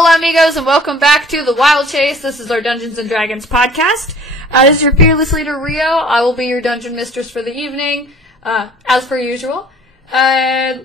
Hola, amigos, and welcome back to the Wild Chase. This is our Dungeons and Dragons podcast. Uh, this is your fearless leader, Rio. I will be your dungeon mistress for the evening, uh, as per usual. Uh,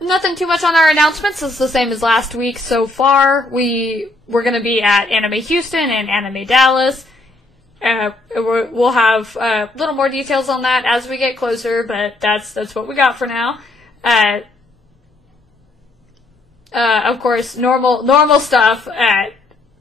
nothing too much on our announcements. It's the same as last week so far. We we're going to be at Anime Houston and Anime Dallas. Uh, we'll have uh, a little more details on that as we get closer, but that's that's what we got for now. Uh, uh, of course, normal normal stuff. Uh,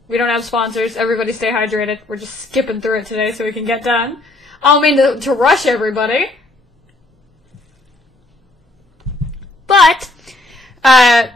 we don't have sponsors. Everybody stay hydrated. We're just skipping through it today so we can get done. I don't mean to, to rush everybody. But, uh,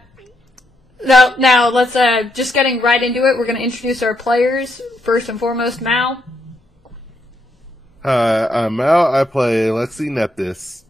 no, now let's, uh, just getting right into it. We're going to introduce our players. First and foremost, Mal. Hi, I'm Mal. I play Lexi Neptis.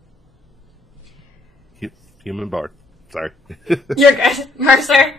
Hu- Human bard. Sorry. You're good. Mercer.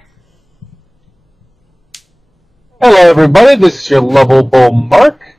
Hello, everybody. This is your lovable Mark.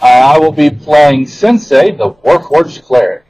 Uh, I will be playing Sensei, the Warforged Cleric.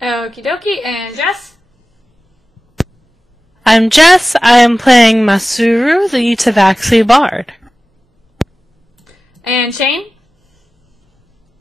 Okie dokie. And Jess. I'm Jess. I am playing Masuru, the Tabaxi Bard. And Shane.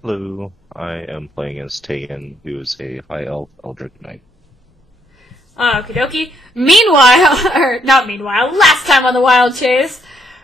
Hello, I am playing as Tegan, who is a high elf Eldritch Knight. Okie dokie. Meanwhile, or not meanwhile, last time on the Wild Chase.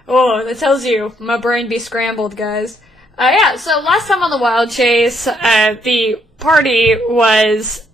Oh, that tells you my brain be scrambled, guys. Uh, yeah, so last time on the Wild Chase, uh, the party was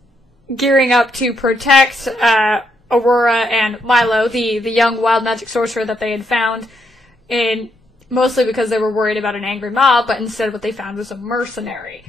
gearing up to protect uh, Aurora and Milo, the the young wild magic sorcerer that they had found, in mostly because they were worried about an angry mob, but instead what they found was a mercenary.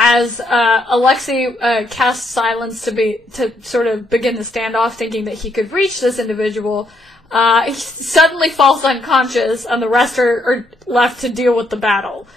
As uh, Alexei uh, casts silence to be to sort of begin the standoff, thinking that he could reach this individual, uh, he suddenly falls unconscious, and the rest are, are left to deal with the battle.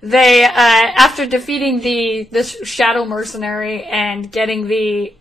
They, uh, after defeating the this shadow mercenary and getting the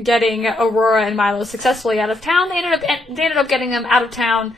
getting Aurora and Milo successfully out of town, they ended up they ended up getting them out of town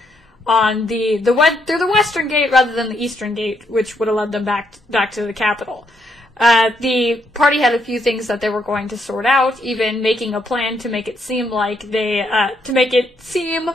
on the the through the western gate rather than the eastern gate, which would have led them back back to the capital. Uh, the party had a few things that they were going to sort out, even making a plan to make it seem like they uh, to make it seem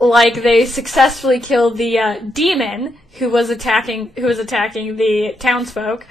like they successfully killed the uh, demon who was attacking who was attacking the townsfolk.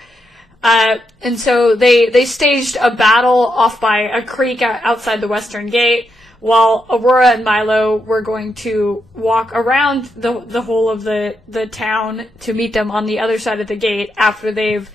Uh, and so they they staged a battle off by a creek outside the western gate, while Aurora and Milo were going to walk around the the whole of the the town to meet them on the other side of the gate after they've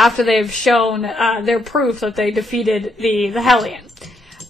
after they've shown uh, their proof that they defeated the the Hellion.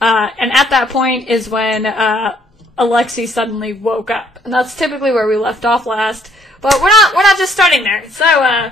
Uh, and at that point is when uh, Alexi suddenly woke up, and that's typically where we left off last. But we're not we're not just starting there. So uh,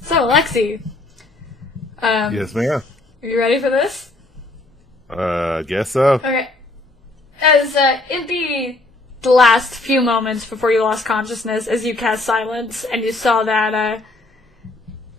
so Alexi, um, yes, ma'am. are you ready for this? Uh, I guess so. Okay. As uh, in the the last few moments before you lost consciousness, as you cast silence and you saw that uh,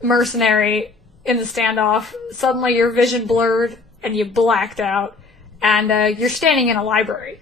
mercenary in the standoff, suddenly your vision blurred and you blacked out, and uh, you're standing in a library.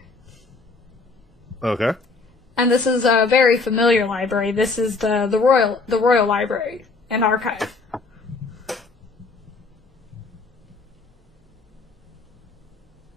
Okay. And this is a very familiar library. This is the the royal the royal library and archive.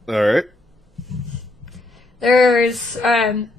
All right. There's um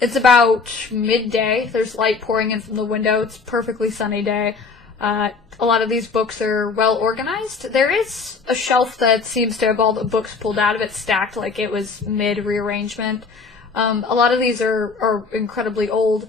it's about midday. There's light pouring in from the window. It's a perfectly sunny day. Uh, a lot of these books are well organized. There is a shelf that seems to have all the books pulled out of it, stacked like it was mid rearrangement. Um, a lot of these are, are incredibly old,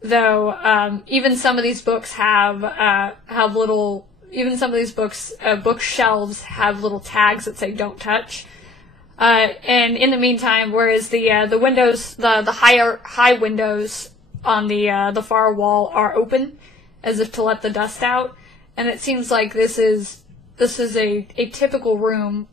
though. Um, even some of these books have uh, have little. Even some of these books, uh, bookshelves have little tags that say "Don't touch." Uh, and in the meantime, whereas the uh, the windows, the the higher high windows on the uh, the far wall are open, as if to let the dust out, and it seems like this is this is a, a typical room,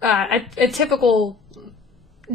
uh, a, a typical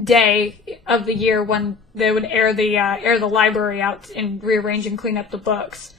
day of the year when they would air the uh, air the library out and rearrange and clean up the books.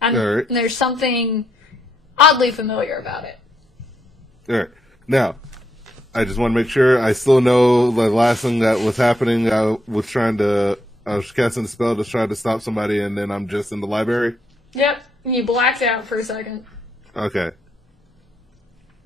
And Alright. there's something oddly familiar about it. All right. Now, I just want to make sure I still know the last thing that was happening. I was trying to, I was casting a spell to try to stop somebody, and then I'm just in the library. Yep, you blacked out for a second. Okay.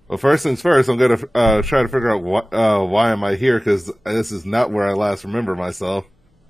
Well, first things first, I'm gonna uh, try to figure out wh- uh, why am I here because this is not where I last remember myself.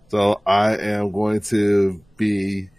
So I am going to be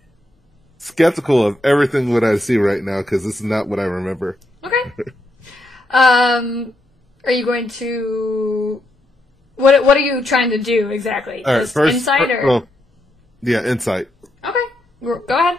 skeptical of everything that I see right now because this is not what I remember. Okay. um, are you going to? What What are you trying to do exactly? All right, Just first, insight or? well, yeah, insight. Okay, go ahead.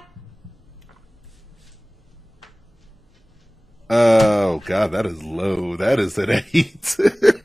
Oh god, that is low. That is an eight. This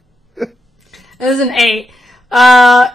is an eight. Uh,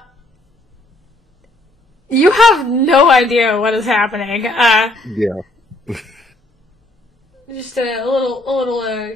you have no idea what is happening. Uh, yeah. just a little, a little. Uh,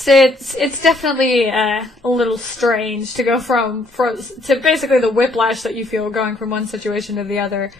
so it's it's definitely uh, a little strange to go from, from to basically the whiplash that you feel going from one situation to the other.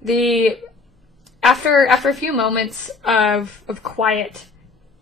The after after a few moments of of quiet,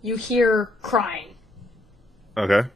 you hear crying. Okay.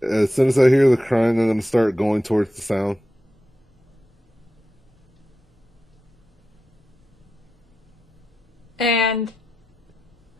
As soon as I hear the crying, I'm going to start going towards the sound. And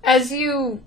as you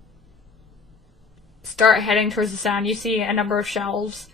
start heading towards the sound, you see a number of shelves.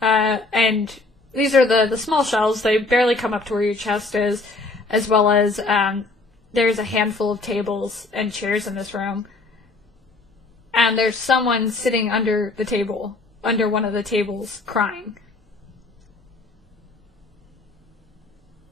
Uh, and these are the, the small shelves. They barely come up to where your chest is, as well as um, there's a handful of tables and chairs in this room. And there's someone sitting under the table, under one of the tables, crying.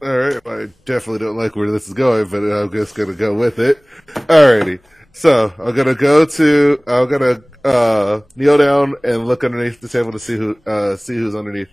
All right, I definitely don't like where this is going, but I'm just gonna go with it. Alrighty, so I'm gonna go to, I'm gonna uh, kneel down and look underneath the table to see who, uh, see who's underneath.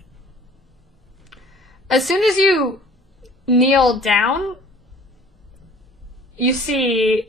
As soon as you kneel down, you see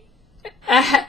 a,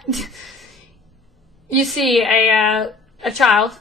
you see a uh, a child,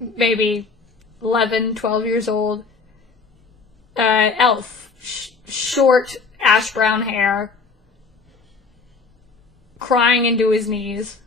maybe 11, 12 years old, uh, elf, sh- short ash brown hair, crying into his knees.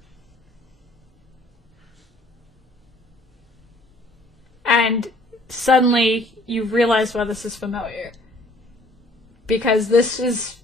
And suddenly you realize why this is familiar. Because this is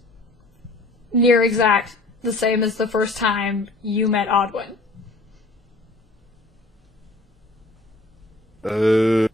near exact the same as the first time you met Odwin. Uh,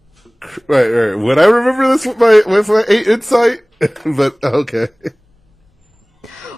right, right. Would I remember this with my with my eight insight? but okay.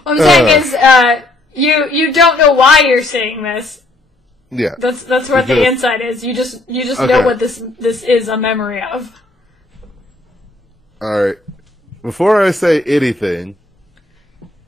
What I'm saying Uh. is, uh, you you don't know why you're seeing this. Yeah. That's that's what the insight is. You just you just know what this this is a memory of. All right. Before I say anything,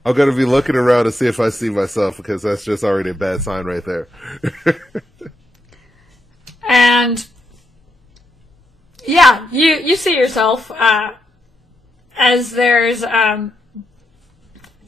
I'm gonna be looking around to see if I see myself because that's just already a bad sign right there. And yeah, you you see yourself uh, as there's um,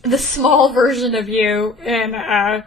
the small version of you in uh,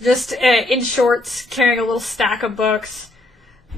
just uh, in shorts, carrying a little stack of books.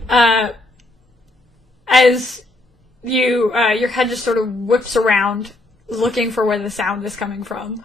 Uh, as you uh, your head just sort of whips around, looking for where the sound is coming from.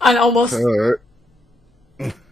And almost right.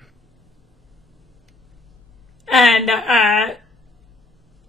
And uh,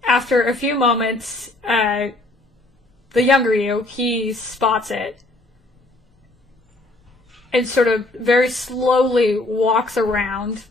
after a few moments, uh, the younger you, he spots it and sort of very slowly walks around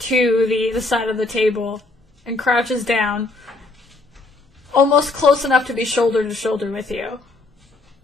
to the, the side of the table and crouches down, almost close enough to be shoulder to shoulder with you.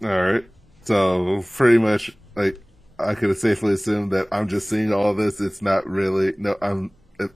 All right. So pretty much, like, I could safely assume that I'm just seeing all this. It's not really no. I'm. It,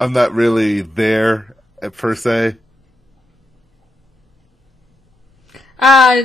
I'm not really there uh, per se. Uh,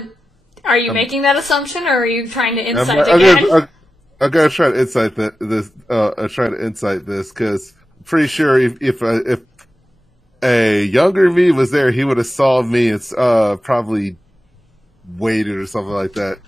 are you making that assumption, or are you trying to I'm, insight I'm again? gonna, I'm, I'm gonna try to insight that this. Uh, uh, try to insight this because pretty sure if if uh, if a younger me was there, he would have saw me and uh, probably waited or something like that.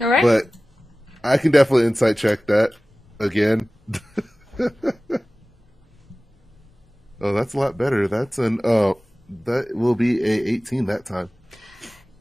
All right. But I can definitely insight check that again. oh, that's a lot better. That's an uh that will be a 18 that time.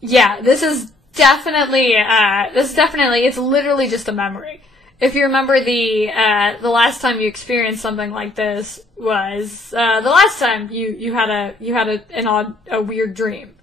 Yeah, this is definitely uh this is definitely it's literally just a memory. if you remember the uh, the last time you experienced something like this was uh, the last time you, you had a you had a, an odd a weird dream.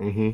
Mm-hmm.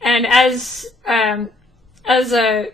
And as um, as a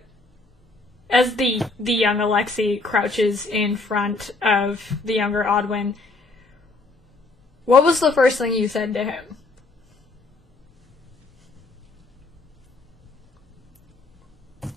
as the the young Alexi crouches in front of the younger Odwin, what was the first thing you said to him?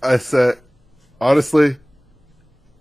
I said, honestly,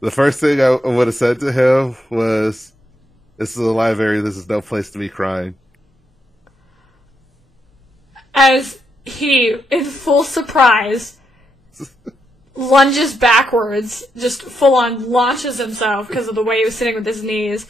the first thing I would have said to him was, "This is a library. This is no place to be crying." As he, in full surprise, lunges backwards, just full on launches himself because of the way he was sitting with his knees,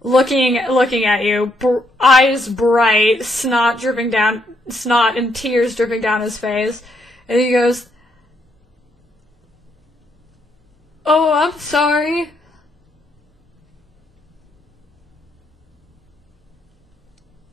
looking looking at you, br- eyes bright, snot dripping down, snot and tears dripping down his face, and he goes, "Oh, I'm sorry."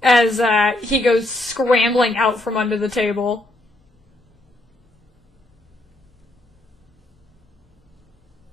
As uh, he goes scrambling out from under the table.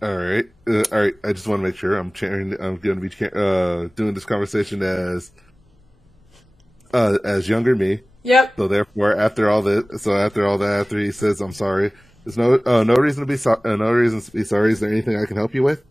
All right, uh, all right. I just want to make sure I'm chairing. I'm going to be uh, doing this conversation as uh, as younger me. Yep. So therefore, after all that, so after all that, after he says I'm sorry, there's no uh, no reason to be so- uh, no reason to be sorry. Is there anything I can help you with?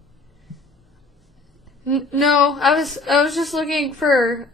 N- no, I was I was just looking for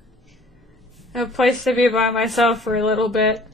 a place to be by myself for a little bit.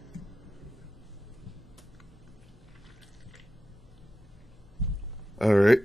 All right.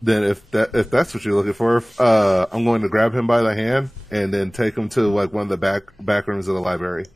Then if that if that's what you're looking for, uh, I'm going to grab him by the hand and then take him to like one of the back back rooms of the library.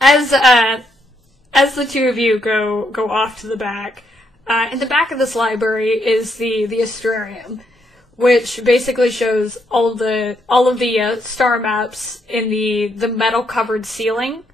As uh, as the two of you go go off to the back, uh, in the back of this library is the the astrarium, which basically shows all the all of the uh, star maps in the the metal covered ceiling,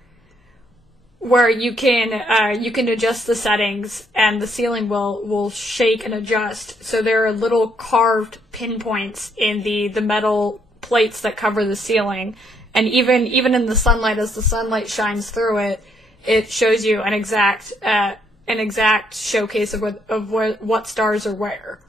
where you can uh, you can adjust the settings and the ceiling will will shake and adjust. So there are little carved pinpoints in the the metal plates that cover the ceiling, and even even in the sunlight as the sunlight shines through it, it shows you an exact uh, an exact showcase of what of what, what stars are where.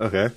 Okay.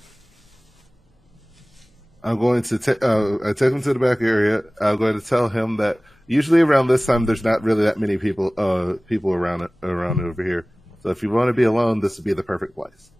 I'm going to ta- uh, I take him to the back area. I'm going to tell him that usually around this time there's not really that many people uh people around it around over here. So if you want to be alone, this would be the perfect place.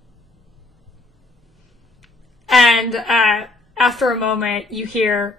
And uh, after a moment, you hear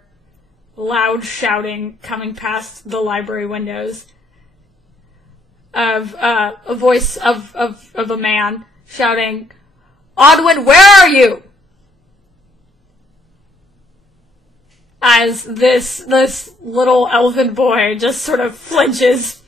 loud shouting coming past the library windows of uh, a voice of, of, of a man shouting, Odwin, where are you? As this this little elfin boy just sort of flinches.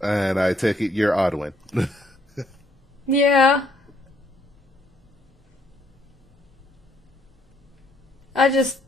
And I take it you're Odwin. Yeah. I just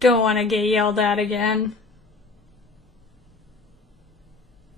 don't want to get yelled at again.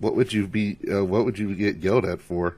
what would you be? Uh, what would you get yelled at for?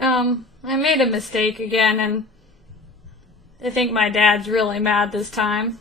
Um, I made a mistake again, and I think my dad's really mad this time.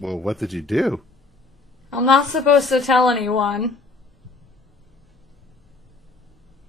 Well, what did you do? I'm not supposed to tell anyone.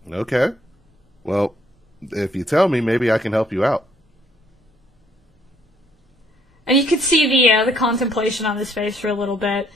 Okay. Well, if you tell me, maybe I can help you out. And you could see the uh, the contemplation on his face for a little bit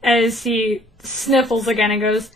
as he sniffles again and goes,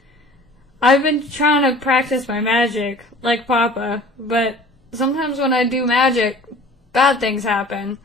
"I've been trying to practice my magic like Papa, but sometimes when I do magic, bad things happen.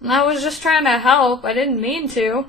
And I was just trying to help. I didn't mean to,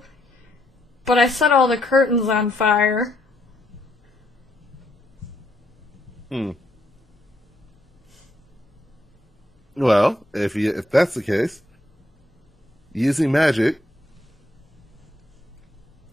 but I set all the curtains on fire." Hmm. Well, if you if that's the case, using magic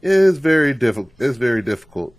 is very difficult. Is very difficult.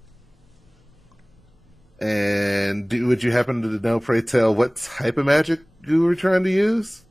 And do, would you happen to know, pray tell, what type of magic you were trying to use?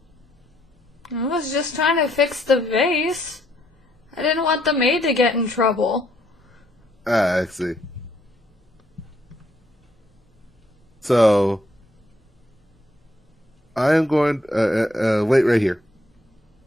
I was just trying to fix the vase. I didn't want the maid to get in trouble. Ah, I see. So, I am going. Uh, uh, uh, wait right here.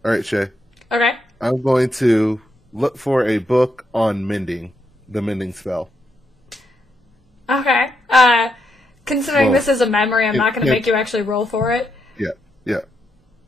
All right, Shay. Okay. I'm going to look for a book on mending, the mending spell. Okay. Uh, considering Well, this is a memory, I'm it- not going to make you actually roll for it. Yeah, yeah.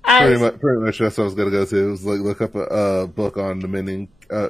Pretty much, pretty much that's what I was gonna go to. Was like look up a uh, book on the mending. Uh,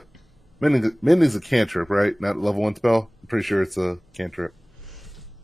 mending, mending's a cantrip, right? Not a level one spell. I'm pretty sure it's a cantrip.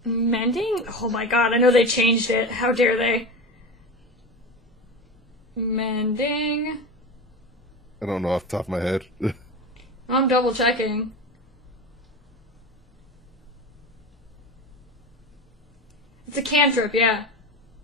Mending? Oh my god, I know they changed it. How dare they? Mending. I don't know off the top of my head. I'm double checking. It's a cantrip, yeah.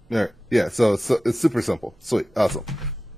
Yeah, yeah. So, so it's super simple. Sweet, awesome,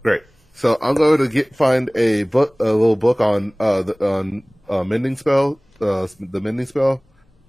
great. So I'm going to get find a book, a little book on uh the on uh, mending spell, uh the mending spell,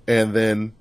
and then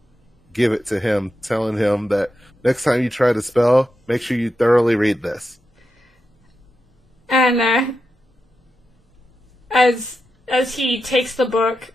give it to him, telling him that next time you try to spell, make sure you thoroughly read this. And uh, as as he takes the book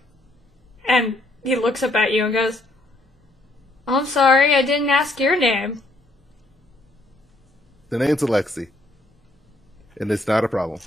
and he looks up at you and goes, "I'm sorry, I didn't ask your name." The name's Alexi, and it's not a problem.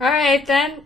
All right then,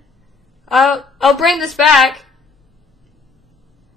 I'll I'll bring this back.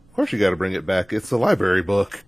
Of course, you got to bring it back. It's a library book.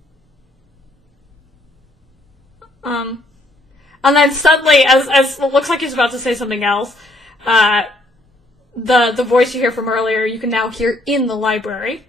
Um, and then suddenly, as as it looks like he's about to say something else, uh, the the voice you hear from earlier, you can now hear in the library.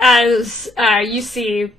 As uh, you see,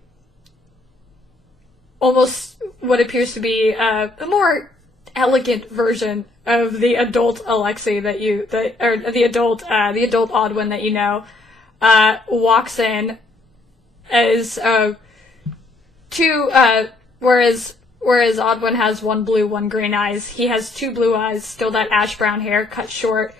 almost what appears to be uh, a more elegant version of the adult Alexei that you that or the adult uh, the adult Odwin that you know, uh, walks in as uh, two uh whereas whereas Odwin has one blue, one green eyes, he has two blue eyes, still that ash brown hair, cut short.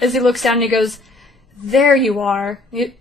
As he looks down and he goes, There you are. He's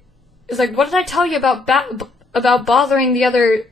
like, What did I tell you about ba- about bothering the other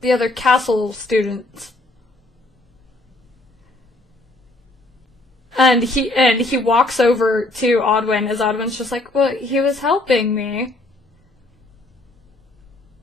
the other castle students? And he and he walks over to Odwin as Odwin's just like, Well, he was helping me.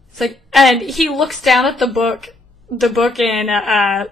It's like, and he looks down at the book, the book in uh,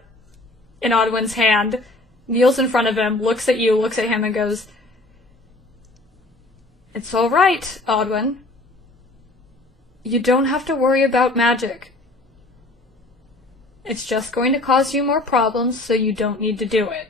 in Odwin's hand, kneels in front of him, looks at you, looks at him, and goes, "It's all right, Odwin. You don't have to worry about magic. It's just going to cause you more problems, so you don't need to do it."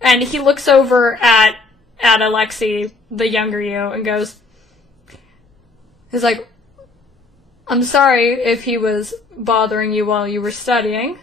And he looks over at at Alexi, the younger you, and goes, he's like, I'm sorry if he was bothering you while you were studying.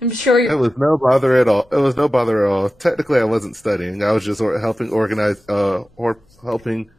I'm sure you. It was no bother at all. It was no bother at all. Technically, I wasn't studying. I was just or- helping organize, uh, or helping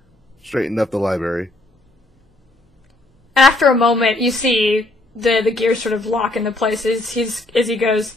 straighten up the library. After a moment, you see the the gears sort of lock into place as he's as he goes.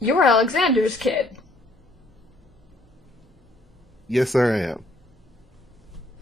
You're Alexander's kid. Yes, sir, I am.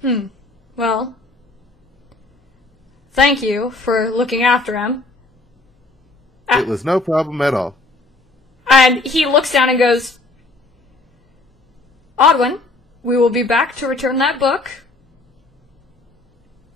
Hmm. Well, thank you for looking after him. Ah. It was no problem at all. And he looks down and goes, Odwin, we will be back to return that book.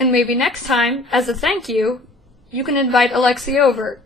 And maybe next time, as a thank you, you can invite Alexi over.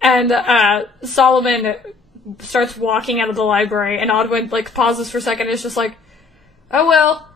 And uh, Solomon starts walking out of the library, and Odwin like pauses for a second. And is just like, "Oh well,"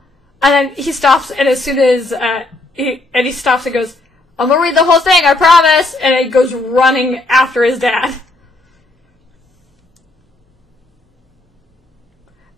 and then he stops. And as soon as uh, he and he stops and goes, "I'm gonna read the whole thing, I promise." And he goes running after his dad.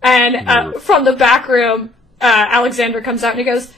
And uh, from the back room, uh, Alexander comes out and he goes,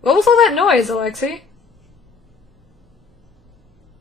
"What was all that noise, Alexi?"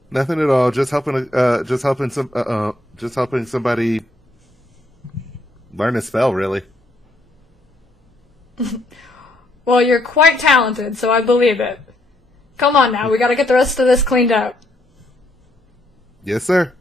Nothing at all. Just helping, uh, just helping some, uh, uh just helping somebody learn a spell. Really. Well, you're quite talented, so I believe it. Come on now, we gotta get the rest of this cleaned up. Yes, sir.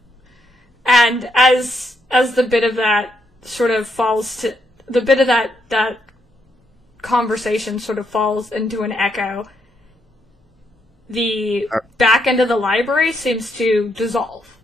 And as as the bit of that sort of falls to the bit of that that conversation sort of falls into an echo, the uh, back end of the library seems to dissolve.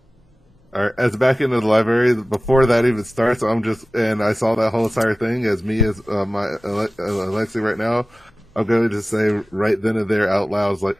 All right. As back into the library, before that even starts, I'm just and I saw that whole entire thing as me as uh, my Ale- uh, Alexi right now. I'm going to say right then and there out loud, I was like,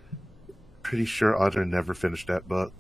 pretty sure Audra never finished that book.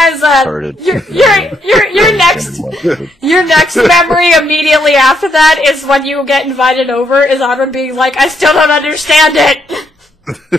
As uh, your your your your next your next memory immediately after that is when you get invited over is Audra being like, I still don't understand it.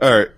All right.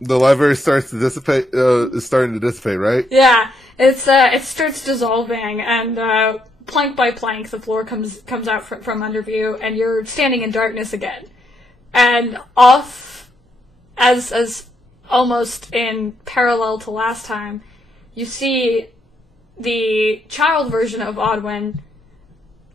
The library starts to dissipate. Uh, is starting to dissipate, right? Yeah, it's uh, it starts dissolving, and uh, plank by plank, the floor comes comes out fr- from under you, and you're standing in darkness again. And off, as as almost in parallel to last time, you see the child version of Odwin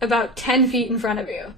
about ten feet in front of you.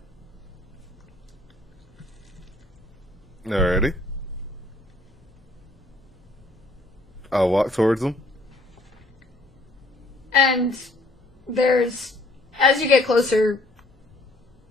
Alrighty. I'll walk towards them. And there's, as you get closer,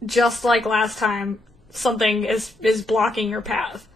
just like last time, something is is blocking your path.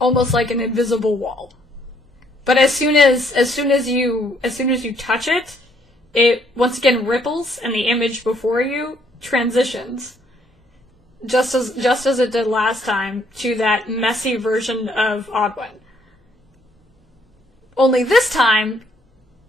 Almost like an invisible wall. But as soon as as soon as you as soon as you touch it, it once again ripples and the image before you transitions. Just as just as it did last time to that messy version of Odwin. Only this time,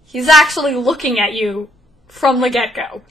he's actually looking at you from the get go.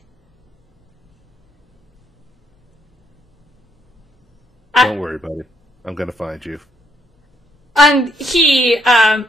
Don't worry, buddy. I'm gonna find you. And he, um,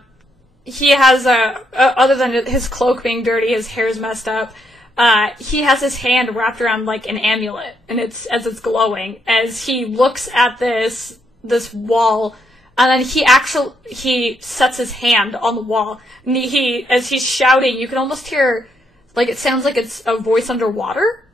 he has a, uh, other than his cloak being dirty, his hair's messed up. Uh, he has his hand wrapped around like an amulet, and it's as it's glowing as he looks at this this wall, and then he actually he sets his hand on the wall, and he, as he's shouting, you can almost hear like it sounds like it's a voice underwater.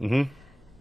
Mm-hmm.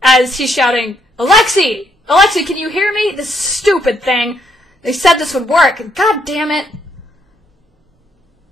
as he's shouting, Alexi! Alexi, can you hear me? This stupid thing. They said this would work, and god damn it.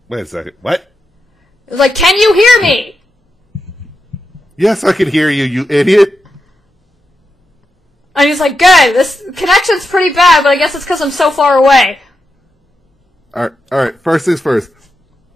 Wait a second. What? Like, can you hear me? Yes, I can hear you, you idiot. And he's like, good, this connection's pretty bad, but I guess it's because I'm so far away. All right, all right. First things first.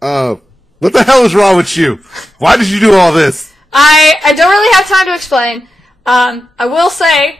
Uh, what the hell is wrong with you? Why did you do all this? I, I don't really have time to explain. Um, I will say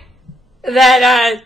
that, uh,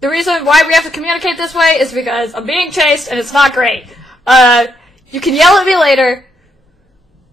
the reason why we have to communicate this way is because I'm being chased and it's not great. Uh, you can yell at me later,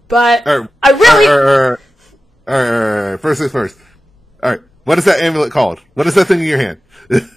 but right, I really, All right, all right, all right. First things first. All right. What is that amulet called? What is that thing in your hand?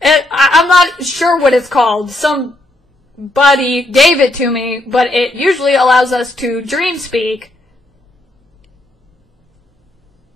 It, I, I'm not sure what it's called. Somebody gave it to me, but it usually allows us to dream speak.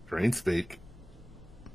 Dream speak.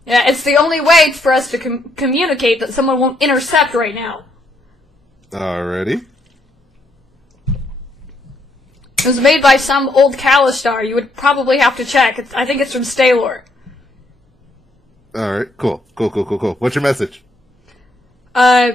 Yeah, it's the only way for us to com- communicate that someone won't intercept right now. Alrighty. It was made by some old Kalistar. You would probably have to check. It's, I think it's from Stalor. All right. Cool. Cool. Cool. Cool. Cool. What's your message? Uh,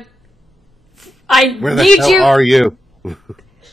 I Where the need hell you. are you?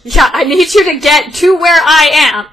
Yeah, I need you to get to where I am.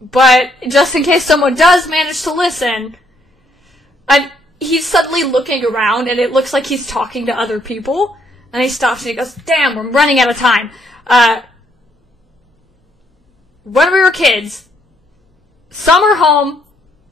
But just in case someone does manage to listen, and he's suddenly looking around and it looks like he's talking to other people. And he stops and he goes, Damn, I'm running out of time. Uh, when we were kids, summer home,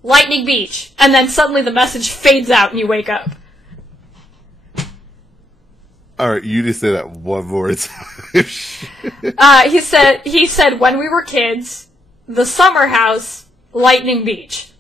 Lightning Beach. And then suddenly the message fades out and you wake up. All right. You just say that one more time. Uh, he said, he said, when we were kids, the summer house, Lightning Beach.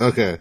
okay.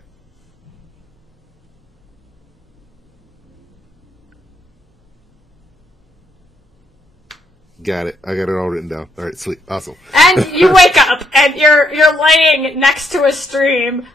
Got it. I got it all written down. All right. Sweet. Awesome. and you wake up and you're you're laying next to a stream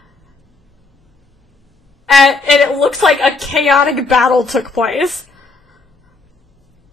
and, and it looks like a chaotic battle took place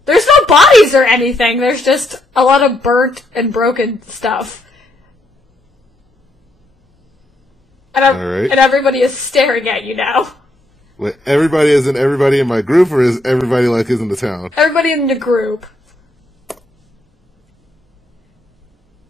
there's no bodies or anything there's just a lot of burnt and broken stuff and, and everybody is staring at you now Wait, everybody isn't everybody in my group, or is everybody like is in the town? everybody in the group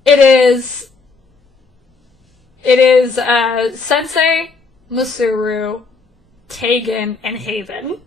It is. It is uh, Sensei, Masuru, Tegan, and Haven.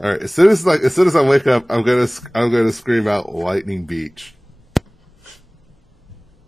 All right. As soon as like as soon as I wake up, I'm gonna I'm gonna scream out Lightning Beach.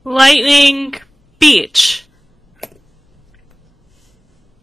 Lightning Beach.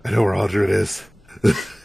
I know where Audrey is.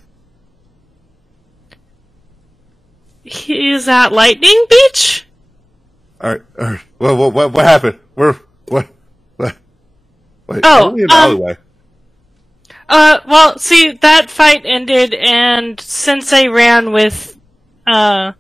He's at Lightning Beach? All right. All right. What what what, what happened? Where what what? Wait. Oh, we in the um, alleyway? Uh, well, see, that fight ended and Sensei ran with, uh,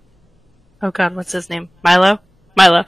oh god, what's his name? Milo? Milo.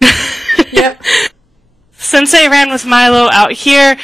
Yep. Sensei ran with Milo out here,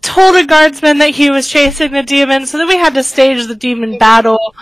told a guardsman that he was chasing the demon, so then we had to stage the demon battle.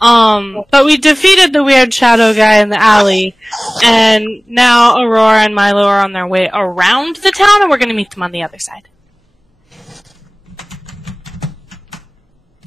Um, but we defeated the weird shadow guy in the alley, and now Aurora and Milo are on their way around the town, and we're gonna meet them on the other side.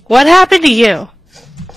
What happened to you?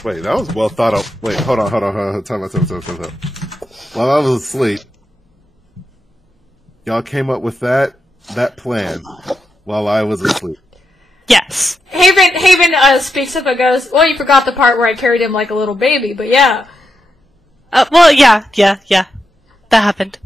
Wait, that was well thought out. Wait, hold on, hold on, hold on. Time time time out, time. While I was asleep, y'all came up with that that plan while I was asleep. Yes. Haven Haven uh, speaks up and goes, "Well, you forgot the part where I carried him like a little baby, but yeah." Uh, well, yeah, yeah, yeah. That happened.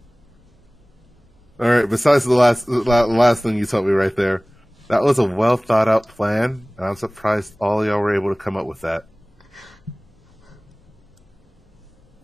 All right. Besides the last the last thing you told me right there, that was a well thought out plan, and I'm surprised all y'all were able to come up with that.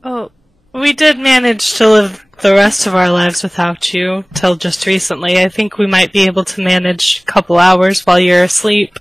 Oh, we did manage to live the rest of our lives without you till just recently. I think we might be able to manage a couple hours while you're asleep.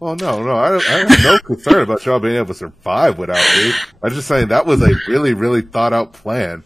Well, no, no, I, I have no concern about y'all being able to survive without me. I'm just saying that was a really, really thought out plan.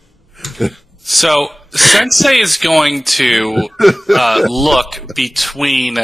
So Sensei is going to uh, look between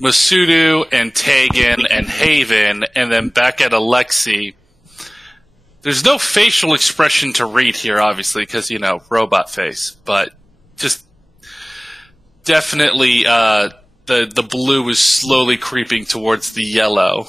Masuru and Tegan and Haven, and then back at Alexi. There's no facial expression to read here, obviously, because you know robot face, but just definitely uh, the the blue is slowly creeping towards the yellow.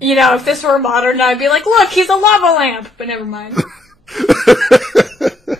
You know, if this were modern, I'd be like, "Look, he's a lava lamp." But never mind.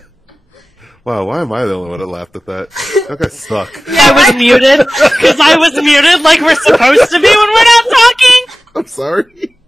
Wow, why am I the only one that laughed at that? That guy suck. I was muted because I was muted like we're supposed to be when we're not talking. I'm sorry.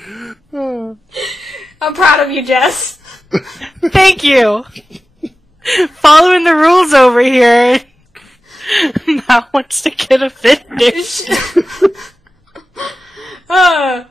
I'm proud of you, Jess. Thank you. Following the rules over here. Now wants to get offended. uh,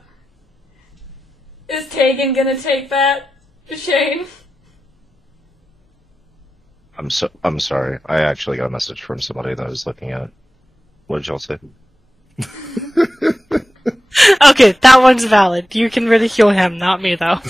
is Tegan gonna take that, Shane? I'm so I'm sorry. I actually got a message from somebody that I was looking at. What did y'all say? Okay, that one's valid. You can ridicule him, not me though.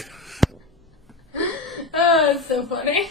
Oh, it's so funny.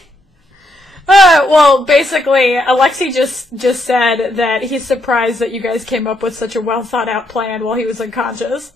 Uh, well, basically, Alexi just just said that he's surprised that you guys came up with such a well thought out plan while he was unconscious.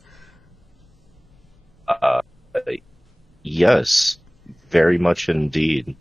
Yes, very much indeed.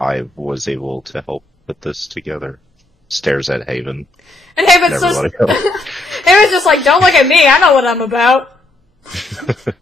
I was able to help put this together. Stares at Haven. And Haven's and just everybody else. Haven's just like, don't look at me. I know what I'm about.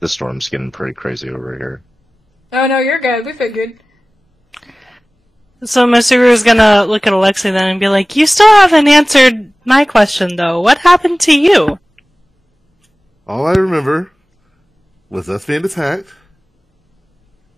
the storm's getting pretty crazy over here. Oh no, you're good. We figured. So Masuru is gonna look at Alexi then and be like, "You still haven't answered my question though. What happened to you?" All I remember was us being attacked.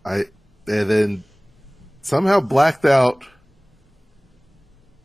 I and then somehow blacked out,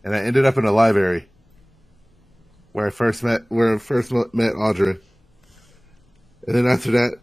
and I ended up in a library where I first met where I first met Audrey. And then after that,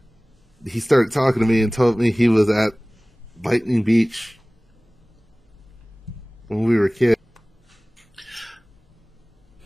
he started talking to me and told me he was at Lightning Beach when we were kids.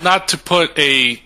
not to put a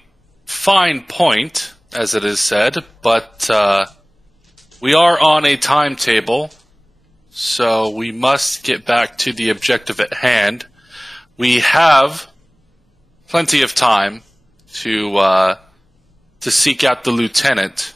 fine point, as it is said, but uh, we are on a timetable, so we must get back to the objective at hand. We have plenty of time to uh, to seek out the lieutenant,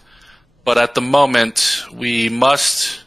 but at the moment we must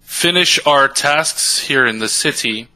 finish our tasks here in the city,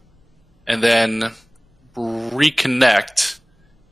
and then reconnect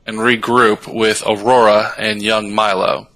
and regroup with Aurora and young Milo.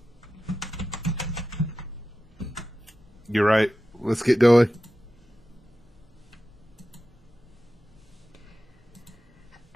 You're right. Let's get going.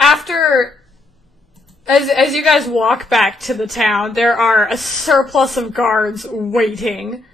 After As as you guys walk back to the town, there are a surplus of guards waiting.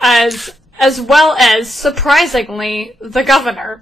As as well as surprisingly the governor.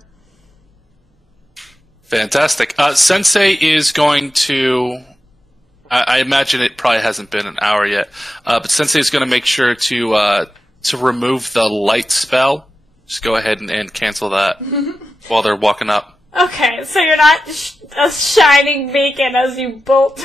Fantastic. Uh, Sensei is going to. I, I imagine it probably hasn't been an hour yet, uh, but Sensei is going to make sure to uh, to remove the light spell. Just go ahead and, and cancel that while they're walking up. Okay, so you're not sh- a shining beacon as you bolt.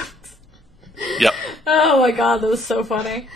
Yep. oh my god, that was so funny.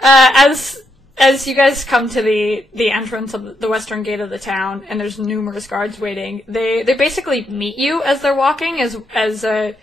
Uh, as as you guys come to the the entrance of the western gate of the town, and there's numerous guards waiting. They they basically meet you as they're walking. As as uh,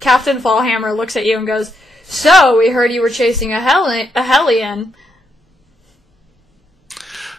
Captain Fallhammer looks at you and goes, "So we heard you were chasing a Heli- a Hellion."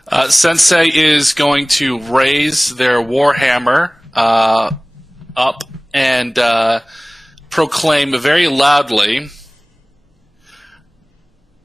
Uh, Sensei is going to raise their warhammer uh, up and uh, proclaim very loudly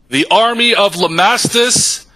The army of Lamastus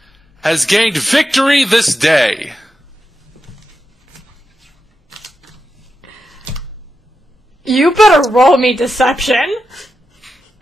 has gained victory this day. You better roll me deception.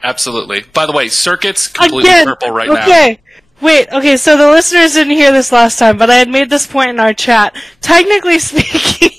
Absolutely. By the way, circuits completely Again. purple right now. okay. Wait, okay, so the listeners didn't hear this last time, but I had made this point in our chat. Technically speaking,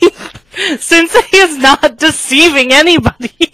is not deceiving anybody.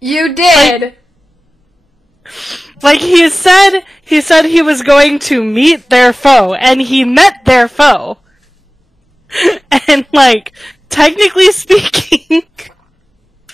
You did. like he said, he said he was going to meet their foe, and he met their foe. And like, technically speaking,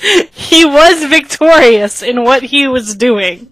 he was victorious in what he was doing.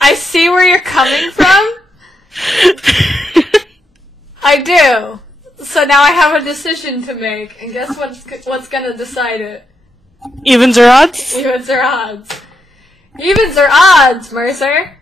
I see where you're coming from. I do. So now I have a decision to make, and guess what's what's gonna decide it? Evens or odds? Evens or odds? Evens or odds, Mercer?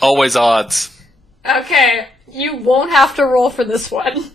Always odds. Okay, you won't have to roll for this one.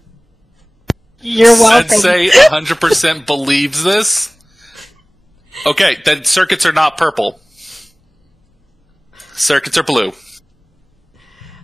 You're welcome. Sensei 100% believes this. Okay, then circuits are not purple. Circuits are blue.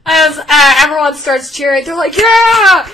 As uh, everyone starts cheering, they're like, "Yeah!"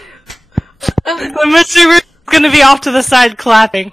Um, Mr. Root's gonna be off to the side clapping.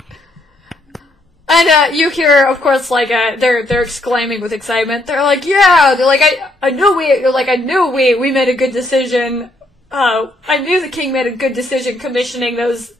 And uh, you hear, of course, like uh, they're they're exclaiming with excitement. They're like, "Yeah!" They're like, "I I knew we you're like I knew we we made a good decision. Uh, I knew the king made a good decision commissioning those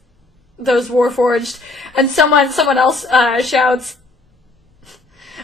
those warforged." And someone someone else uh, shouts,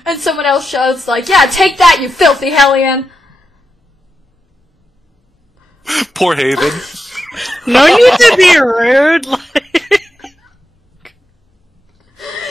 and someone else shouts like, "Yeah, take that, you filthy hellion!" Poor Haven. No need to be rude. Like,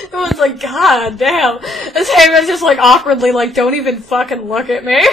It was like, God damn. This Haven's just like awkwardly like, "Don't even fucking look at me."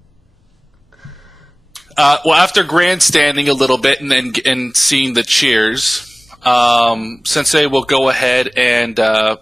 Uh, well, after grandstanding a little bit and then and seeing the cheers, um, Sensei will go ahead and uh,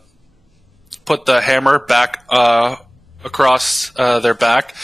put the hammer back uh, across uh, their back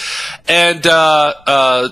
and uh, uh,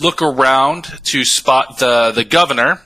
look around to spot the the governor,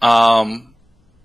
um,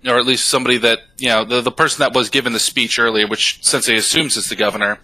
or at least somebody that you know the the person that was given the speech earlier, which Sensei assumes is the governor,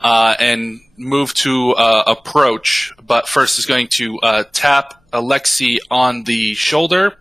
uh, and move to uh, approach. But first is going to uh, tap Alexi on the shoulder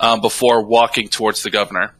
um, before walking towards the governor.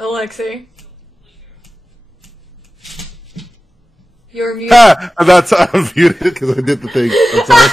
Alexei. You're muted. Ah, that's I'm muted because I did the thing. I'm sorry.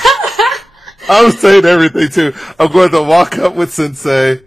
I'm saying everything too. I'm going to walk up with Sensei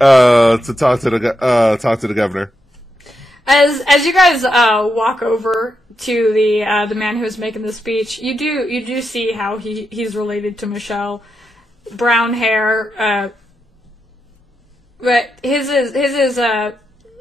uh, to talk to the uh, talk to the governor. As as you guys uh, walk over to the uh, the man who's making the speech, you do you do see how he he's related to Michelle, brown hair, uh, but his is his is uh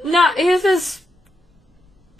not his is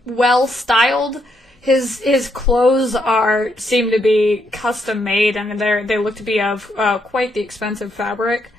well styled. His his clothes are seem to be custom made, and they they look to be of uh, quite the expensive fabric.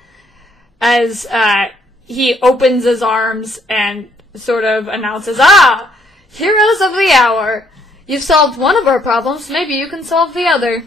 As uh, he opens his arms and sort of announces, "Ah, heroes of the hour! You've solved one of our problems. Maybe you can solve the other."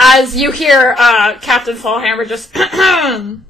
As you hear uh, Captain Fallhammer just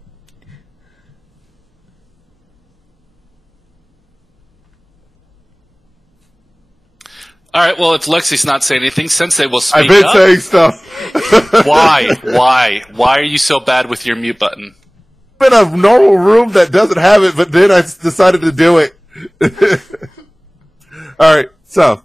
All right. Well, if Lexi's not saying anything, Sensei will speak I've been up. saying stuff. Why? Why? Why are you so bad with your mute button? I'm in a normal room that doesn't have it, but then I decided to do it. All right, so,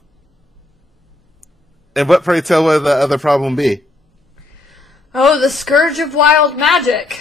and what pray tell would the other problem be? Oh, the scourge of wild magic.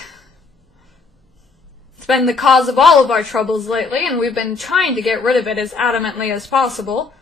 It's been the cause of all of our troubles lately, and we've been trying to get rid of it as adamantly as possible.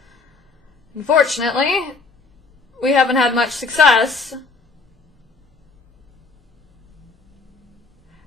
Unfortunately, we haven't had much success.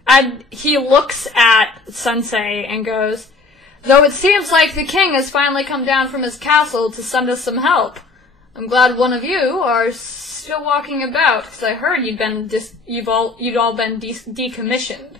And he looks at Sensei and goes, Though it seems like the king has finally come down from his castle to send us some help. I'm glad one of you are still walking about, because I heard you'd been dis- you've all you'd all been de- decommissioned.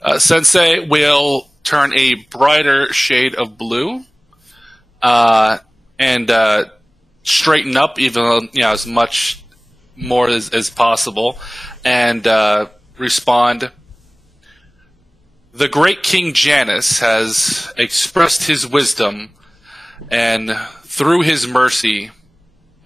Uh, Sensei will turn a brighter shade of blue, uh, and uh, straighten up even you know as much more as, as possible, and uh, respond. The great King Janus has expressed his wisdom, and through his mercy,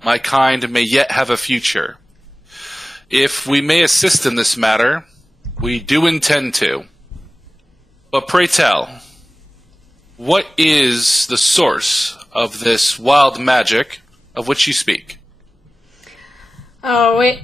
my kind may yet have a future. If we may assist in this matter, we do intend to. But pray tell, what is the source of this wild magic of which you speak? Oh, it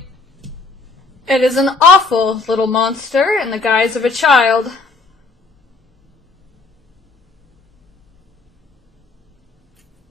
it is an awful little monster in the guise of a child.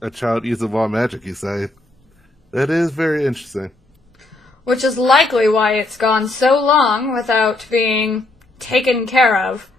A child using wild magic, you say? That is very interesting. which is likely why it's gone so long without being taken care of.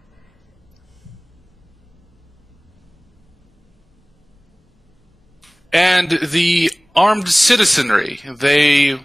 And the armed citizenry, they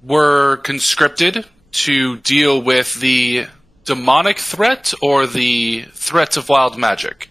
were conscripted to deal with the demonic threat or the threat of wild magic.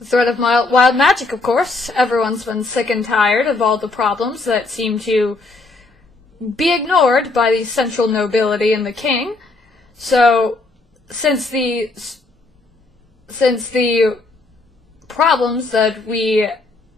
The threat of mild, wild magic, of course. Everyone's been sick and tired of all the problems that seem to be ignored by the central nobility and the king. So, since the since the problems that we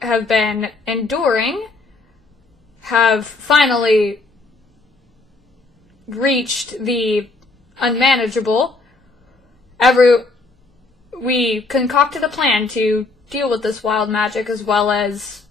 have been enduring have finally reached the unmanageable, every we concocted a plan to deal with this wild magic as well as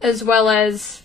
as well as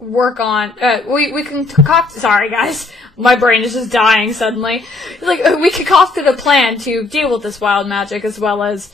work on uh, we we concoct sorry guys. My brain is just dying suddenly. Like uh, we concocted a plan to deal with this wild magic as well as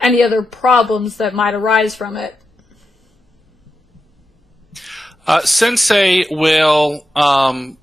any other problems that might arise from it. Uh, Sensei will um,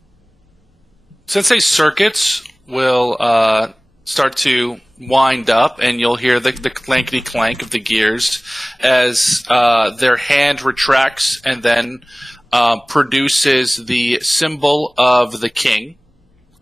Sensei circuits will uh, start to wind up, and you'll hear the, the clankety clank of the gears as uh, their hand retracts and then uh, produces the symbol of the king.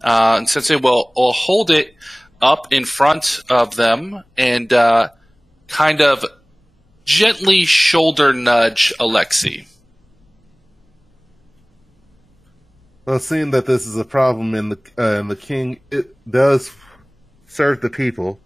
Uh, and Sensei will, will hold it up in front of them and uh, kind of gently shoulder nudge Alexi. Well, seeing that this is a problem and the uh, and the king it does serve the people,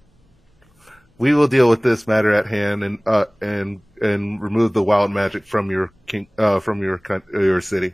we will deal with this matter at hand and uh, and and remove the wild magic from your king uh, from your your city.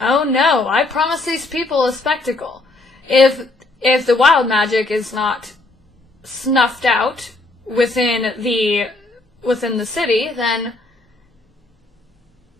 Oh no, I promise these people a spectacle. If if the wild magic is not snuffed out within the within the city, then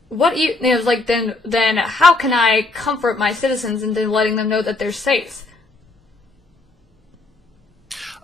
what you, you know, like then then how can I comfort my citizens into letting them know that they're safe?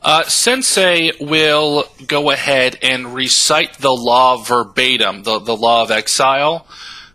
Uh, Sensei will go ahead and recite the law verbatim, the, the law of exile,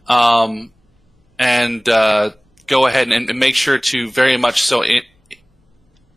um, and uh, go ahead and, and make sure to very much so in,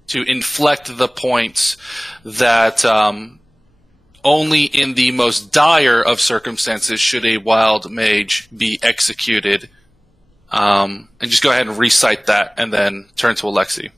to inflect the points that um, only in the most dire of circumstances should a wild mage be executed. Um, and just go ahead and recite that, and then turn to Alexi.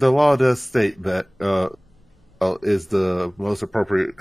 The law does state that uh, uh, is the most appropriate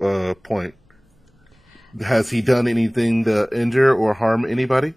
uh, point. has he done anything to injure or harm anybody?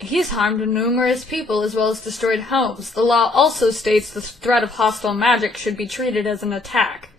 He's harmed numerous people as well as destroyed homes. The law also states the threat of hostile magic should be treated as an attack.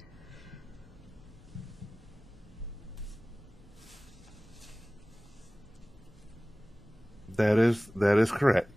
That is that is correct.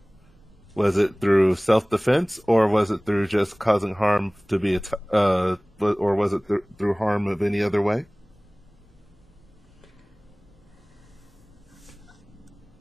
Was it through self defense, or was it through just causing harm to be, att- uh, or was it th- through harm of any other way?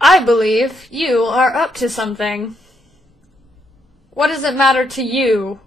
I believe you are up to something. What does it matter to you?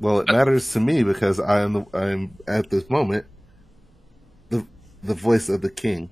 Well, it matters to me because I am the, I am at this moment the the voice of the king.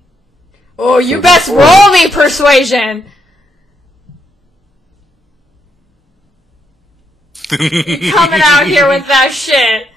Oh, you best roll me persuasion! Coming out here with that shit.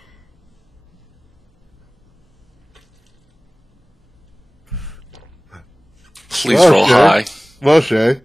Please Well, roll okay. high. Well, Shay,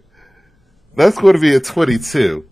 that's going to be a twenty-two.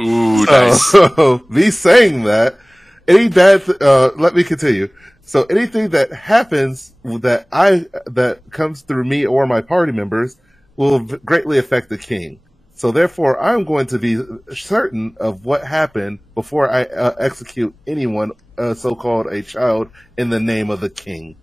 Ooh, nice. So, me saying that, any bad, th- uh, let me continue. So anything that happens that I, that comes through me or my party members will greatly affect the king. So therefore, I'm going to be certain of what happened before I uh, execute anyone, uh, so-called a child, in the name of the king.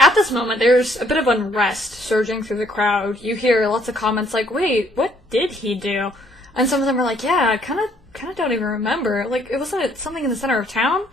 At this moment, there's a bit of unrest surging through the crowd. You hear lots of comments like, "Wait, what did he do?" And some of them are like, "Yeah, I kind of, kind of don't even remember. Like, it wasn't something in the center of town."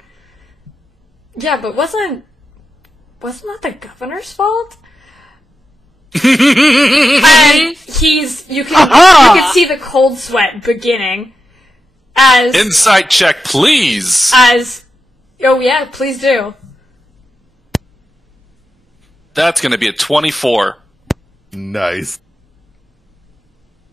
Yeah, but wasn't wasn't that the governor's fault? and he's you can you can see the cold sweat beginning as Insight check, please. as oh yeah, please do. That's going to be a 24. Nice.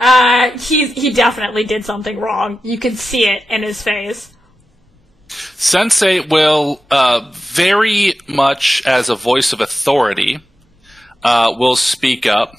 Uh, he he definitely did something wrong. You can see it in his face. Sensei will uh, very much as a voice of authority uh, will speak up.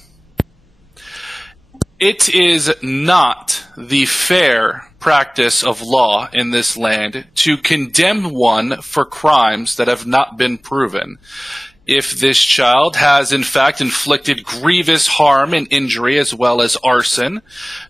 It is not the fair practice of law in this land to condemn one for crimes that have not been proven. If this child has in fact inflicted grievous harm and injury as well as arson,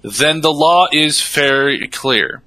then the law is very clear.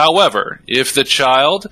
However, if the child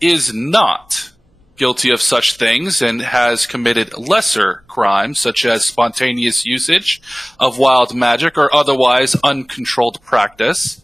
is not guilty of such things and has committed lesser crimes, such as spontaneous usage of wild magic or otherwise uncontrolled practice,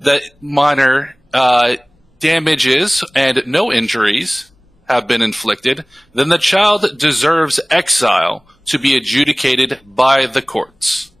that minor uh, damages and no injuries have been inflicted, then the child deserves exile to be adjudicated by the courts.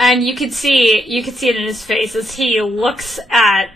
And you could see you could see it in his face as he looks at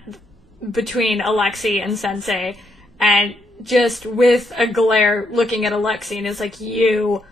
between Alexi and Sensei and just with a glare looking at Alexi and is like you.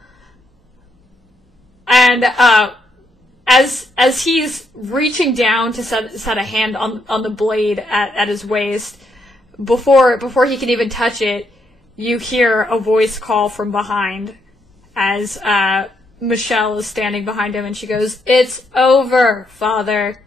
And uh as as he's reaching down to set set a hand on on the blade at, at his waist before before he can even touch it you hear a voice call from behind as uh Michelle is standing behind him and she goes, It's over, father.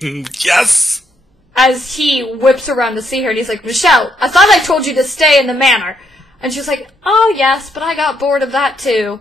Yes! As he whips around to see her and he's like, Michelle, I thought I told you to stay in the manor. And she's like, Oh, yes, but I got bored of that too.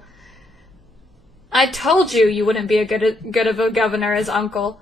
I told you you wouldn't be a good, good of a governor as uncle.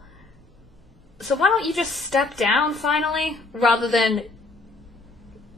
So why don't you just step down finally, rather than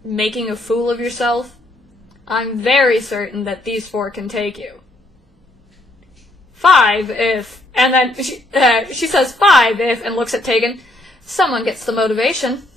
making a fool of yourself? I'm very certain that these four can take you. Five if, and then she, uh, she says five if, and looks at Tegan. Someone gets the motivation.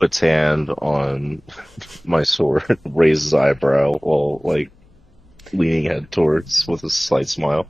Puts hand on my sword, raises eyebrow while like leaning head towards with a slight smile.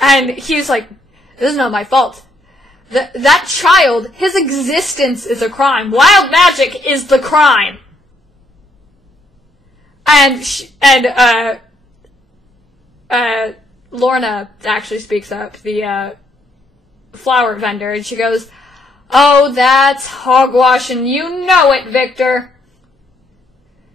And he's like, this is not my fault. Th- that child, his existence is a crime. Wild magic is the crime. And sh- and uh uh Lorna actually speaks up, the uh flower vendor, and she goes, "Oh, that's hogwash, and you know it, Victor."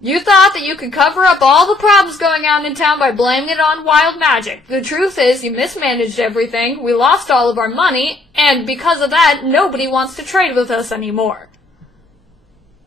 You thought that you could cover up all the problems going on in town by blaming it on wild magic. The truth is, you mismanaged everything, we lost all of our money, and because of that, nobody wants to trade with us anymore.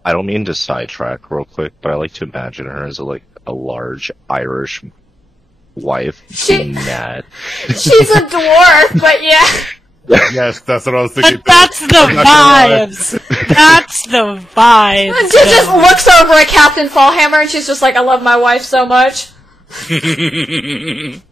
I don't mean to sidetrack real quick, but I like to imagine her as a, like a large Irish wife She- being mad. She's a dwarf, but yeah. yes, that's what I was thinking. But that's the I'm not gonna lie. vibes. That's the vibes. She just looks over at Captain Fallhammer and she's just like, I love my wife so much.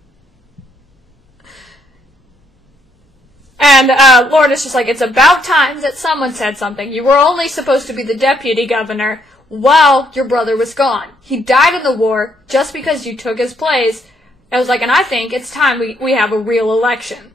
And uh, Lord is just like, it's about time that someone said something. You were only supposed to be the deputy governor while your brother was gone. He died in the war just because you took his place. I was like, and I think it's time we, we have a real election.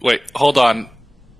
Wait, hold on.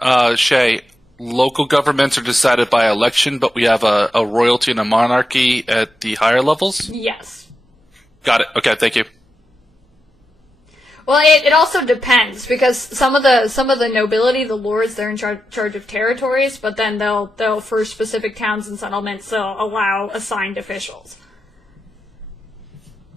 Uh, Shay, local governments are decided by election, but we have a, a royalty and a monarchy at the higher levels? Yes. Got it. Okay, thank you. Well, it, it also depends because some of the some of the nobility, the lords, they're in char- charge of territories, but then they'll they'll for specific towns and settlements they'll allow assigned officials.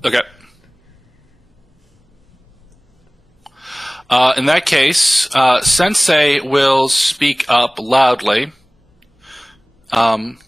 Okay. Uh, in that case, uh, Sensei will speak up loudly. Um,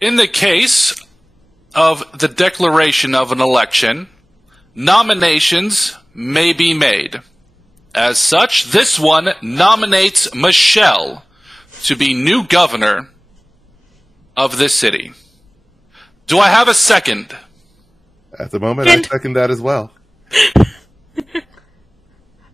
in the case of the declaration of an election, nominations may be made. As such, this one nominates Michelle to be new governor of this city. Do I have a second? At the moment, I second that as well.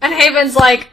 And Haven's like,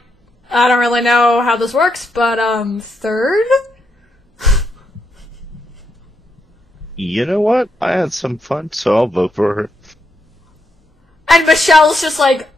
I don't really know how this works, but um, third. You know what? I had some fun, so I'll vote for her. And Michelle's just like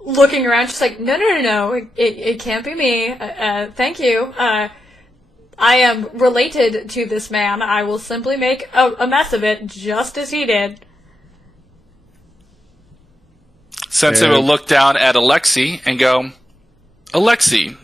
looking around. She's like, no, no, no, no, it, it, it can't be me. Uh, uh, thank you. Uh, I am related to this man. I will simply make a, a mess of it, just as he did. Sensei And- will look down at Alexi and go, Alexi,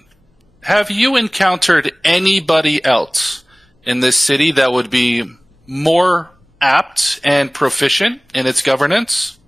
have you encountered anybody else in this city that would be more apt and proficient in its governance?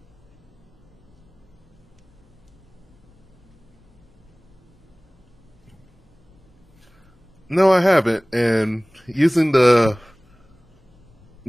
No, I haven't. And using the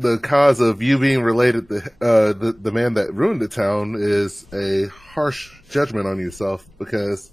the cause of you being related to uh, the the man that ruined the town is a harsh judgment on yourself because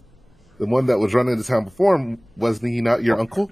the one that was running the town before him wasn't he not your uncle?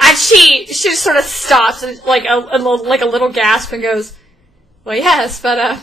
And she she just sort of stops and like a, a little, like a little gasp and goes, "Well, yes, but uh,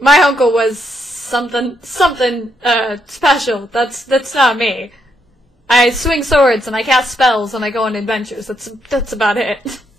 my uncle was something something uh special. That's that's not me. I swing swords and I cast spells and I go on adventures. That's that's about it."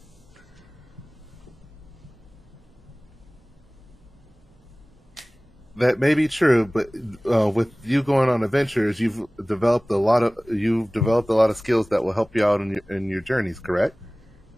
That may be true, but uh, with you going on adventures, you've developed a lot of you've developed a lot of skills that will help you out in your in your journeys. Correct?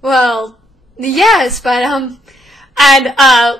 Well, yes, but um, and uh,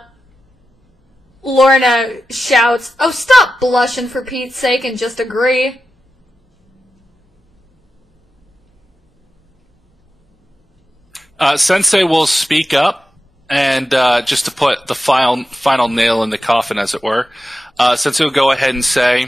Lorna shouts, "Oh, stop blushing for Pete's sake and just agree." Uh, Sensei will speak up, and uh, just to put the final final nail in the coffin, as it were, uh, Sensei will go ahead and say,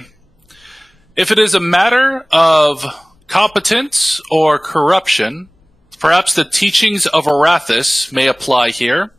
"If it is a matter of competence or corruption, perhaps the teachings of Arathis may apply here.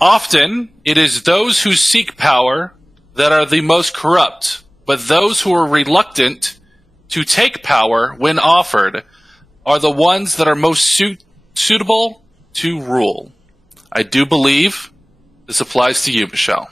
Often, it is those who seek power that are the most corrupt, but those who are reluctant to take power when offered." are the ones that are most suit- suitable to rule. I do believe this applies to you, Michelle.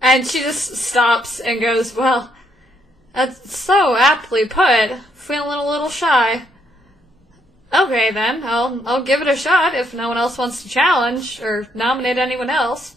And she just stops and goes, Well, that's so aptly put. Feeling a little shy. Okay then, I'll I'll give it a shot if no one else wants to challenge or nominate anyone else.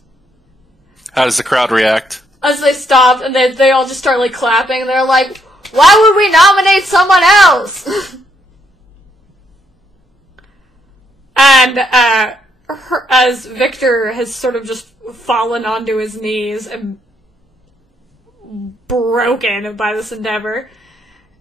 How does the crowd react? As they stop and they they all just start like clapping and they're like, Why would we nominate someone else? and uh her, as Victor has sort of just fallen onto his knees and broken by this endeavor.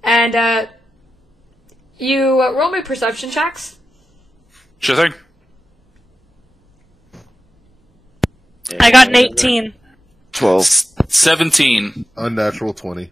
And uh, you uh, roll me perception checks. Sure thing. I got an 18. Twelve. 17. Unnatural 20.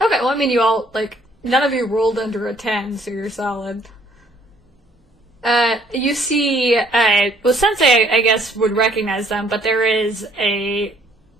Okay, well, I mean, you all, like, none of you rolled under a 10, so you're solid. Uh, you see, uh, well, Sensei, I guess, would recognize them, but there is a,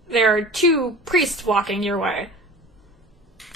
there are two priests walking your way,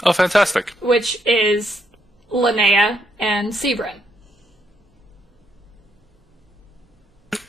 Oh, fantastic. which is Linnea and Sebrin.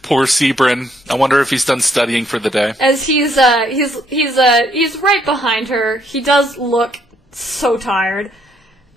Poor Sebrin. I wonder if he's done studying for the day. As he's, uh, he's, he's, uh, he's right behind her. He does look so tired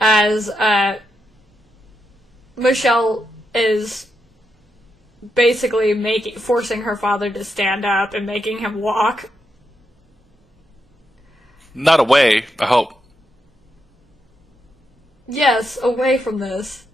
as, uh, Michelle is basically making, forcing her father to stand up and making him walk. Not away, I hope. Yes, away from this.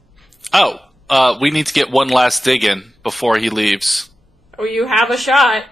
Oh, uh, we need to get one last dig in before he leaves. Oh, you have a shot.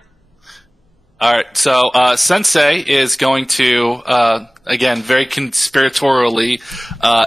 All right, so uh, Sensei is going to, uh, again, very conspiratorially, uh,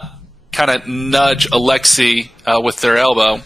kind of nudge Alexei uh, with their elbow.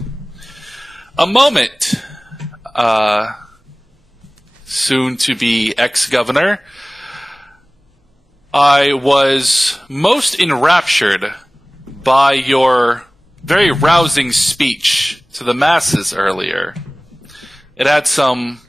A moment, uh, soon to be ex governor. I was most enraptured by your very rousing speech to the masses earlier. It had some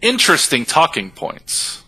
interesting talking points.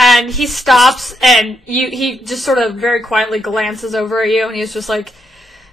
And he stops and you, he just sort of very quietly glances over at you and he's just like,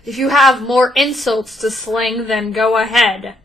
if you have more insults to sling, then go ahead.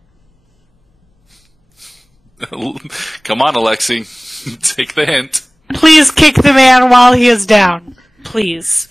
Come on, Alexei. Take the hint. Please kick the man while he is down. Please.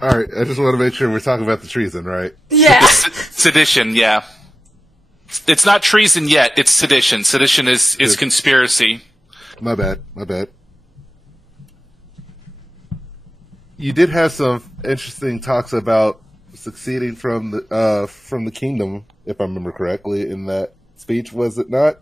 All right, I just want to make sure we're talking about the treason, right? Yeah. Sedition, yeah. It's not treason yet, it's sedition. Sedition is, is conspiracy. My bad. My bad. You did have some interesting talks about succeeding from the uh, from the kingdom, if I remember correctly, in that speech. Was it not,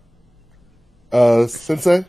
uh, Sensei?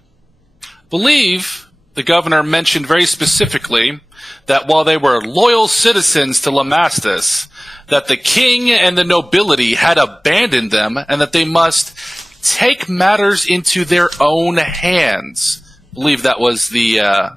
Believe the governor mentioned very specifically that while they were loyal citizens to Lamastus, that the king and the nobility had abandoned them and that they must take matters into their own hands. believe that was the uh,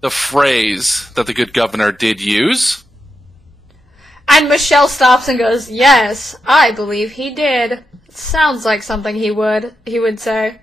the phrase that the good governor did use. And Michelle stops and goes, "Yes, I believe he did. Sounds like something he would he would say."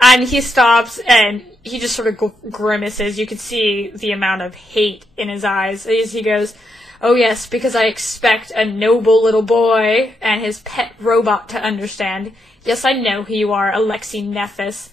And he stops and he just sort of gr- grimaces. You can see the amount of hate in his eyes as he goes, "Oh yes, because I expect a noble little boy and his pet robot to understand. Yes, I know who you are, Alexei Nephis.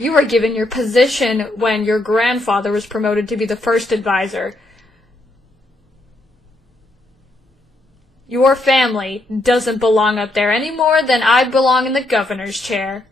You were given your position when your grandfather was promoted to be the first advisor." Your family doesn't belong up there any more than I belong in the governor's chair.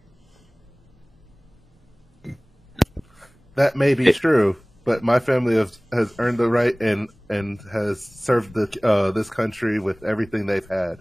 That may be true, but my family has, has earned the right and and has served the uh, this country with everything they've had.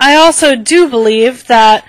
I also do believe that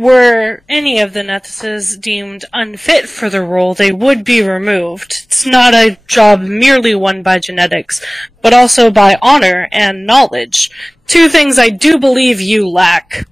were any of the Nethuses deemed unfit for the role, they would be removed. It's not a job merely won by genetics, but also by honor and knowledge. Two things I do believe you lack.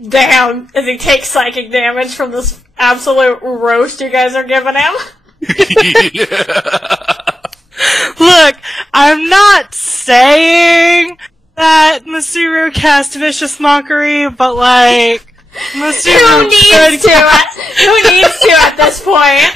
Damn, as he takes psychic damage from this absolute roast you guys are giving him. Look, I'm not saying that Masuru cast vicious mockery, but like, Masuru Who needs could to? At, who needs to at this point?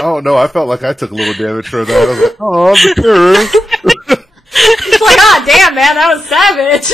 Oh no, I felt like I took a little damage for that. I was like, oh, the terror. It's like, ah, damn, man, that was savage.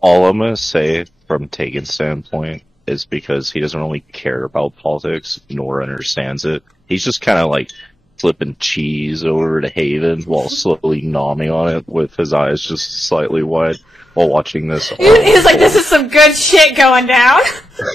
All I'm gonna say from Tegan's standpoint is because he doesn't really care about politics nor understands it. He's just kind of like flipping cheese over to Haven while slowly nomming on it with his eyes just slightly wide while watching this. He- He's like, this is some good shit going down.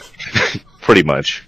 pretty much.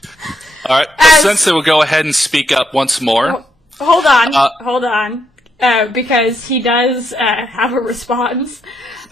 All right, As- Sensei will go ahead and speak up once more. Hold on, Uh, hold on. uh, because he does uh, have a response.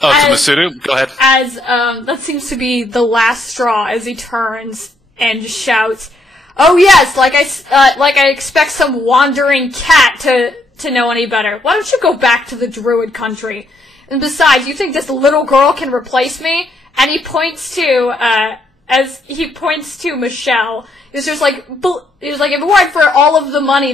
Oh, to As- Masuru? Go ahead. as um, that seems to be the last straw as he turns and shouts, "Oh yes, like I uh, like I expect some wandering cat to to know any better. Why don't you go back to the druid country? And besides, you think this little girl can replace me?" And he points to uh, as he points to Michelle. It's just like it was like if it weren't for all of the money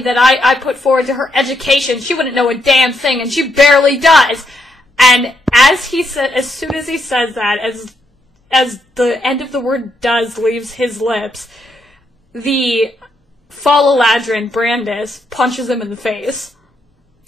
that I I put forward to her education, she wouldn't know a damn thing, and she barely does. And as he said, as soon as he says that, as as the end of the word "does" leaves his lips, the Falaladrin Brandis punches him in the face.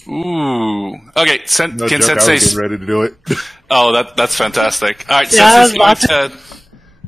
Ooh. Okay, sen- No can joke, I Sensei. was getting ready to do it. Oh, that that's fantastic. All right, Yeah, Sensei's going to.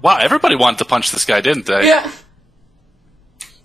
Wow, everybody wanted to punch this guy, didn't they? Yeah.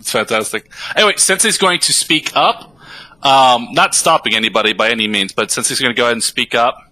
It's fantastic. Anyway, Sensei's going to speak up. Um, not stopping anybody by any means, but Sensei's going to go ahead and speak up.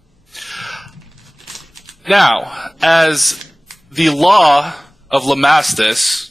Now, as the law of Lamastus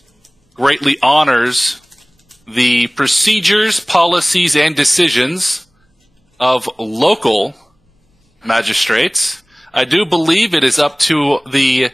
greatly honors the procedures, policies, and decisions of local magistrates, I do believe it is up to the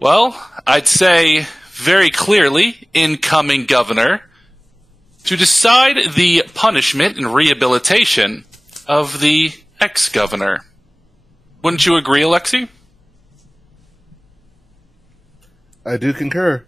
well, I'd say very clearly, incoming governor, to decide the punishment and rehabilitation of the ex governor. Wouldn't you agree, Alexi? I do concur.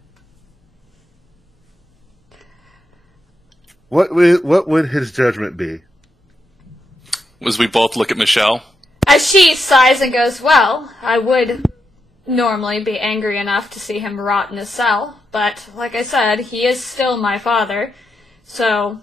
What would, what would his judgment be? As we both look at Michelle. As she sighs and goes, "Well, I would normally be angry enough to see him rot in a cell, but like I said, he is still my father, so."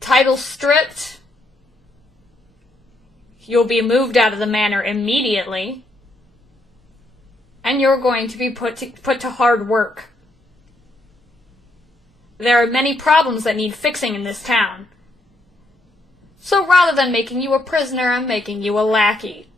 Title stripped. You'll be moved out of the manor immediately. And you're going to be put to, put to hard work. There are many problems that need fixing in this town. So rather than making you a prisoner, I'm making you a lackey.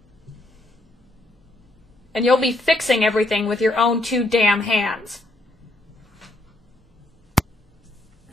And you'll be fixing everything with your own two damn hands.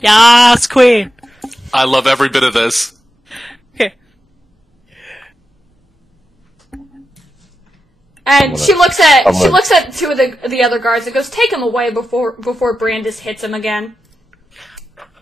Yes, queen. I love every bit of this. Okay. And gonna- she looks at I'm she looks at two of the the other guards and goes, "Take him away before before Brandis hits him again."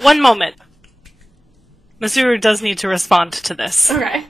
One moment. Masuru does need to respond to this. Okay.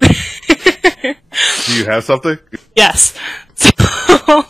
Do you have something? Yes. So,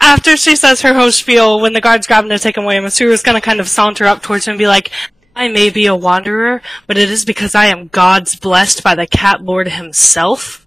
after she says her whole spiel, when the guards grab him to take him away, Masuru's gonna kind of saunter up towards him and be like, I may be a wanderer, but it is because I am God's blessed by the Cat Lord himself,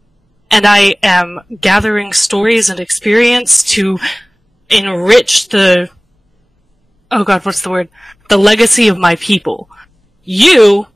and I am gathering stories and experience to enrich the, oh god, what's the word? The legacy of my people. You,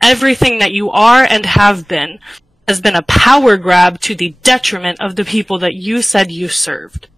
everything that you are and have been, has been a power grab to the detriment of the people that you said you served.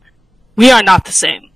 We are not the same.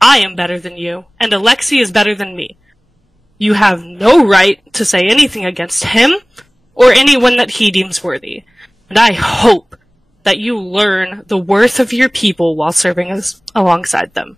I am better than you, and Alexei is better than me. You have no right to say anything against him or anyone that he deems worthy. And I hope that you learn the worth of your people while serving as alongside them.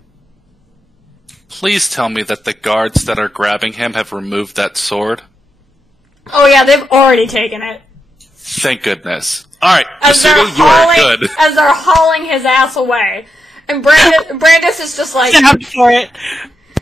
Please tell me that the guards that are grabbing him have removed that sword. Oh yeah, they've already taken it. Thank goodness. All right, As they're Masuru, you are hauling good. as they're hauling his ass away. And Brandis, Brandis is just like, Stabbed for it.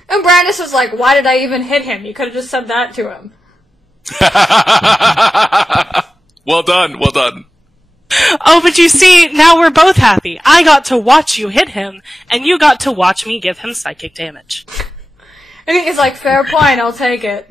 and Brandis is like, why did I even hit him? You could have just said that to him. well done, well done. Oh, but you see, now we're both happy. I got to watch you hit him, and you got to watch me give him psychic damage. And he's like, fair point, I'll take it.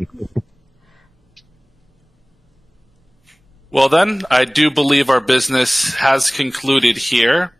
Well, then, I do believe our business has concluded here.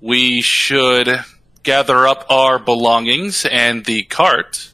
We should gather up our belongings and the cart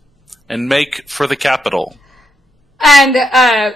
and make for the capital. And uh,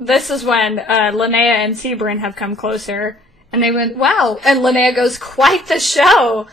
this is when uh, Linnea and Sebring have come closer, and they went, "Wow!" And Linnea goes, "Quite the show."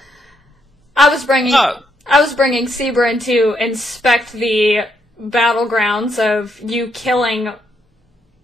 I was bringing, Ah. I was bringing Sebring to inspect the battlegrounds of you killing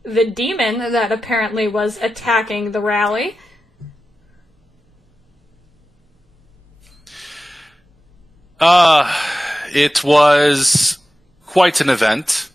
the demon that apparently was attacking the rally. Uh, it was quite an event.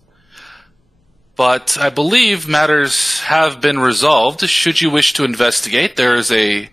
But I believe matters have been resolved. Should you wish to investigate, there is a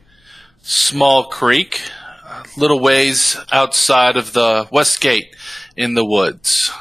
small creek, a little ways outside of the west gate in the woods.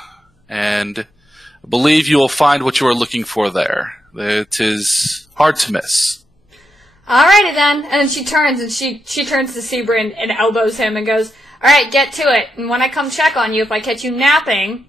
And I believe you will find what you are looking for there. It is hard to miss. Alrighty then. And then she turns and she she turns to Sebring and elbows him and goes, Alright, get to it. And when I come check on you, if I catch you napping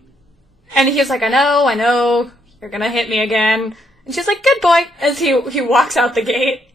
and he was like, I know, I know, you're gonna hit me again. And she's like, Good boy as he he walks out the gate.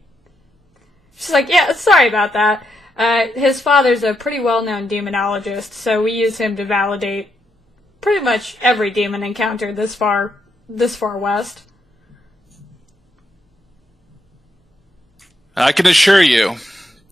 She's like, Yeah, sorry about that. Uh, his father's a pretty well known demonologist, so we use him to validate pretty much every demon encounter this far this far west. I can assure you,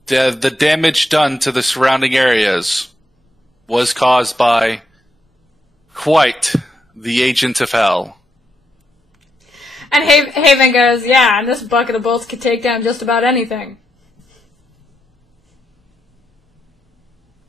the, the damage done to the surrounding areas was caused by quite the agent of hell. And Ha- Haven goes, Yeah, and this bucket of bolts could take down just about anything.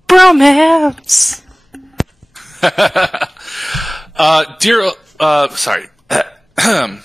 Bromance. Uh, dear, uh, sorry. it's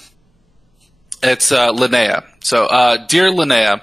uh, Linnea. So, uh, dear Linnea,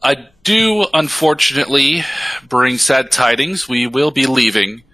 I do unfortunately bring sad tidings. We will be leaving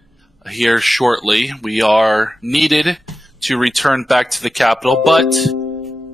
here shortly. We are needed to return back to the capital, but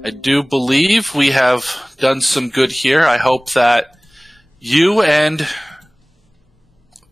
I do believe we have done some good here. I hope that you and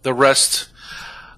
the rest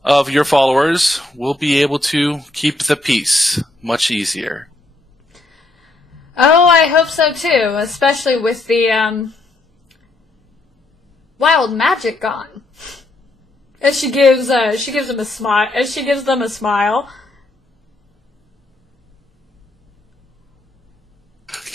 of your followers will be able to keep the peace much easier. Oh, I hope so too, especially with the um wild magic gone. As she gives uh she gives him a smile as she gives them a smile.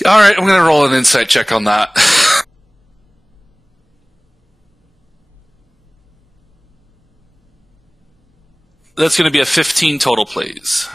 All right, I'm going to roll an insight check on that. That's going to be a 15 total, please.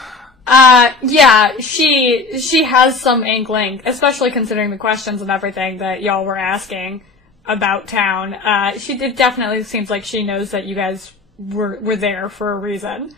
Uh yeah, she she has some inkling, especially considering the questions and everything that y'all were asking about town. Uh she it definitely seems like she knows that you guys were were there for a reason.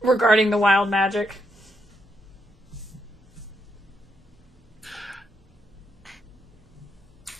Regarding the wild magic.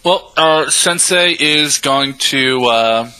Well, uh, Sensei is going to uh,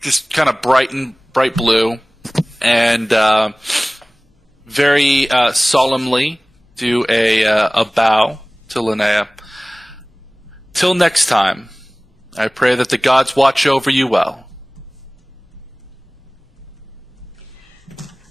just kind of brighten, bright blue, and uh, very uh, solemnly do a uh, a bow to Linnea. Till next time, I pray that the gods watch over you well.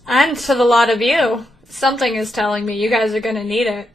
And to the lot of you, something is telling me you guys are gonna need it.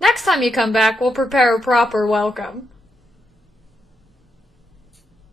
Next time you come back, we'll prepare a proper welcome.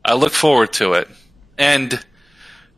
I look forward to it, and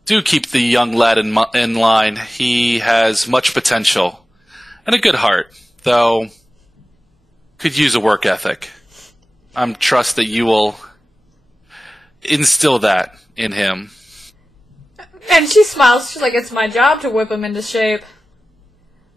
do keep the young lad in, in line. He has much potential and a good heart, though could use a work ethic. I'm trust that you will instill that in him. And she smiles, she's like, it's my job to whip him into shape.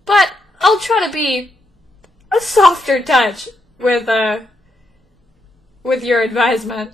But I'll try to be a softer touch with, uh, with your advisement.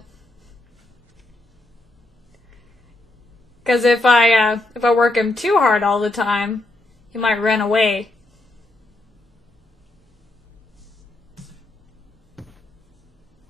Cause if I, uh, if I work him too hard all the time, he might run away.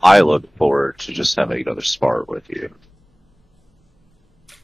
I look forward to just having another spar with you.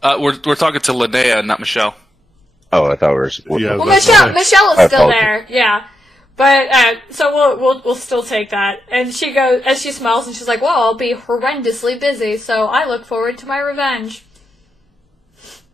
Uh, we're we're talking to Linnea, not Michelle. Oh, I thought we were. Yeah, Well, Michelle. Michelle is I still apologize. there, yeah. But uh, so we'll we'll we'll still take that. And she goes as she smiles and she's like, "Well, I'll be horrendously busy, so I look forward to my revenge."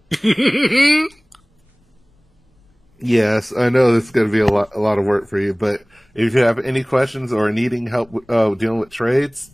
Yes, I know this is going to be a lot, a lot of work for you, but if you have any questions or needing help uh, dealing with trades,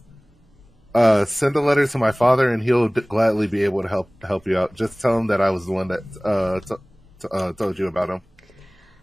uh, send a letter to my father, and he'll d- gladly be able to help help you out. Just tell him that I was the one that uh, t- t- uh, told you about him.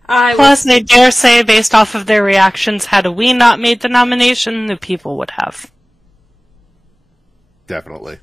I will, Plus, I dare say, based off of their reactions, had we not made the nomination, the people would have. Definitely.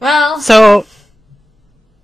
well, So,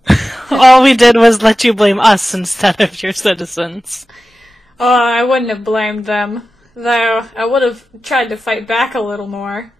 all we did was let you blame us instead of your citizens. oh, I wouldn't have blamed them, though. I would have tried to fight back a little more.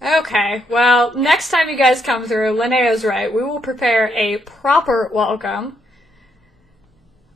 Okay, well, next time you guys come through, Linnea's right. We will prepare a proper welcome.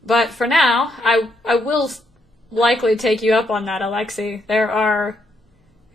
But for now, I I will likely take you up on that, Alexi. There are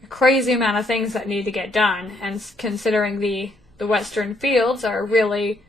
a crazy amount of things that need to get done, and considering the the western fields are really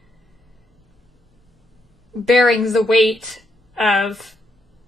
bearing the weight of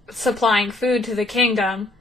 supplying food to the kingdom,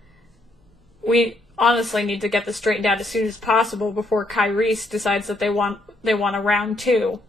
we honestly need to get this straightened out as soon as possible before Kyrese decides that they want they want a round two.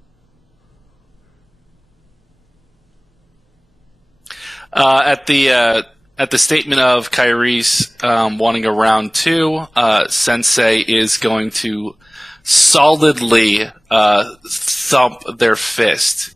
Uh, at the uh, at the statement of Kyrie's um, wanting a round two, uh, Sensei is going to solidly uh, thump their fist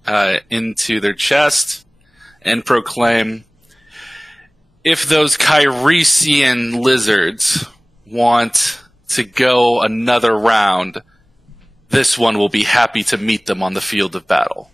into their chest and proclaim, "If those Kyresian lizards want to go another round, this one will be happy to meet them on the field of battle."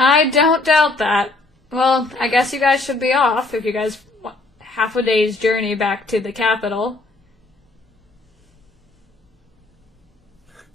I don't doubt that. Well, I guess you guys should be off if you guys want half a day's journey back to the capital.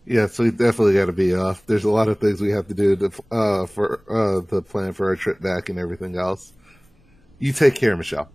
Yeah, so we definitely got to be off. There's a lot of things we have to do to, uh, for uh, the plan for our trip back and everything else. You take care, Michelle.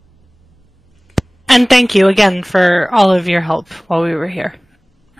And thank you again for all of your help while we were here.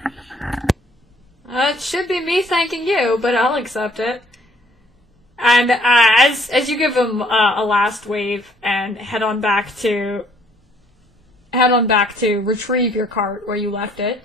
Uh, it should be me thanking you, but I'll accept it. And uh, as as you give him uh, a last wave and head on back to head on back to retrieve your cart where you left it.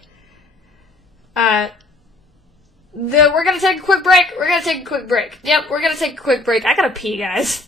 Uh, the we're gonna take a quick break. We're gonna take a quick break. Yep, we're gonna take a quick break. I gotta pee, guys.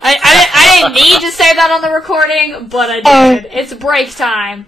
I I, didn't- I didn't need to say that on the recording, but I did. it's break time.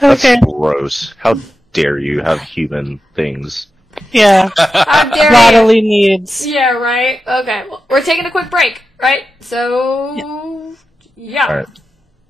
That's Okay. gross. How dare you have human things? Yeah. How dare you? Bodily needs. Yeah, right. Okay, well, we're taking a quick break, right? So, yeah. All right.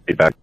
Be back.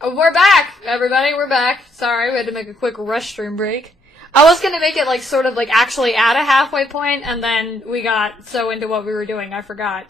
Uh, We're back, everybody. We're back. Sorry, we had to make a quick restroom break. I was gonna make it like sort of like actually at a halfway point, and then we got so into what we were doing, I forgot.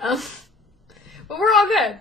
Um, but we're all good.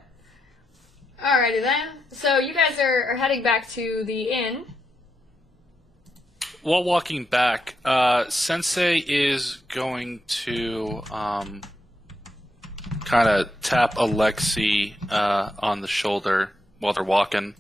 Alrighty then. So you guys are, are heading back to the inn. While walking back, uh, Sensei is going to um, kind of tap Alexi uh, on the shoulder while they're walking.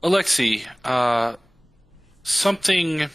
Alexi, uh, something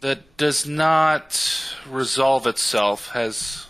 that does not resolve itself has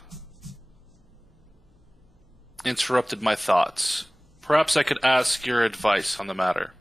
interrupted my thoughts. Perhaps I could ask your advice on the matter.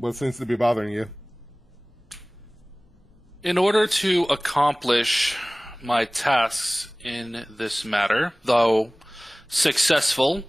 What seems to be bothering you? In order to accomplish my tasks in this matter, though successful,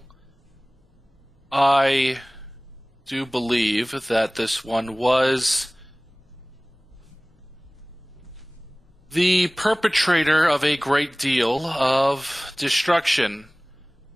I do believe that this one was the perpetrator of a great deal of destruction,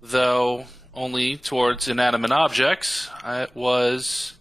though only towards inanimate objects. It was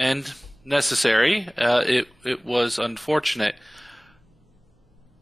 and necessary. Uh, it it was unfortunate.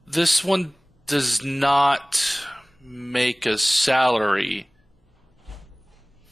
This one does not make a salary,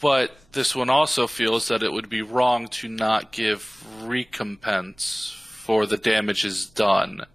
but this one also feels that it would be wrong to not give recompense for the damages done.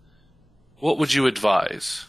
What would you advise?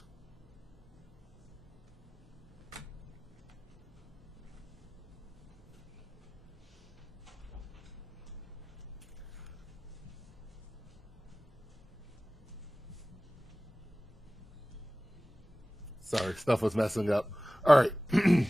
Sorry, stuff was messing up. All right.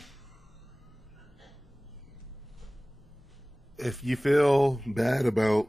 if you feel bad about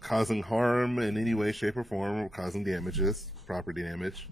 causing harm in any way, shape, or form, or causing damages, property damage,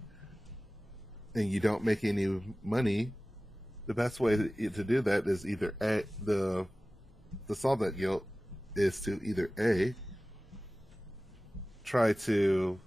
and you don't make any money, the best way to, do that is either a the to solve that guilt is to either a try to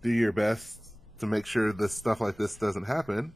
do your best to make sure that stuff like this doesn't happen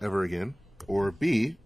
ever again, or B,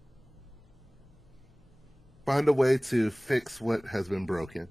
find a way to fix what has been broken.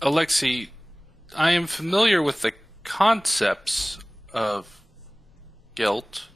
Alexi, I am familiar with the concepts of guilt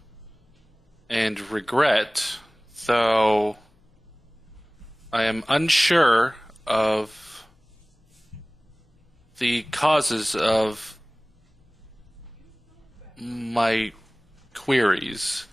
and regret, though I am unsure of the causes of my queries.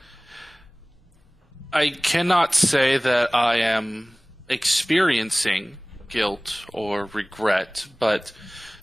I cannot say that I am experiencing guilt or regret, but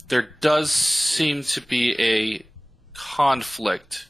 there does seem to be a conflict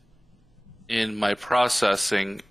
in my processing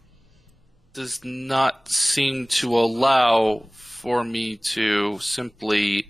does not seem to allow for me to simply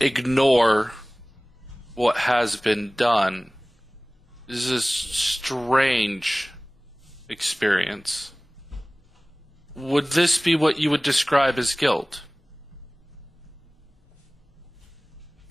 ignore what has been done. This is a strange experience. Would this be what you would describe as guilt?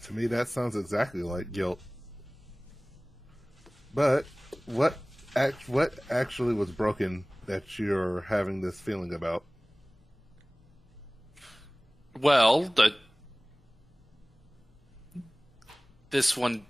To me, that sounds exactly like guilt. But what act, what actually was broken that you're having this feeling about? Well, the this one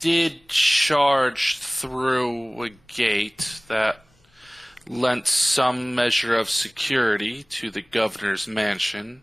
did charge through a gate that lent some measure of security to the governor's mansion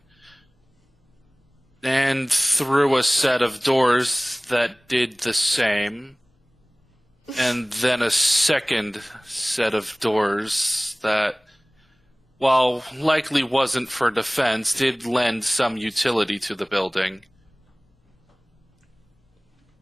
and through a set of doors that did the same and then a second set of doors that while likely wasn't for defense did lend some utility to the building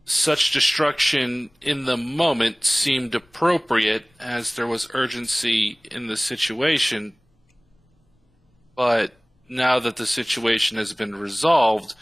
such destruction in the moment seemed appropriate as there was urgency in the situation. But now that the situation has been resolved,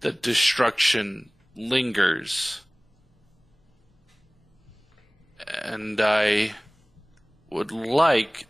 the destruction lingers. And I would like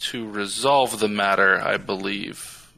to resolve the matter, I believe.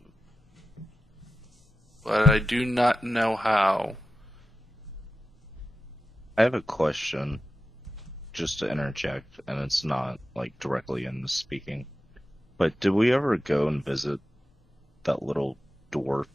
But I do not know how. I have a question, just to interject, and it's not like directly in the speaking. But did we ever go and visit that little dwarf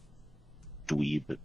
dweeb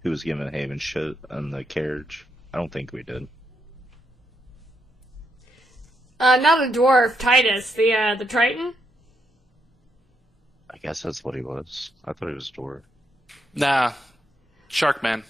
who was giving Haven shit in the carriage? I don't think we did. Uh, not a dwarf, Titus, the uh, the Triton. I guess that's what he was. I thought he was a dwarf. Nah, Sharkman.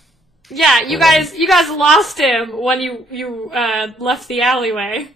Yeah, you guys, you guys lost him when you you uh, left the alleyway.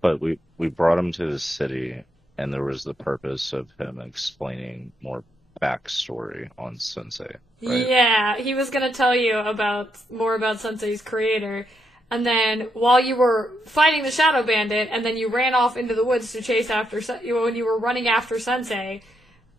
But we we brought him to the city, and there was the purpose of him explaining more backstory on Sensei. Right? Yeah, he was gonna tell you about more about Sensei's creator, and then while you were fighting the Shadow Bandit, and then you ran off into the woods to chase after when you were running after Sensei,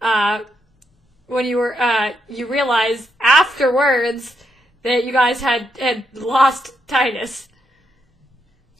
uh, when you were uh, you realized afterwards that you guys had had lost Titus.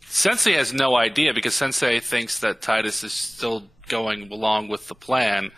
Sensei has no idea because Sensei thinks that Titus is still going along with the plan.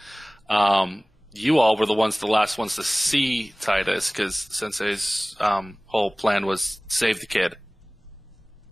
Um, you all were the ones, the last ones to see Titus because Sensei's um, whole plan was save the kid.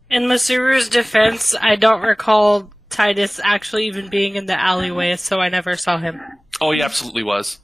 In Masuru's defense, I don't recall Titus actually even being in the alleyway, so I never saw him. Oh, he absolutely was.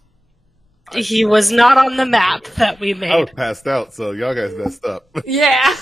He was not on the map that we made. I was passed out, so y'all guys messed up. Yeah,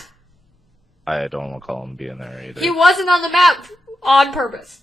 I don't recall him being there either. he wasn't on the map on purpose.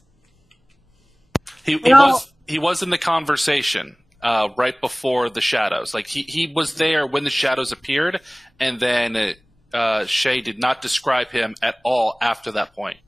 He, he Well- was he was in the conversation uh, right before the shadows. Like he, he was there when the shadows appeared, and then uh, Shay did not describe him at all after that point.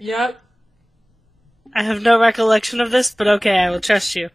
Yep. I have no recollection of this, but okay, I will trust you.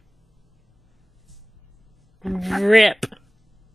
Rip.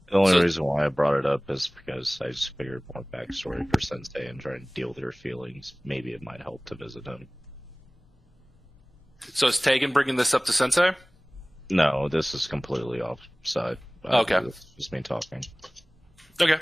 The only So- reason why I brought it up is because I just figured more backstory for Sensei and trying to deal with their feelings. Maybe it might help to visit him. So is Tegan bringing this up to Sensei? No, this is completely offside. Okay. This is just me talking. Okay.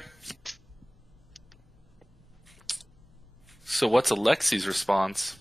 So what's Alexi's response?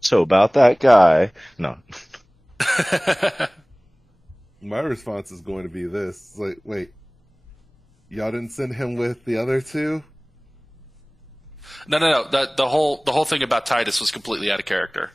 So about that guy, no. My response is going to be this: like, wait, y'all didn't send him with the other two? No, no, no. The, the whole the whole thing about Titus was completely out of character.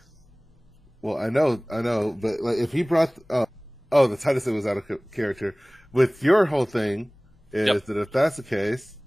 Well, I know, I know, but like, if he brought, uh, oh, the Titus it was out of character. With your whole thing is Yep. that if that's the case,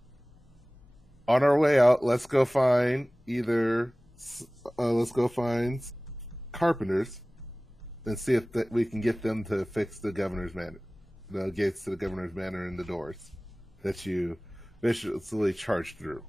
on our way out, let's go find either uh, let's go find carpenters and see if we can get them to fix the governor's manor, the gates to the governor's manor and the doors that you viciously charged through.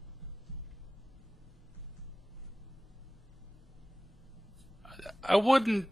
I wouldn't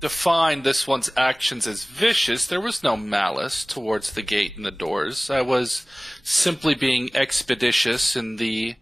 define this one's actions as vicious. There was no malice towards the gate and the doors. I was simply being expeditious in the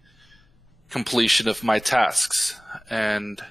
completion of my tasks. And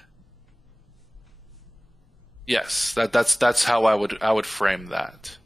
yes, that, that's that's how I would I would frame that.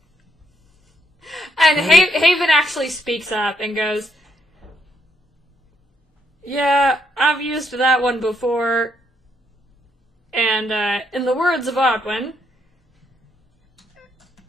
And ha- Haven actually speaks up and goes, Yeah, I've used that one before. And uh, in the words of Odwin,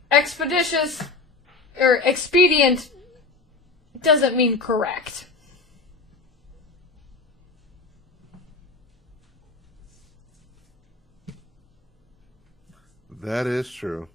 expeditious or expedient doesn't mean correct. That is true.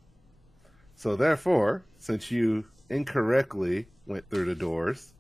So therefore, since you incorrectly went through the doors,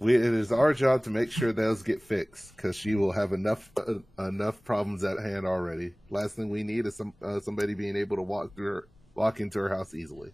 we, it is our job to make sure those get fixed because she will have enough uh, enough problems at hand already. Last thing we need is some uh, somebody being able to walk through her, walk into her house easily.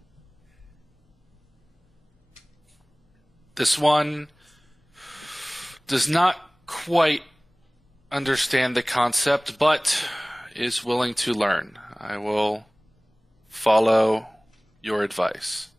This one does not quite understand the concept, but is willing to learn. I will follow your advice.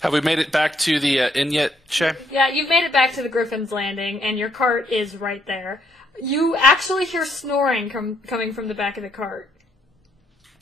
Have we made it back to the uh, inn yet, Shay? Yeah, you've made it back to the Griffin's Landing, and your cart is right there. You actually hear snoring com- coming from the back of the cart.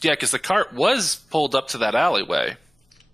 Yeah, because the cart was pulled up to that alleyway.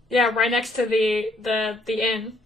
Yeah, right next to the the the inn.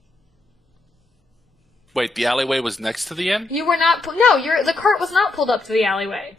Wait, the alleyway was next to the inn? You were not. Pu- no, your the cart was not pulled up to the alleyway.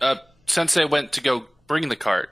Uh, Sensei went to go bring the cart.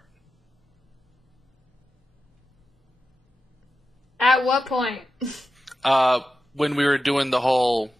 At what point? Uh, when we were doing the whole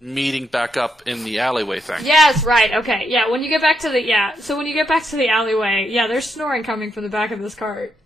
meeting back up in the alleyway thing. yes, right. Okay, yeah. When you get back to the yeah, so when you get back to the alleyway, yeah, there's snoring coming from the back of this cart.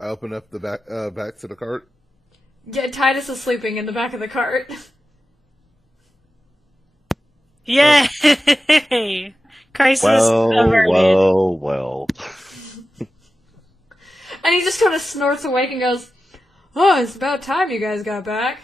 I open up the back uh, back to the cart. Yeah, Titus is sleeping in the back of the cart. Yay! Crisis Well, averted. well, well. And he just kind of snorts awake and goes, "Oh, it's about time you guys got back."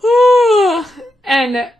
and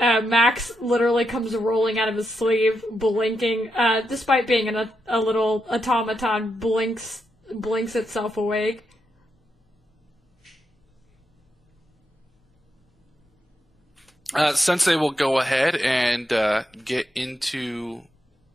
uh, Max literally comes rolling out of his sleeve, blinking. Uh, despite being in a, a little automaton, blinks blinks itself awake. Uh, Sensei will go ahead and uh, get into.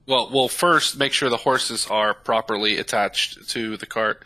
Well, we'll first make sure the horses are properly attached to the cart,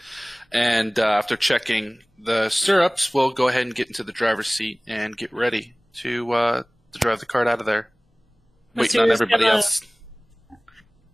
and uh, after checking the stirrups, we'll go ahead and get into the driver's seat and get ready to uh, to drive the cart out of there. Waiting on everybody gonna- else.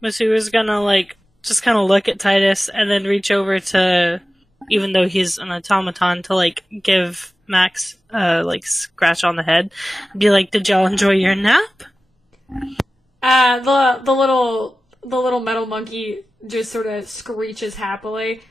Masuru's gonna like just kind of look at Titus and then reach over to, even though he's an automaton, to like give Max uh like scratch on the head, be like, "Did y'all enjoy your nap?" Uh, the the little the little metal monkey just sort of screeches happily.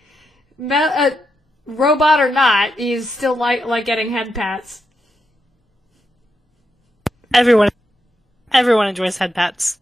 Me- uh, robot or not, he's still like like getting head pats. Everyone, everyone enjoys head pats.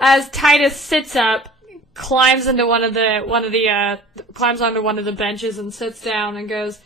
As Titus sits up, climbs into one of the one of the uh climbs onto one of the benches and sits down and goes,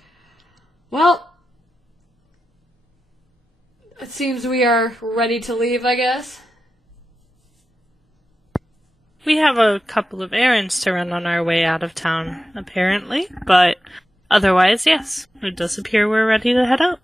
"Well, it seems we are ready to leave, I guess." We have a couple of errands to run on our way out of town, apparently, but otherwise, yes, it does appear we're ready to head out.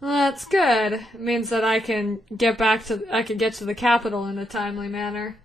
Well, that's good. It means that I can get back to I can get to the capital in a timely manner.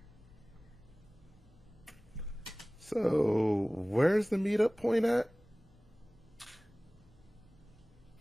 So where's the meetup point at?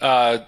Uh,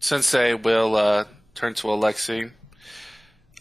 Sensei will uh, turn to Alexi.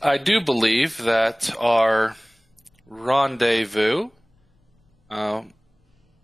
I do believe that our rendezvous uh,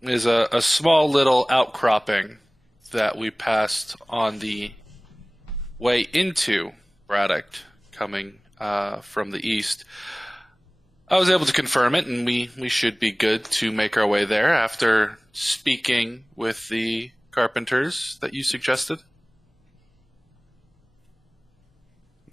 is a, a small little outcropping that we passed on the way into Braddock, coming uh, from the east. I was able to confirm it, and we, we should be good to make our way there after speaking with the carpenters that you suggested.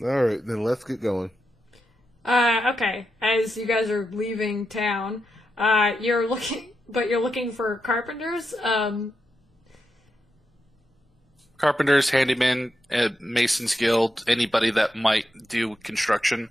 All right, then let's get going. Uh, okay. As you guys are leaving town, uh, you're looking, but you're looking for carpenters. Um, Carpenters, handyman, uh, Masons Guild, anybody that might do construction.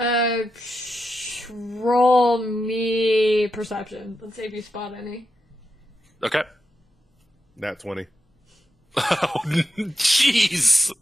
Uh, sh- roll me perception. Let's see if you spot any. Okay. Nat 20. Oh, jeez.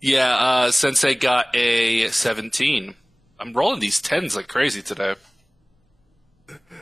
Yeah, uh, Sensei got a 17. I'm rolling these 10s like crazy today.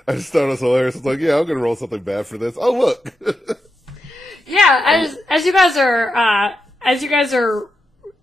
I just thought it was hilarious. It's like, yeah, I'm gonna roll something bad for this. Oh, look. Yeah, as as you guys are uh, as you guys are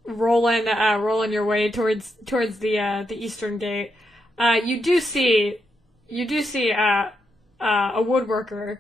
rolling uh, rolling your way towards towards the uh, the eastern gate, uh, you do see you do see uh, uh, a woodworker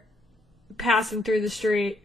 passing through the street.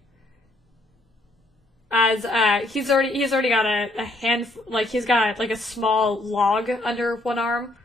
As uh, he's already he's already got a, a hand like he's got like a small log under one arm,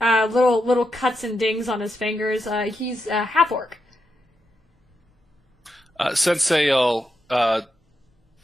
little little cuts and dings on his fingers. He's half orc. Uh, Sensei will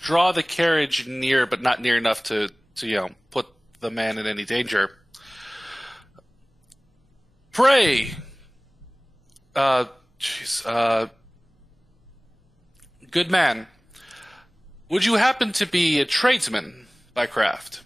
draw the carriage near, but not near enough to, to you know put the man in any danger. Pray, uh, jeez, uh, good man. Would you happen to be a tradesman by craft?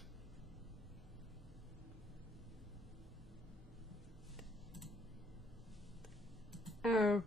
Oh.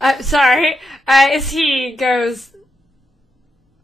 Uh, sorry. Uh, as he goes,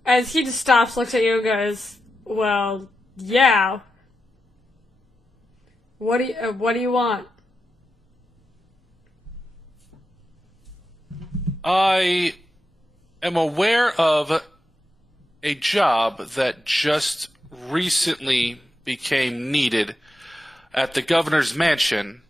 as he just stops, looks at you, and goes, "Well, yeah. What do you, uh, What do you want?" I am aware of a job that just recently became needed at the governor's mansion,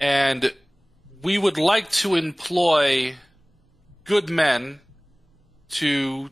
and we would like to employ good men to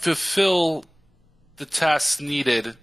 fulfill the tasks needed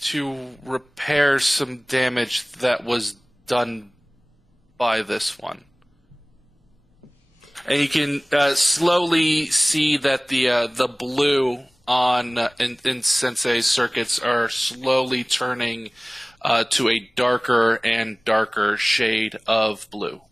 to repair some damage that was done by this one. And you can uh, slowly see that the uh, the blue on uh, in, in Sensei's circuits are slowly turning uh, to a darker and darker shade of blue.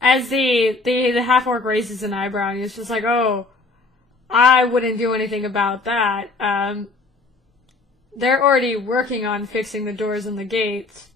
As the the, the half orc raises an eyebrow, he's just like, "Oh, I wouldn't do anything about that. Um, they're already working on fixing the doors and the gates."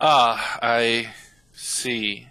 Ah, I see.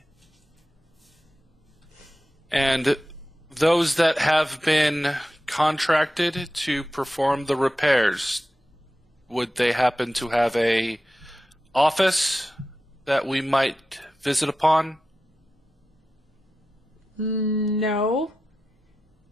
And those that have been contracted to perform the repairs, would they happen to have a office that we might visit upon? No.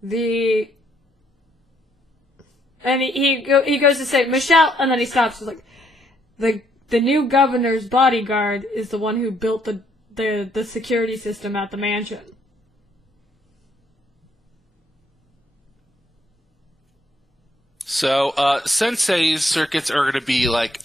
The and he he, go, he goes to say Michelle, and then he stops. He's like, the the new governor's bodyguard is the one who built the the the security system at the mansion. So, uh, Sensei's circuits are going to be like,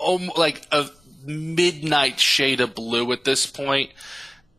um, like a midnight shade of blue at this point,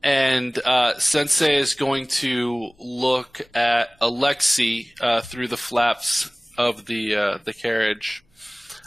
and uh, Sensei is going to look at Alexi uh, through the flaps of the uh, the carriage.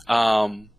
Um,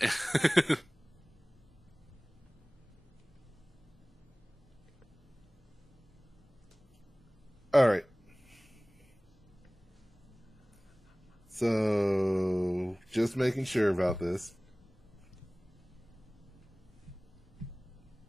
All right. So, just making sure about this.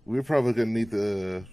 We're probably going to need to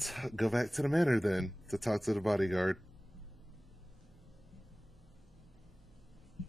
t- go back to the manor then to talk to the bodyguard.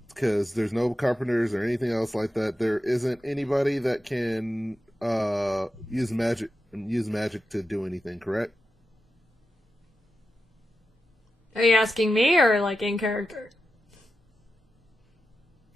Because there's no carpenters or anything else like that. There isn't anybody that can uh, use magic use magic to do anything. Correct? Are you asking me or like in character?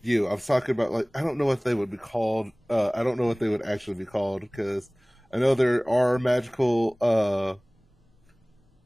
you. I was talking about like I don't know what they would be called. Uh, I don't know what they would actually be called because I know there are magical uh,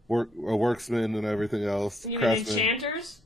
work uh, worksmen and everything else. You mean enchanters?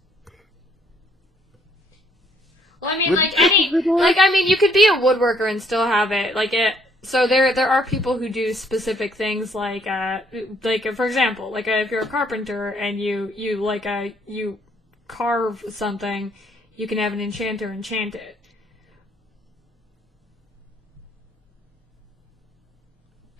Well, I mean, like any, like I mean, you could be a woodworker and still have it. Like it. So there, there are people who do specific things, like, uh, like for example, like uh, if you're a carpenter and you, you like, uh, you carve something, you can have an enchanter enchant it.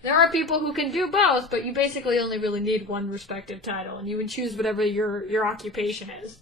There are people who can do both, but you basically only really need one respective title, and you would choose whatever your your occupation is.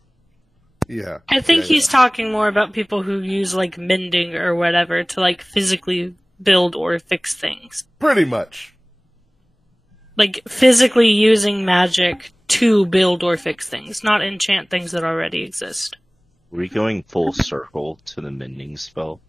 Yeah, I think Yeah, he's talking more about people who use like mending or whatever to like physically build or fix things. pretty much. Like physically using magic to build or fix things, not enchant things that already exist. Were we going full circle to the mending spell?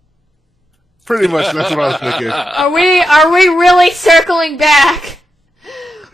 Pretty much. That's what I was thinking. Are we are we really circling back?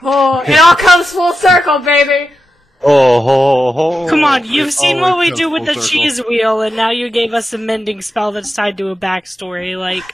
Oh, it all comes full circle, baby. Oh, ho, ho. Come on, you've it seen what we do with the circle. cheese wheel, and now you gave us a mending spell that's tied to a backstory. Like,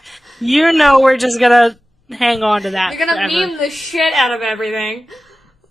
you know, we're just gonna hang on to that. You're gonna forever. meme the shit out of everything.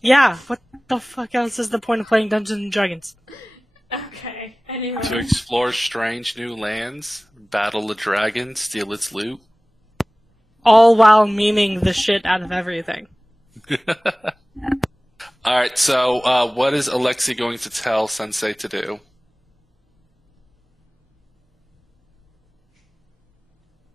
Yeah, what the fuck else is the point of playing Dungeons and Dragons? Okay. Anyway. To explore strange new lands, battle a dragon, steal its loot. All while memeing the shit out of everything. All right, so uh, what is Alexi going to tell Sensei to do?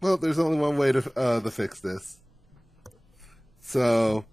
Well, there's only one way to uh, to fix this. So,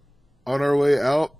on our way out,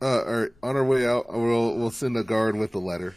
uh, or on our way out, we'll we'll send a guard with a letter.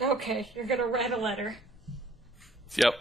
Okay, you're gonna write a letter. Yep,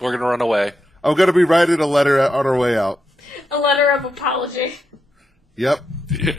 we're gonna run away. I'm gonna be writing a letter on our way out. A letter of apology. Yep. Ooh,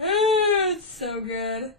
it's so good.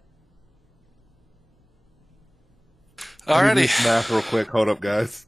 Let me do Alrighty. math real quick. Hold up, guys.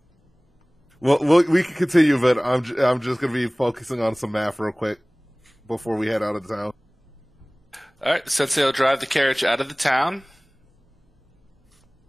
Well, we'll we can continue, but I'm j- I'm just gonna be focusing on some math real quick before we head out of town. All right, Sensei will drive the carriage out of the town.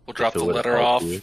We'll drop If the letter off. you,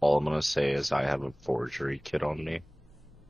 All I'm gonna say is I have a forgery kit on me.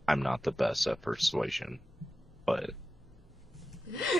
I'm not the best at persuasion, but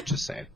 just saying.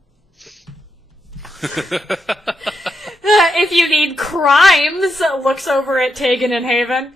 if you need crimes, looks over at Tegan and Haven.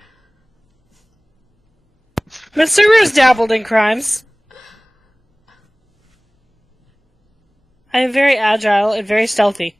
Mr. Rose dabbled in crimes. I am very agile and very stealthy.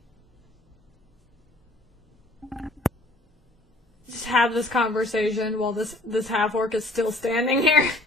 Just have this conversation while this this half orc is still standing here.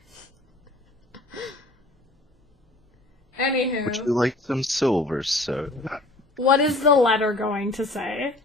Anywho, Would you like some silver, sir? what is the letter going to say?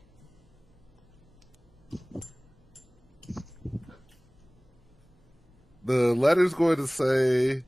The letter's going to say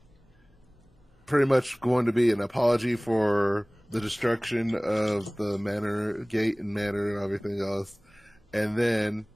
pretty much going to be an apology for the destruction of the manor gate and manor and everything else. And then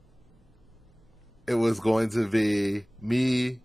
it was going to be me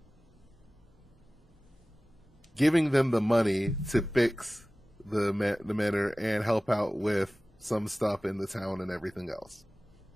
giving them the money to fix the ma- the manor and help out with some stuff in the town and everything else.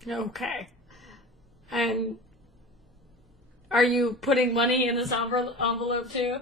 Okay. And are you putting money in this envelope too?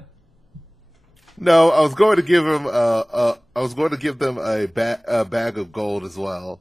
No, I was going to give him. Uh, uh, I was going to give them a, ba- a bag of gold as well,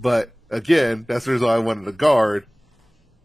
but again, that's the reason why I wanted a guard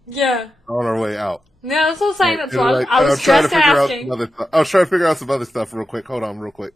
Yeah. on our way out. No, that's what I'm saying. That's why like, I was I'm trying to just figure out asking. some other. Th- I was trying to figure out some other stuff real quick. Hold on, real quick.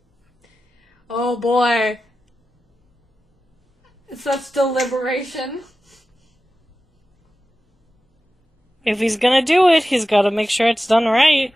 Oh boy. It's such deliberation. If he's gonna do it, he's gotta make sure it's done right.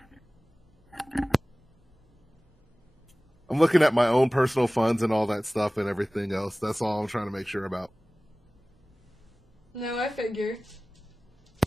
I'm looking at my own personal funds and all that stuff and everything else. That's all I'm trying to make sure about. No, I figure.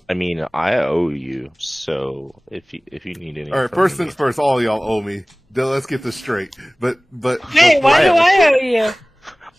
I mean, I owe you, so if you if you need any, All right, first things first. All y'all owe me. Then Let's get this straight. But but Hey, why do I owe you?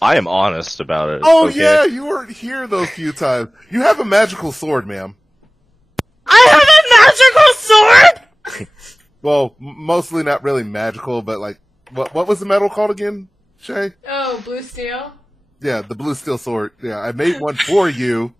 I am honest about it. Oh okay? yeah, you weren't here those few times. You have a magical sword, ma'am. I have a magical sword! Well, mostly not really magical, but like, what what was the metal called again, Shay? Oh, blue steel. Yeah, the blue steel sword. Yeah, I made one for you,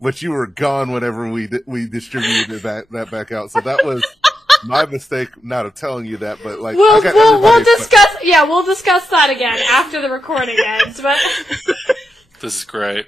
but you were gone whenever we di- we distributed that that back out. So that was my mistake, not of telling you that, but like We'll I got we'll, we'll discuss. Yeah, we'll discuss that again after the recording ends. But This is great.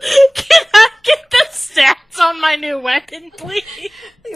Can I get the stats on my new weapon, please?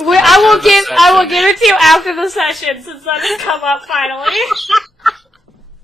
we, I will give I will give it to you after the session since that has come up finally.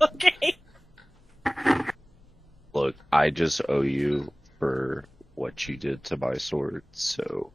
Okay. Look, I just owe you for what you did to my sword, so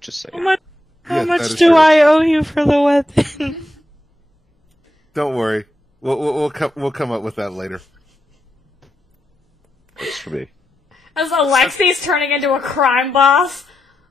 just say How much, how Yes, much do true. I owe you for the weapon? Don't worry, we'll we'll we'll come, we'll come up with that later. works for me. As Alexi's turning into a crime boss.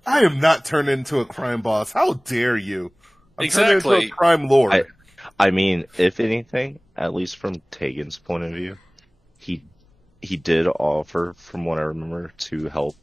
I am not turning into a crime boss. How dare you? I'm turned Exactly. into a crime lord. I- I mean, if anything, at least from Tegan's point of view, he he did offer, from what I remember, to help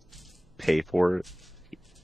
pay for it.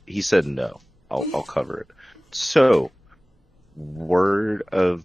He said no, I'll I'll cover it. So, word of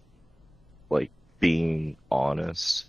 like being honest.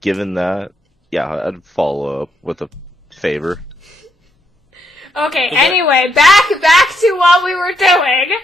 Given that, yeah, I'd follow up with a favor. Okay. Well, that- Anyway, back back to what we were doing.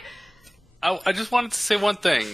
I, I just wanted to say one thing.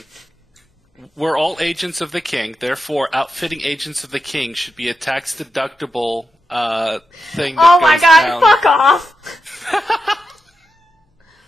We're all agents of the king, therefore, outfitting agents of the king should be a tax deductible uh, thing. That Oh my goes god! down. Fuck off.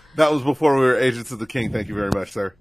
that was before we were agents of the king. Thank you very much, sir.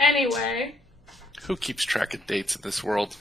Anyway, Who keeps track of dates in this world?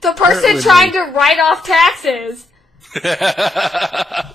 the person trying me. to write off taxes.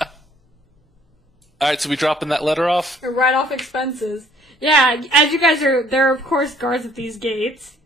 All right, so we dropping that letter off. Write off expenses. Yeah, as you guys are, there are of course guards at these gates.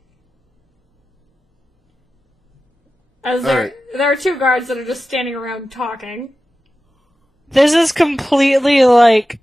As there, Alright. there are two guards that are just standing around talking. This is completely like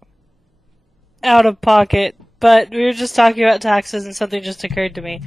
out of pocket, but we were just talking about taxes and something just occurred to me.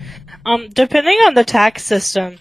Um, depending on the tax system,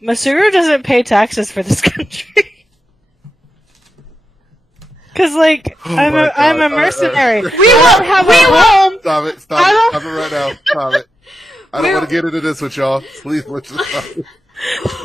Masuru doesn't pay taxes for this country. Cause like Oh I'm my a I'm a uh, uh, mercenary. Uh, we won't have we a will, home. Stop it! Stop I it! don't- Stop it right now! Stop it! I don't want to get into this with y'all. Please, let's stop it. A-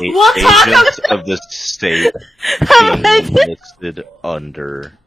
We'll talk agents of the state I'm being listed under him.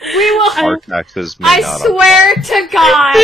We will. Our taxes may I not swear to God,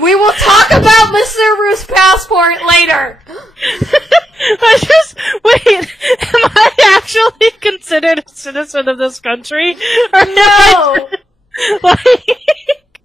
we will talk about Mister. Masuru's passport later. I just wait. Am I actually considered a citizen of this country? Or am I No. like,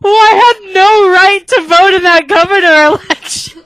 well, I had no right to vote in that governor election.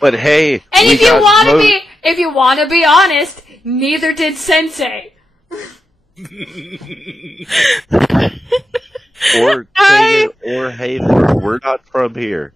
But hey, And we if you want to be, if you want to be honest, neither did Sensei. or I- or Haven, we're not from here.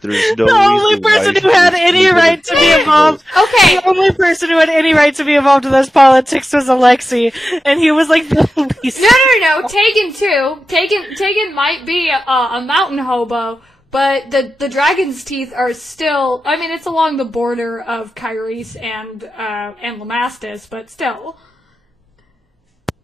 There's no The only reason person who had any right to be involved, Okay, the only person who had any right to be involved in this politics was Alexi, and he was like the least. No, no, no. Tegan too. Tegan, Tegan might be a, a mountain hobo, but the the dragon's teeth are still. I mean, it's along the border of Kyrie's and uh, and Lamastus, but still.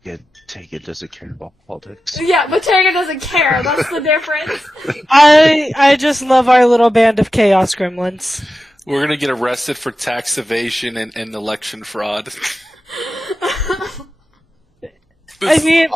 Yeah, Tegan doesn't care about politics. Yeah, but Tegan doesn't care. That's the difference. I I just love our little band of chaos gremlins. We're gonna get arrested for tax evasion and, and election fraud. I mean,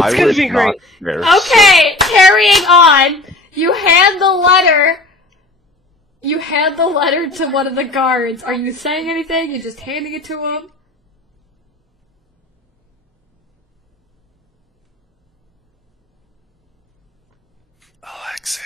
I gonna be great. there. Okay, carrying on. You hand the letter. You hand the letter to one of the guards. Are you saying anything? You just handing it to him? Alexi.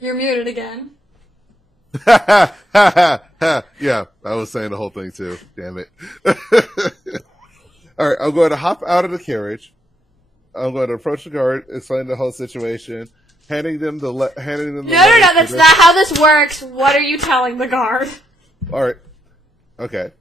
You're muted again. yeah, I was saying the whole thing too. Damn it. All right, I'm going to hop out of the carriage. I'm going to approach the guard, explain the whole situation, handing them the le- handing them. The No, no, no, that's not how this works. What are you telling the guard? All right, okay.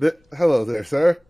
Th- hello there, sir.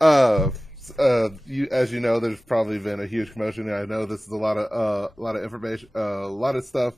Uh, uh, you as you know, there's probably been a huge commotion. I know this is a lot of uh, a lot of information, uh, a lot of stuff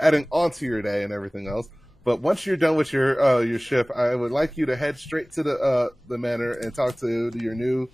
adding onto your day and everything else. But once you're done with your uh, your shift, I would like you to head straight to the uh, the manor and talk to your new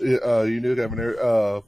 uh, your new governor, uh,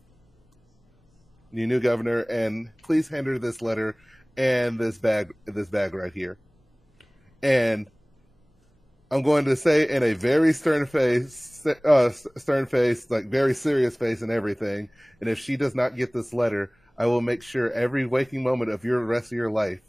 your new governor, and please hand her this letter and this bag, this bag right here. And I'm going to say in a very stern face, uh, stern face, like very serious face and everything. And if she does not get this letter, I will make sure every waking moment of your rest of your life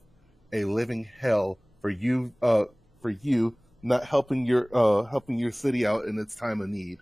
a living hell for you, uh, for you not helping your, uh, helping your city out in its time of need.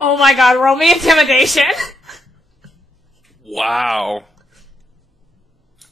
Oh my god, roll me intimidation. Wow.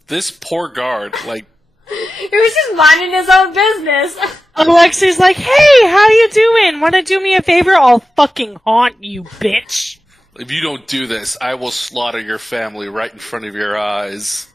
This poor guard, like, he was just minding his own business. Alexi's like, hey, how you doing? Wanna do me a favor? I'll fucking haunt you, bitch. if you don't do this, I will slaughter your family right in front of your eyes.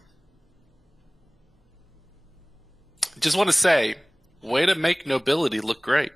Just want to say, way to make nobility look great.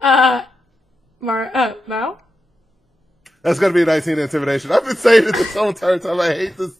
Uh, Mar, uh, Mo? That's going to be a 19 intimidation. I've been saying it this whole entire time. I hate this.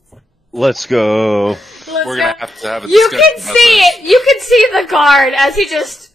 Let's go. Let's We're go. gonna have to have a You can see it. You can see the guard as he just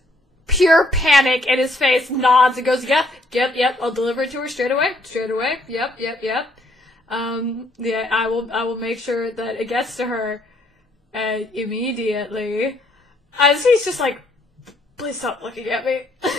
pure panic in his face nods and goes, "Yep, yep, yep. I'll deliver it to her straight away, straight away. Yep, yep, yep. Um, yeah, I will. I will make sure that it gets to her uh, immediately." As he's just like, "Please stop looking at me."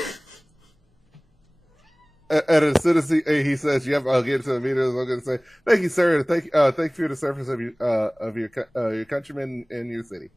And as soon as he, he says, "Yep, I'll get to the meeting," I'm going to say, "Thank you, sir. Thank, uh, thank you for the service of your, uh, of your, uh, your countrymen in your city."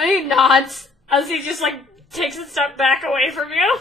and he nods as he just like takes a step back away from you.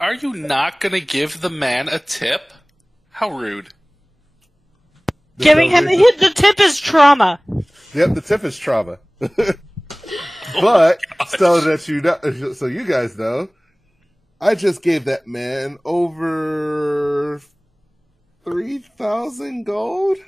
Are you not gonna give the man a tip? How rude. Giving him the, the tip is trauma. Yep, the tip is trauma. but so that you know, so you guys know, I just gave that man over three thousand gold.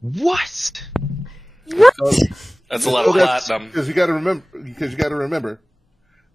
What? What? That's a lot of platinum. Because you got to remember, because you got to remember,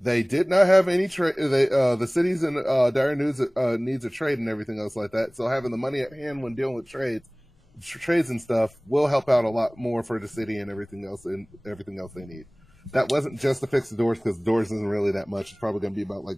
they did not have any trade. They uh, the cities in uh, dire needs uh, needs a trade and everything else like that. So having the money at hand when dealing with trades, tr- trades and stuff will help out a lot more for the city and everything else and everything else they need. That wasn't just to fix the doors because doors isn't really that much. It's probably going to be about like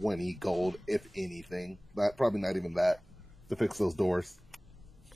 twenty gold, if anything. But probably not even that to fix those doors.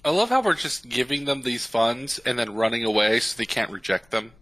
I love how we're just giving them these funds and then running away so they can't reject them.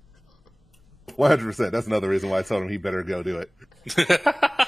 One hundred percent. That's another reason why I told him he better go do it.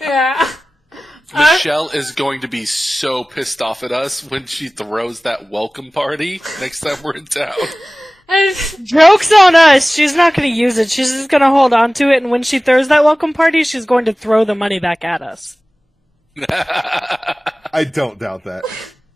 Yeah. Michelle is going to be so pissed off at us when she throws that welcome party next time we're in town. I just- Joke's on us. She's not going to use it. She's just going to hold on to it, and when she throws that welcome party, she's going to throw the money back at us. I don't doubt that.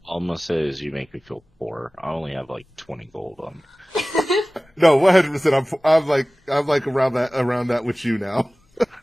All I'm gonna say is you make me feel poor. I only have like 20 gold on. No, one hundred percent. I'm I'm like I'm like around that around that with you now.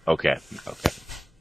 Okay, okay.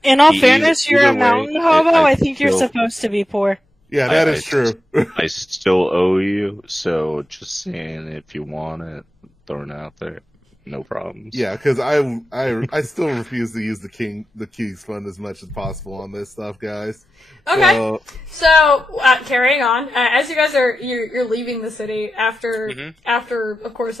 In all Either- fairness, you're a mountain I- hobo. I, I think you're feel- supposed to be poor. Yeah, that I- is I- true. I still owe you, so just saying if you want it, throwing it out there, no problems. yeah, because I I I still refuse to use the king the king's fund as much as possible on this stuff, guys. okay. So, So, uh, carrying on, uh, as you guys are you're, you're leaving the city after Mhm. after of course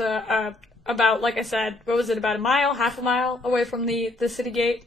uh, uh, about like I said, what was it about a mile, half a mile away from the the city gate?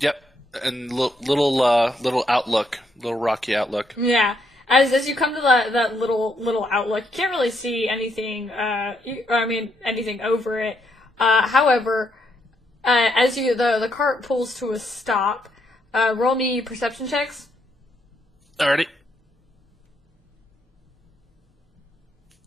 Yep, and li- little uh, little outlook, little rocky outlook. Yeah. As as you come to that that little little outlook, you can't really see anything. Uh, you, I mean anything over it. Uh, however, uh, as you the the cart pulls to a stop, uh, roll me perception checks. Alrighty.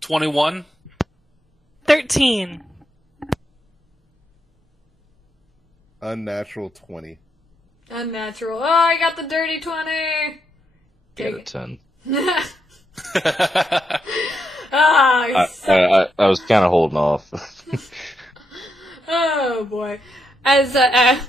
Twenty-one. 13. unnatural twenty. Unnatural. Oh, I got the dirty twenty. Get a Take 10. it. ah, you I, suck. I, I, I was kind of holding off. Oh boy. As uh, uh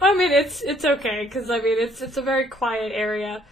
I mean it's it's okay because I mean it's it's a very quiet area,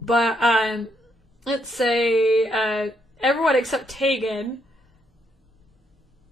but um let's say uh everyone except Tegan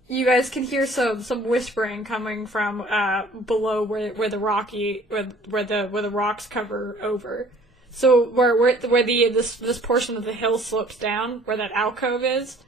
you guys can hear some some whispering coming from uh, below where where the rocky where, where the where the rocks cover over. So where where where the this this portion of the hill slopes down, where that alcove is.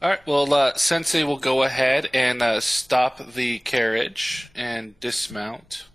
All right. Well, uh, Sensei will go ahead and uh, stop the carriage and dismount.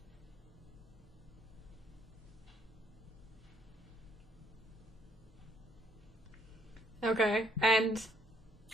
Okay, and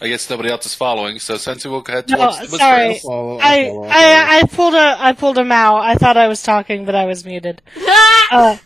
I guess nobody else is following, so Sensei will head No, towards the sorry. whispers. Follow- I'll I, follow after. I I pulled a I pulled him out. I thought I was talking, but I was muted. Uh,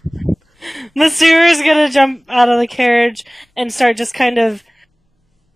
Masur is gonna jump out of the carriage and start just kind of.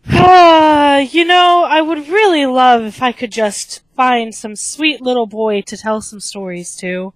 Ah, you know, I would really love if I could just find some sweet little boy to tell some stories to.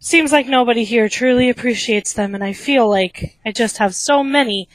Seems like nobody here truly appreciates them, and I feel like I just have so many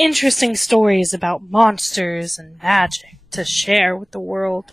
interesting stories about monsters and magic to share with the world.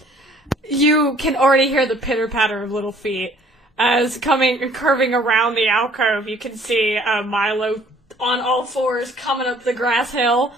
you can already hear the pitter patter of little feet as coming curving around the alcove. You can see uh, Milo on all fours coming up the grass hill,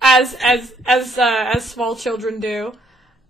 as as as uh, as small children do.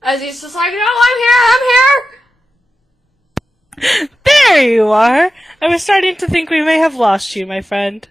As he's just like, no, I'm here, I'm here. There you are! I was starting to think we may have lost you, my friend.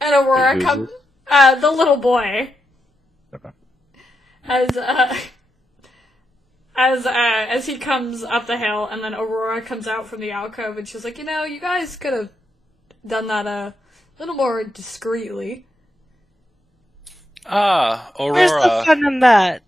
And Aurora comes, this? Uh, the little boy, Okay. as uh, as uh, as he comes up the hill, and then Aurora comes out from the alcove, and she's like, you know, you guys could have done that a little more discreetly. Ah, Aurora. Where's the fun in that?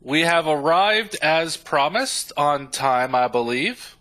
We have arrived as promised on time, I believe.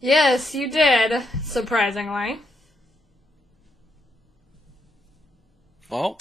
Yes, you did, surprisingly. Well,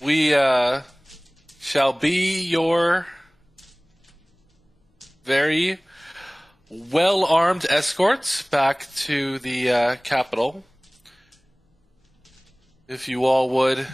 we uh, shall be your very well armed escorts back to the uh, capital. If you all would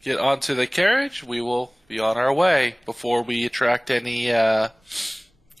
get onto the carriage, we will be on our way before we attract any uh,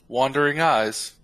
wandering eyes.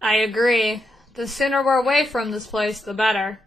I agree. The sooner we're away from this place, the better.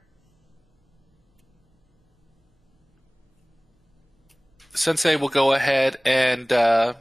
Sensei will go ahead and uh,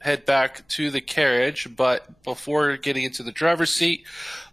head back to the carriage, but before getting into the driver's seat,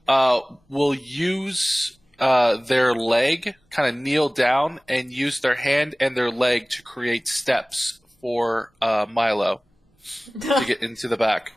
uh, we'll use uh, their leg, kind of kneel down, and use their hand and their leg to create steps for uh, Milo to get into the back.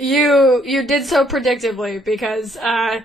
You you did so predictably because uh,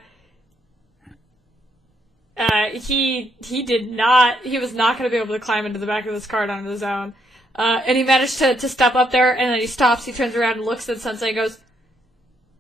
uh, he he did not he was not going to be able to climb into the back of this cart on his own, uh, and he managed to to step up there and then he stops. He turns around and looks at Sensei and goes,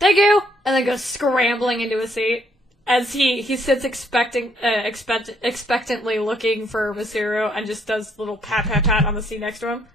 "Thank you," and then goes scrambling into a seat as he he sits expecting uh, expect expectantly looking for Masuru and just does little pat pat pat on the seat next to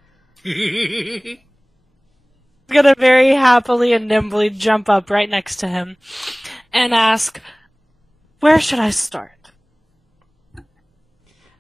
him. gonna very happily and nimbly jump up right next to him and ask, Where should I start?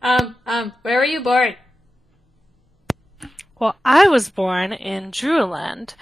Um um, where were you born? Well, I was born in Druland,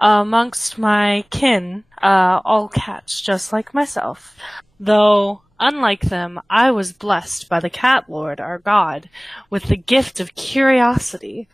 amongst my kin, uh, all cats just like myself. Though, unlike them, I was blessed by the Cat Lord, our god, with the gift of curiosity.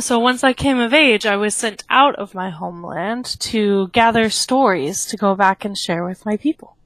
So once I came of age, I was sent out of my homeland to gather stories to go back and share with my people.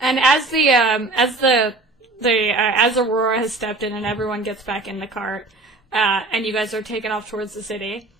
And as the um, as the the uh, as Aurora has stepped in and everyone gets back in the cart, uh, and you guys are taken off towards the city,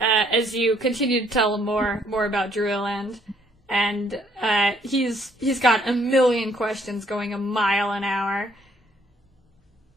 uh, as you continue to tell more more about Druiland, and uh, he's he's got a million questions going a mile an hour,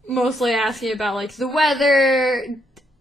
mostly asking about like the weather.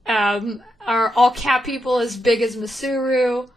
Um, are all cat people as big as Masuru?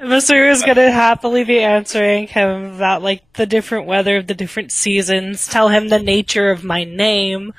Masuru is gonna happily be answering him about like the different weather of the different seasons, tell him the nature of my name,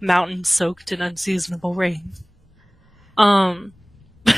mountain soaked in unseasonable rain. Um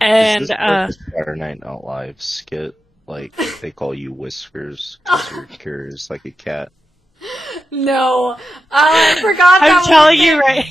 and uh a Saturday Night Not Live skit? Like they call you Whiskers because you're curious like a cat. No, uh, I forgot. that I'm was telling a you right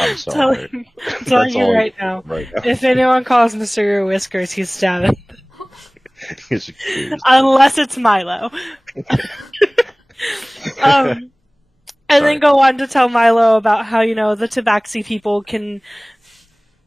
I'm sorry. telling, telling That's you all right now. Right now. If anyone calls Masuru Whiskers, he's stabbing. He's a curious- unless it's Milo. um, and Sorry. then go on to tell Milo about how you know the Tabaxi people can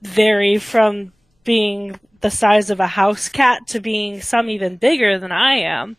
vary from being the size of a house cat to being some even bigger than I am.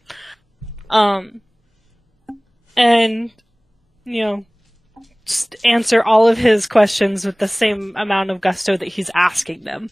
Um, and you know, just answer all of his questions with the same amount of gusto that he's asking them.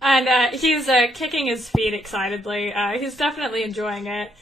and uh, he's uh, kicking his feet excitedly. Uh, he's definitely enjoying it.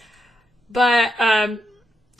But um,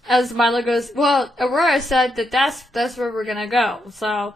as Milo goes, well, Aurora said that that's that's where we're gonna go. So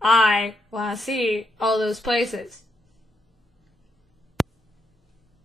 I want to see all those places.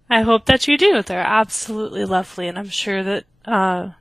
I hope that you do. They're absolutely lovely, and I'm sure that uh,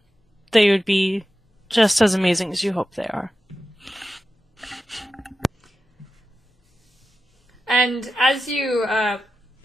they would be just as amazing as you hope they are. And as you uh,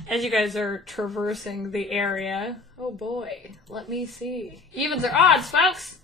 as you guys are traversing the area, oh boy, let me see. Evens or odds, folks?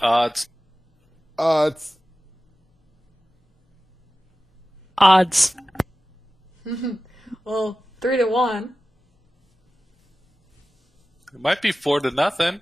Odds. it's Uh, Odds. Well, three to one. It might be four to nothing.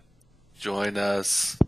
Join us.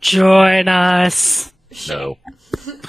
Join us. No.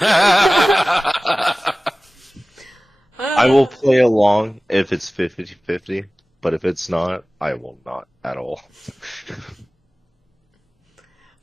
I will play along if it's 50-50, but if it's not, I will not at all.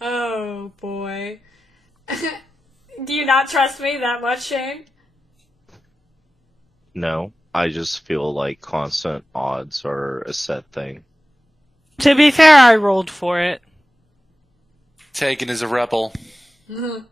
Oh boy. Do you not trust me that much, Shane? No, I just feel like constant odds are a set thing. To be fair, I rolled for it. Tegan is a rebel.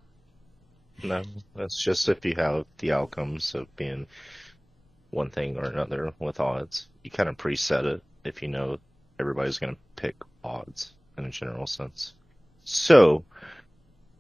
No, that's just if you have the outcomes of being one thing or another with odds. You kind of preset it if you know everybody's going to pick odds in a general sense. So,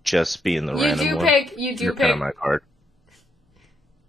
just being the You random do one, pick. You do you're kind pick. of my card.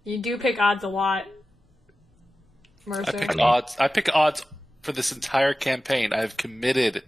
You do pick odds a lot, I Mercer. pick odds. I pick odds for this entire campaign. I've committed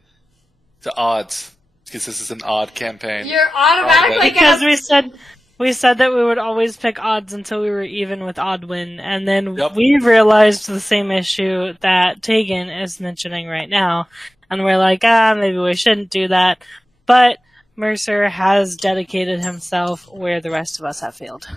to odds because this is an odd campaign. You're automatically Because we said we said that we would always pick odds until we were even with Oddwin, and then Yep. we realized the same issue that Tegan is mentioning right now, and we're like, ah, maybe we shouldn't do that. But Mercer has dedicated himself where the rest of us have failed.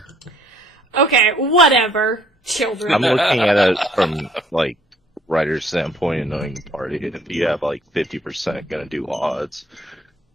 Okay, whatever, children. I'm looking at it from like writer's standpoint and knowing the party. If you have like 50% going to do odds,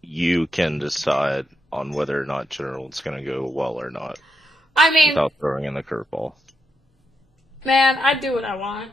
you can decide on whether or not general general's going to go well or not I mean, without throwing in the curveball. man, I do what I want.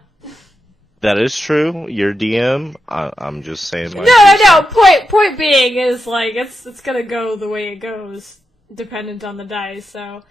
That is true. Your DM. I, I'm just saying. My No, no, no. Point, point being is like it's it's gonna go the way it goes, dependent on the dice. So,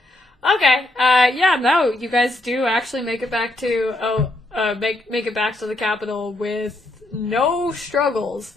okay, uh, yeah, no, you guys do actually make it back to oh, uh, make make it back to the capital with no struggles.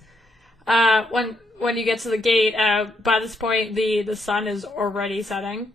Uh, when when you get to the gate, uh, by this point the the sun is already setting.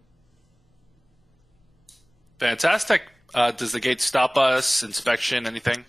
Fantastic. Uh, does the gate stop us? Inspection? Anything?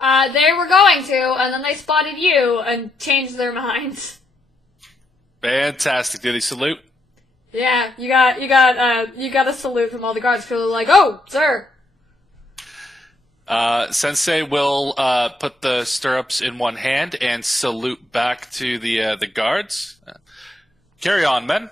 Uh, they were going to, and then they spotted you and changed their minds. Fantastic. Did he salute? Yeah, you got you got uh you got a salute from all the guards because they're like, "Oh, sir." Uh, Sensei will uh, put the stirrups in one hand and salute back to the uh, the guards. Uh, carry on, men.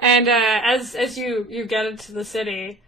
And uh, as as you you get into the city,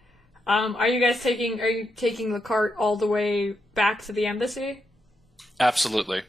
um, are you guys taking are you taking the cart all the way back to the embassy? Absolutely.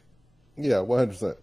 yeah, one hundred percent.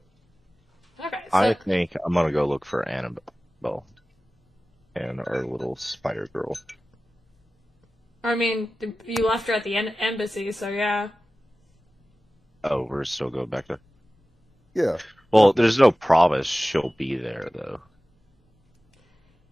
Okay, so I think I'm gonna go look for Annabelle and our little spider girl. I mean you left her at the en- embassy, so yeah. Oh, we're still going back there. Yeah, Well, there's no promise she'll be there though.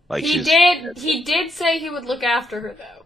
Like he she's, did he did say he would look after her though.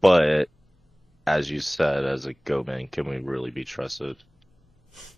but as you said, as a go man, can we really be trusted?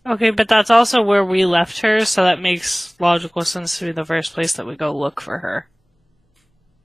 Okay, but that's also where we left her, so that makes logical sense to be the first place that we go look for her.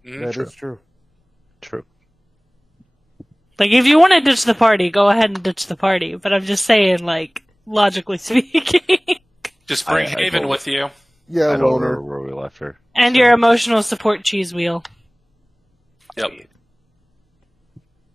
Mm, that true. is true. True. Like, if you want to ditch the party, go ahead and ditch the party. But I'm just saying, like, logically speaking. Just bring I- I Haven don't- with you. Yeah, I don't loner. remember where we left her. and your emotional support cheese wheel. Yep.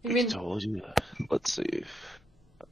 I mean, Told you. Let's see.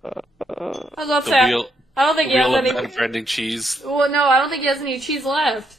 I love The that. wheel, I don't think the he has wheel of any. unfriending cheese. Well, no, I don't think he has any cheese left.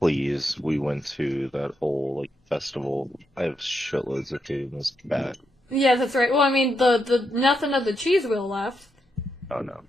Please, we went to that whole like festival. I have shitloads of food back. Yeah, that's right. Well, I mean, the the nothing of the cheese wheel left. Oh no.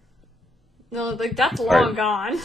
No, like that's long Alright. gone.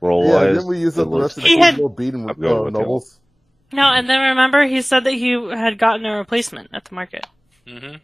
Roll Yeah, wise, didn't we use it up the rest of He the had- gold beating I'm uh, with y'all. nobles? No, and then remember he said that he had gotten a replacement at the market. Mm-hmm.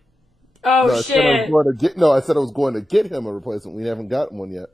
Oh no, I I was shit! going to get. No, I said I was going to get him a replacement. We haven't gotten one yet.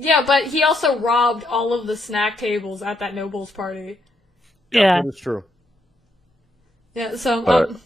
Yeah, but he also robbed all of the snack tables at that nobles party. Yeah. That is true. Yeah, so But- um,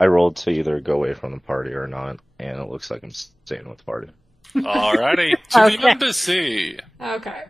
I rolled to either go away from the party or not, and it looks like I'm staying with the party. Alrighty, to Okay. the embassy. okay.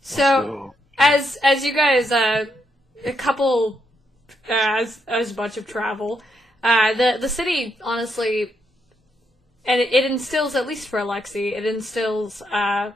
So as as you guys uh a couple uh, as as much of travel, uh the the city honestly and it, it instills at least for Alexi, it instills uh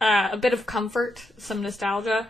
uh, a bit of comfort, some nostalgia.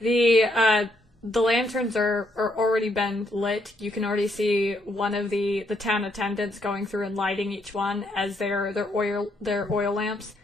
The uh, the lanterns are, are already been lit. You can already see one of the, the town attendants going through and lighting each one as their their oil their oil lamps.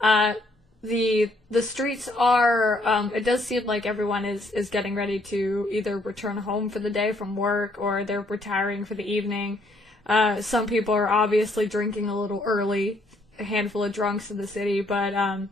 Uh, the the streets are um, it does seem like everyone is is getting ready to either return home for the day from work or they're retiring for the evening. Uh, some people are obviously drinking a little early, a handful of drunks in the city, but um,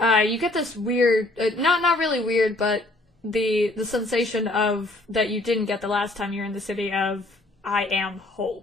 uh, you get this weird, uh, not not really weird, but the the sensation of that you didn't get the last time you're in the city of I am home.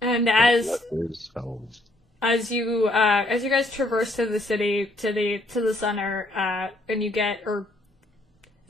And as What is home? as you uh, as you guys traverse to the city to the to the center uh, and you get or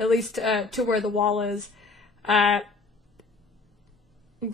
at least uh, to where the wall is. Uh,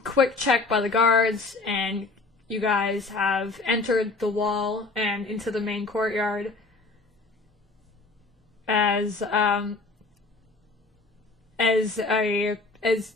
quick check by the guards and you guys have entered the wall and into the main courtyard. As um as a as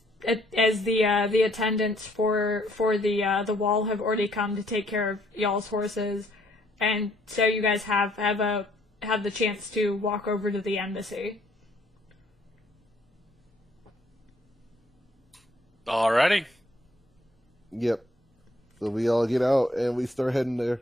as the uh, the attendants for for the uh, the wall have already come to take care of y'all's horses, and so you guys have have a have the chance to walk over to the embassy. Alrighty. Yep. So we all get out and we start heading there.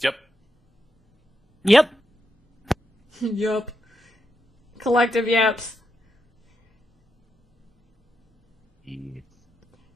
Yep. Yep. yep. Collective yaps.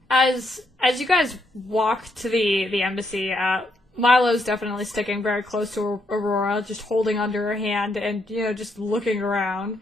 As as you guys walk to the the embassy, uh, Milo's definitely sticking very close to Aurora, just holding under her hand and you know just looking around.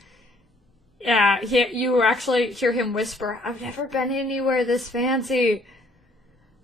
Yeah, he, you actually hear him whisper, "I've never been anywhere this fancy."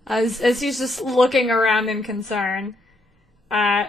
As as he's just looking around in concern. Uh,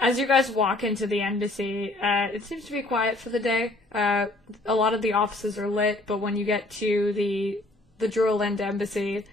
as you guys walk into the embassy, uh, it seems to be quiet for the day. Uh, a lot of the offices are lit, but when you get to the the Druiland embassy,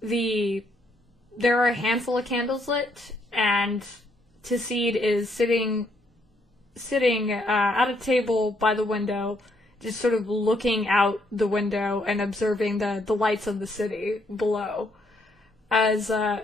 the there are a handful of candles lit, and Tassid is sitting sitting uh, at a table by the window, just sort of looking out the window and observing the the lights of the city below. As uh,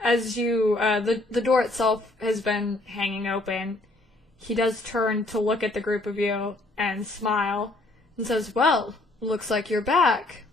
as you uh, the the door itself has been hanging open, he does turn to look at the group of you and smile and says, "Well, looks like you're back."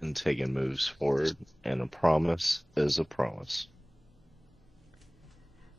and Tegan moves forward, and a promise is a promise.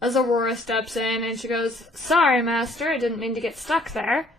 As Aurora steps in and she goes, "Sorry, master, I didn't mean to get stuck there."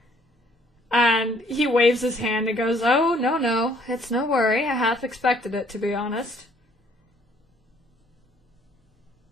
And he waves his hand and goes, "Oh, no, no, it's no worry. I half expected it, to be honest."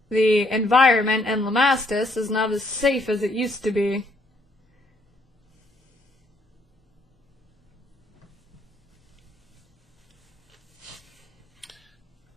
The environment in Lamastus is not as safe as it used to be.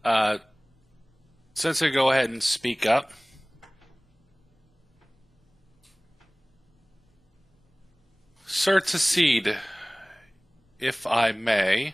Uh, Sensei go ahead and speak up. Sir Tassid, if I may,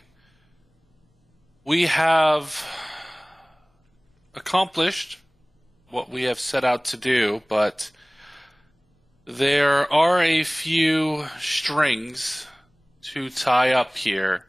we have accomplished what we have set out to do, but there are a few strings to tie up here.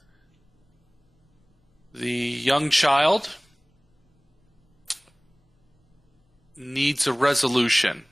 The young child needs a resolution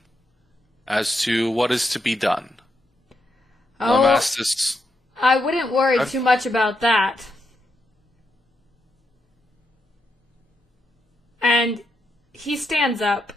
as to what is to be done. Oh, I wouldn't worry I've... too much about that. And he stands up,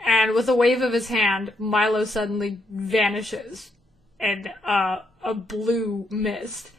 and with a wave of his hand, Milo suddenly vanishes in uh, a blue mist.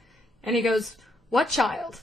And he goes, What child?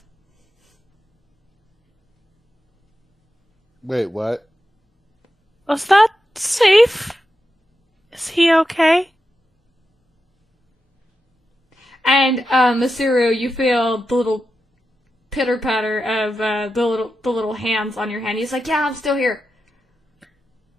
Wait, what? Was that safe? Is he okay? And uh, Masuru, you feel the little pitter patter of uh, the little the little hands on your hand. He's like, "Yeah, I'm still here."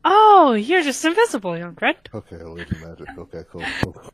Oh, you're just invisible, young friend. Okay, illusion magic. Okay, cool. cool.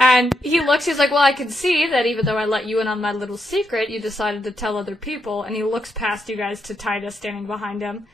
And he looks. He's like, "Well, I can see that even though I let you in on my little secret, you decided to tell other people." And he looks past you guys to Titus standing behind him,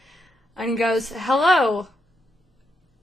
and he goes, "Hello,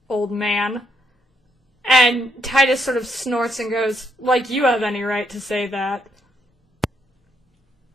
old man." And Titus sort of snorts and goes, "Like you have any right to say that."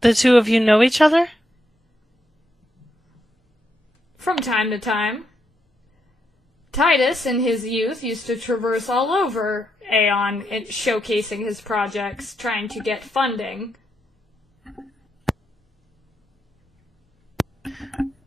The two of you know each other? From time to time. Titus, in his youth, used to traverse all over Aeon, showcasing his projects, trying to get funding.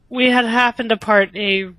We had happened to part a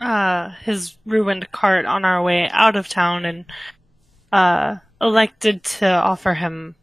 uh, his ruined cart on our way out of town and uh, elected to offer him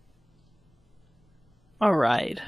a ride.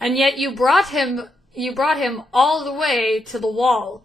And yet you brought him you brought him all the way to the wall.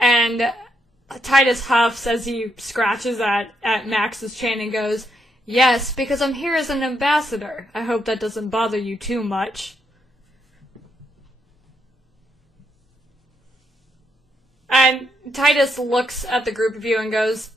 And Titus huffs as he scratches at, at Max's chain and goes, Yes, because I'm here as an ambassador. I hope that doesn't bother you too much. And Titus looks at the group of you and goes,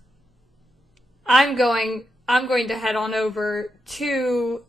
I'm going I'm going to head on over to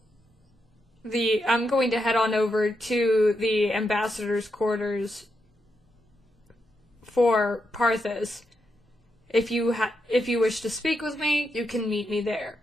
the I'm going to head on over to the ambassador's quarters for Parthas. If you ha- if you wish to speak with me, you can meet me there.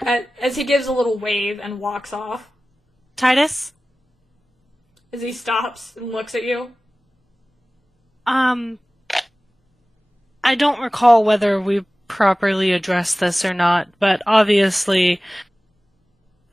As, as he gives a little wave and walks off, Titus? as he stops and looks at you. Um, I don't recall whether we properly addressed this or not, but obviously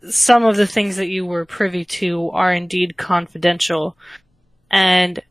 some of the things that you were privy to are indeed confidential. And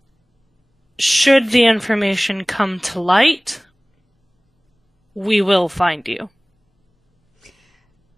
should the information come to light, we will find you.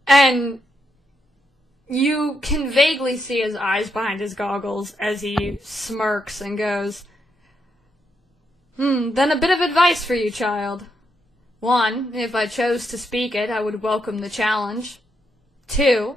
And you can vaguely see his eyes behind his goggles as he smirks and goes, Hmm, then a bit of advice for you, child. One, if I chose to speak it, I would welcome the challenge. Two,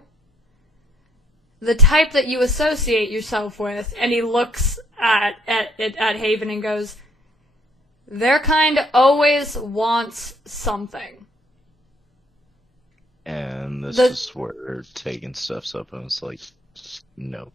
the type that you associate yourself with, and he looks at, at, at, Haven and goes, their kind always wants something. And this The- is where Tegan stuff's up, and it's like, no.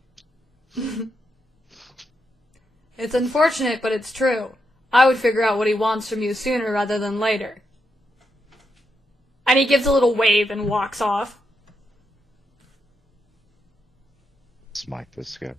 It's unfortunate, but it's true. I would figure out what he wants from you sooner rather than later. And he gives a little wave and walks off. Smack this guy.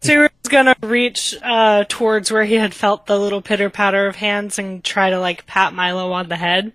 Sura's gonna reach uh, towards where he had felt the little pitter patter of hands and try to like pat Milo on the head,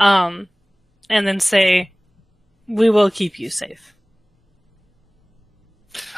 um, and then say, "We will keep you safe."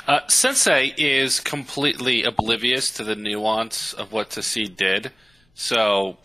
Uh, Sensei is completely oblivious to the nuance of what Tassid did. So,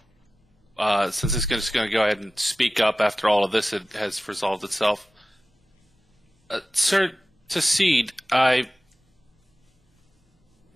uh, Sensei's just going to go ahead and speak up after all of this it has resolved itself. Uh, Sir Tassid, I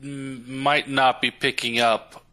might not be picking up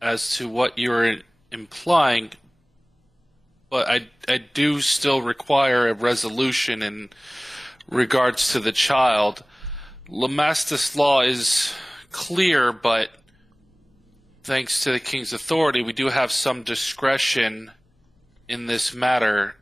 as to what you're implying, but I, I do still require a resolution in regards to the child. Lamastus law is clear, but thanks to the king's authority, we do have some discretion in this matter.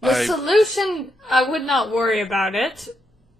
The I- solution, I would not worry about it.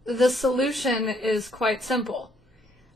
The solution is quite simple.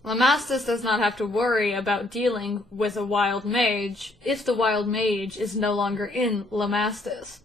Lamastus does not have to worry about dealing with a wild mage if the wild mage is no longer in Lamastus.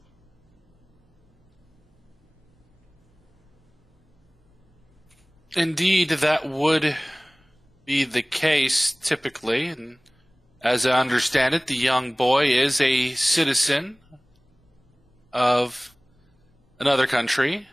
Indeed, that would be the case typically, and as I understand it, the young boy is a citizen of another country.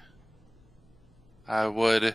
I would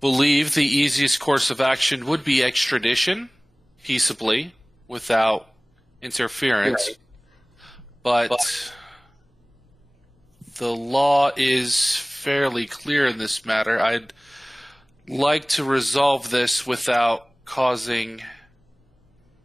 believe the easiest course of action would be extradition, peaceably, without interference. But the law is fairly clear in this matter. I'd like to resolve this without causing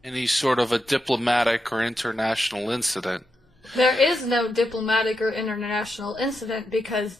any sort of a diplomatic or international incident. There is no diplomatic or international incident because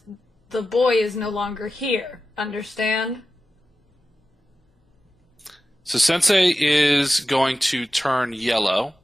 the boy is no longer here. Understand? So Sensei is going to turn yellow,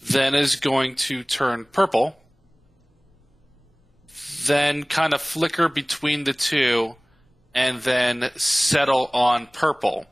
then is going to turn purple, then kind of flicker between the two, and then settle on purple.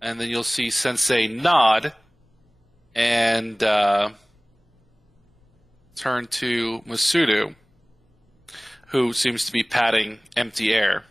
And then you'll see Sensei nod and uh, turn to Masuru, who seems to be patting empty air.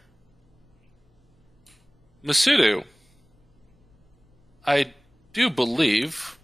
Masuru. I do believe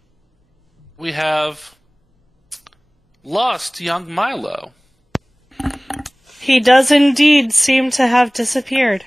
we have lost young Milo. He does indeed seem to have disappeared.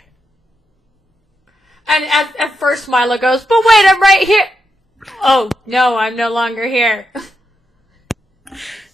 And at, at first Milo goes, but wait, I'm right here. Oh, no, I'm no longer here.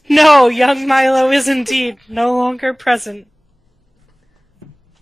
No, young Milo is indeed no longer present.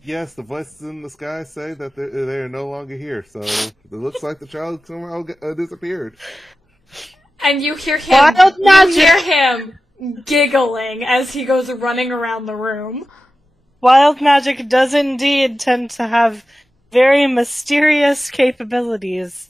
Yes, the voices in the sky say that they're, they are no longer here. So it looks like the child somehow uh, disappeared. And you hear him, Wild you hear him giggling as he goes running around the room. Wild magic does indeed tend to have very mysterious capabilities.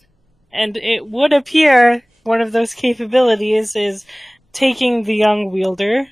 And it would appear one of those capabilities is taking the young wielder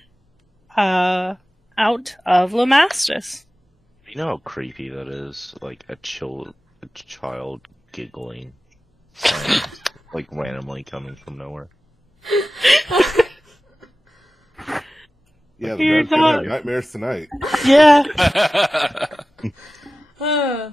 uh, out of Lamastus. You know how creepy that is? Like a chill, a child giggling, like randomly coming from nowhere. Yeah, the You're guy's gonna not- nightmares tonight. Yeah. Uh.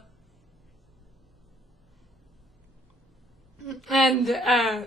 And, uh,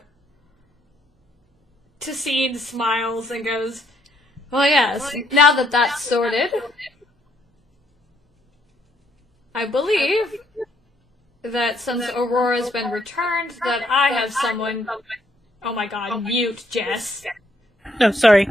Tassine smiles and goes, Well, yes, now that that's sorted, I believe that since Aurora's been returned, that I have someone. Oh my god, mute, Jess. No, sorry.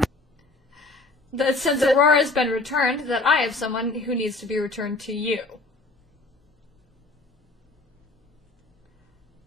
That since Aurora's been returned, that I have someone who needs to be returned to you.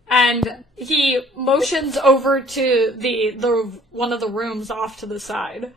And he motions over to the the one of the rooms off to the side.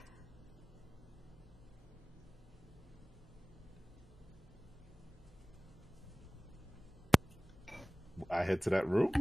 I head to that room.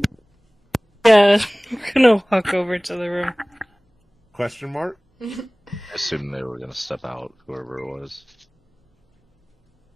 Yeah, we're gonna walk over to the room. Question mark. I assumed they were gonna step out, whoever it was.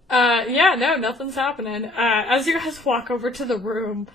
Uh, yeah, no, nothing's happening. Uh, as you guys walk over to the room,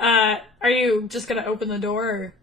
uh, are you just gonna open the door? Or...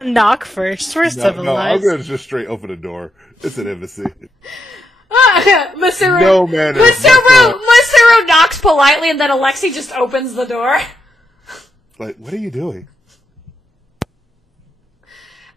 Knock first. We're No, no, I'm gonna just straight open the door. It's an embassy. Ah, Masaru, No manners. Masaru, Masaru knocks politely, and then Alexi just opens the door. Like, what are you doing?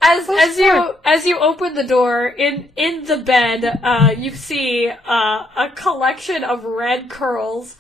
As as you as you open the door in in the bed, uh, you see uh, a collection of red curls,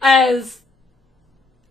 as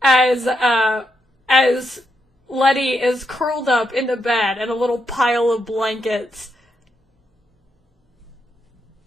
as uh, as Letty is curled up in the bed in a little pile of blankets.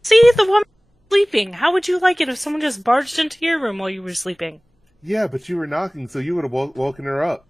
See, the woman sleeping. How would you like it if someone just barged into your room while you were sleeping? Yeah, but you were knocking, so you would have woken her up.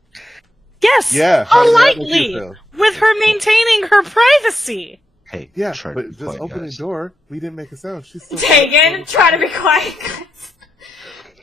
Yes. Yeah, how did that make you Politely, feel? with her maintaining her privacy. Hey, Yeah, try but to be just quiet, opening guys. the door, we didn't make a sound. She's still Tegan, try to be quiet. guys.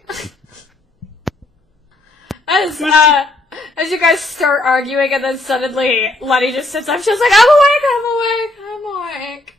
as uh, as you guys start arguing, and then suddenly Letty just sits up. She's like, "I'm awake. I'm awake. I'm awake."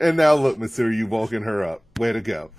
And now look, Masuru, you've woken her up. Way to go.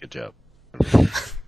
Good job.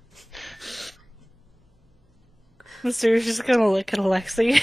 Mister is just gonna look at Alexi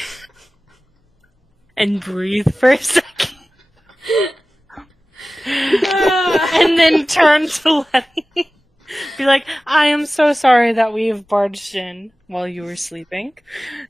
and breathe for a second, and then turn to Letty. Be like, I am so sorry that we've barged in while you were sleeping.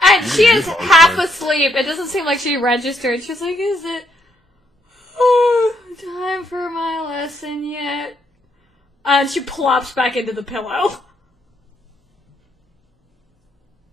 And she is half asleep. It doesn't seem like she registered. She's like, "Is it oh, time for my lesson yet?" And she plops back into the pillow.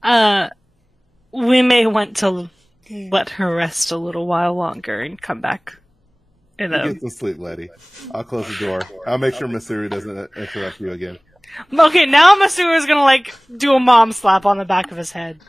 Uh, we may want to let her rest a little while longer and come back You know. Get some sleep, lady. I'll close the door. I'll make sure Masuru doesn't interrupt you again. Okay, now Masuru's gonna like do a mom slap on the back of his head.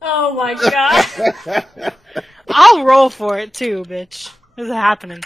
Oh my god. I'll roll for it too, bitch. This is happening.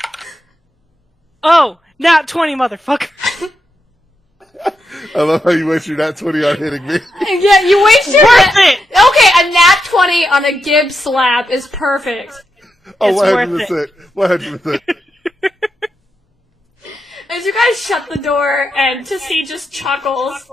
Oh, not twenty, motherfucker. I love how you waste your nat 20 on hitting me. yeah, you wasted your Worth nat- it. Okay, a nat 20 on a Gibbs slap is perfect. Oh, It's worth 100%. 100%. As you guys shut the door and Tassi just chuckles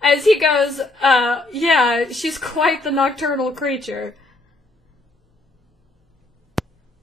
as he goes, uh, yeah, she's quite the nocturnal creature.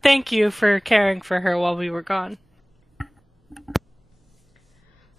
Thank you for caring for her while we were gone.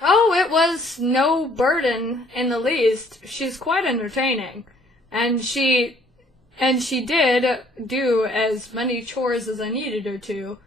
Oh, it was no burden in the least. She's quite entertaining. And she and she did do as many chores as I needed her to.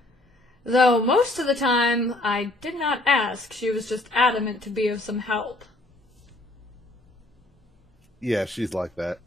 Though most of the time I did not ask. She was just adamant to be of some help. Yeah, she's like that.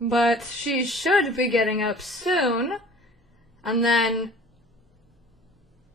But she should be getting up soon. And then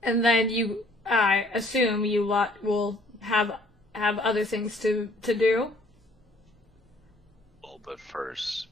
and then you I assume you lot will have have other things to to do. Well, but first,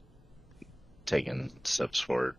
taking steps forward.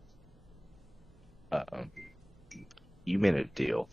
Um, you made a deal,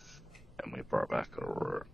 and we brought back Aurora.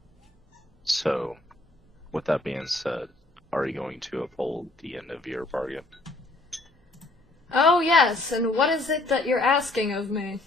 So, with that being said, are you going to uphold the end of your bargain? Oh, yes, and what is it that you're asking of me?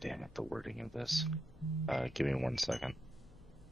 God damn it, the wording of this. Uh, give me one second.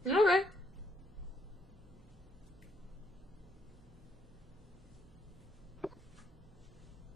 Okay.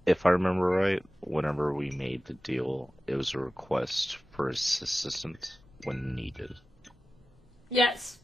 If I remember right, whenever we made the deal, it was a request for assistance when needed. Yes.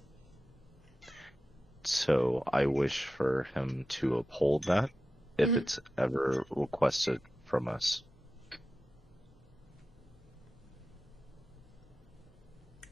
So I wish for him to uphold that if Mhm. it's ever requested from us.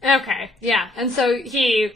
Okay, yeah. And so he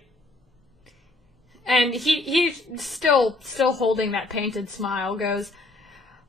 and he he's still still holding that painted smile goes,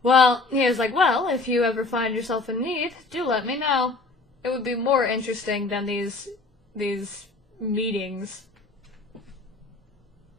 "Well, he was like, "Well, if you ever find yourself in need, do let me know. It would be more interesting than these these meetings."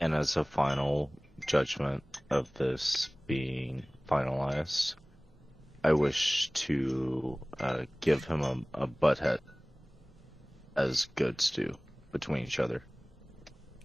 And as a final judgment of this being finalized, I wish to uh, give him a, a butt head as goats do between each other.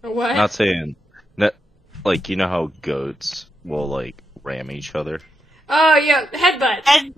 What? Not saying that, like you know how goats will like ram each other. oh, yeah, headbutt. And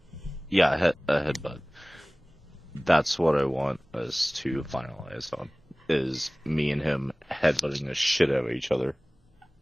Yeah, a, head, a headbutt. That's what I want us to finalize on. Is me and him headbutting the shit out of each other.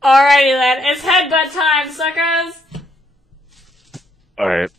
Alrighty then, it's headbutt time, suckers. Alright,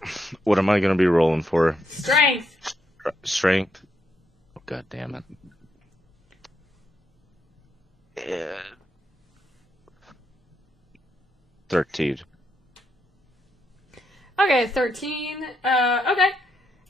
what am I gonna be rolling for? Strength. Strength? God damn it. Yeah. 13. Okay, 13. Uh, okay.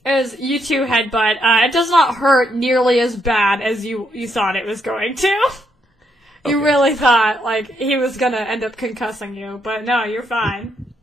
As you two headbutt, uh, it does not hurt nearly as bad as you, you thought it was going to. You Okay. really thought, like, he was gonna end up concussing you, but no, you're fine.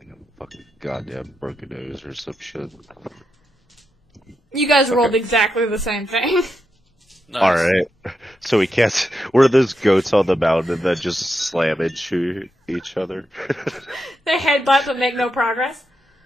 Like a fucking goddamn broken nose or some shit. You guys rolled Okay. exactly the same thing. Nice. Alright. So we can't. What are those goats on the mountain that just slam into each other? they headbutt but make no progress.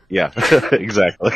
yeah, exactly.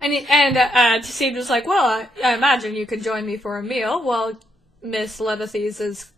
And, he, and, uh, uh Tassim was like, well, I, I imagine you could join me for a meal while Miss Levathes is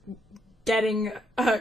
getting, uh,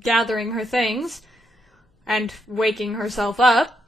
gathering her things and waking herself up.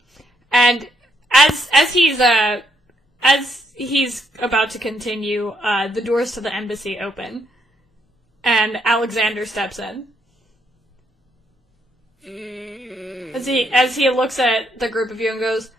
And as, as he's, uh, as he's about to continue, uh, the doors to the embassy open. And Alexander steps in. As he, as he looks at the group of you and goes,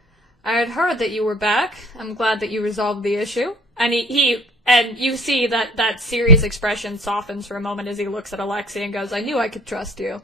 I had heard that you were back. I'm glad that you resolved the issue. And he, he and you see that that serious expression softens for a moment as he looks at Alexi and goes, "I knew I could trust you."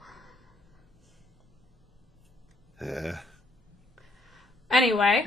Yeah. Anyway,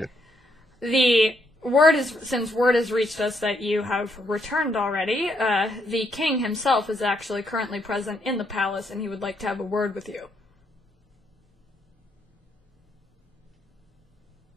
the word is since word has reached us that you have returned already. Uh, the king himself is actually currently present in the palace, and he would like to have a word with you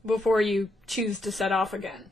before you choose to set off again.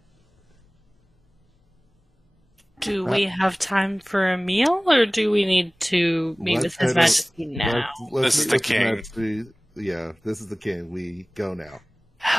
Do we have time for a meal, or do we need to meet Let's with His head Majesty now? Let's, let's This is meet the with king. Majesty. Yeah, this is the king. We go now.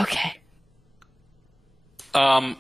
Okay. Um,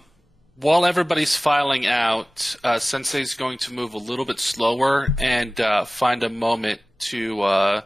while everybody's filing out, uh, Sensei's going to move a little bit slower and uh, find a moment to uh,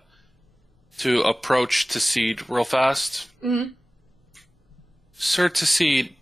to approach Seed real fast. Mhm. Sir Seed,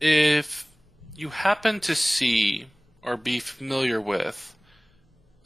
if you happen to see or be familiar with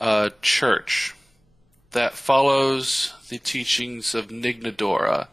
a church that follows the teachings of Nignadora,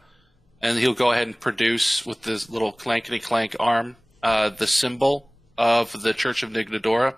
and he'll go ahead and produce with this little clankety clank arm uh, the symbol of the Church of Nignadora.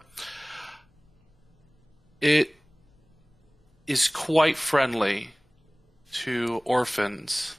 It is quite friendly to orphans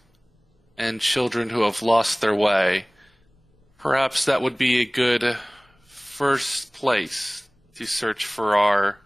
and children who have lost their way. Perhaps that would be a good first place to search for our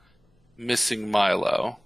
missing Milo.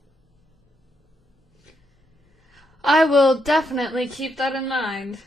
I will definitely keep that in mind.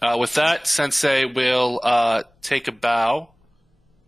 Uh, with that, Sensei will uh, take a bow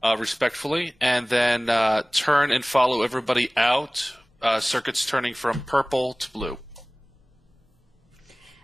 uh, respectfully and then uh, turn and follow everybody out. Uh, circuits turning from purple to blue.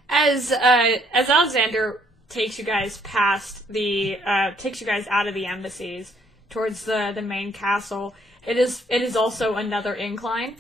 As uh, as Alexander takes you guys past the uh, takes you guys out of the embassies towards the the main castle, it is it is also another incline.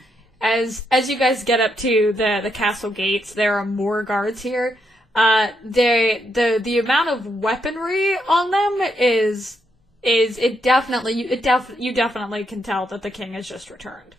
As as you guys get up to the the castle gates, there are more guards here. Uh, they the the amount of weaponry on them is is it definitely you it def you definitely can tell that the king has just returned.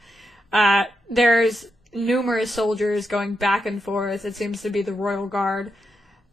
Uh, there's numerous soldiers going back and forth. It seems to be the royal guard,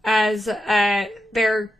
as uh, they're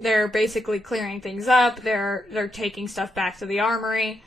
they're basically clearing things up. They're they're taking stuff back to the armory,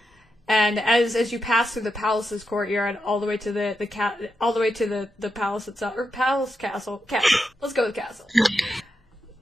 and as as you pass through the palace's courtyard, all the way to the the ca- all the way to the the palace itself or palace castle castle. Let's go with castle.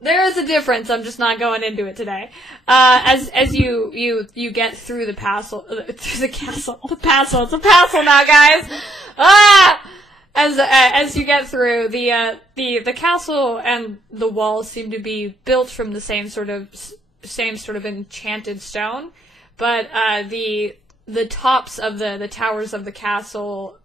There is a difference. I'm just not going into it today. Uh, as as you you you get through the castle, uh, through the castle, the castle, it's a castle now, guys. Ah! As uh, as you get through the uh, the the castle and the walls seem to be built from the same sort of s- same sort of enchanted stone, but uh, the the tops of the the towers of the castle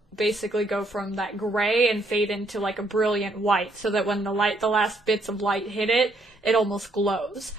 basically go from that gray and fade into like a brilliant white so that when the light the last bits of light hit it it almost glows.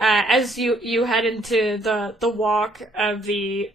Uh, as you you head into the the walk of the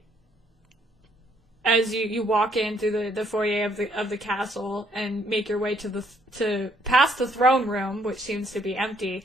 as you, you walk in through the, the foyer of the of the castle and make your way to the to past the throne room which seems to be empty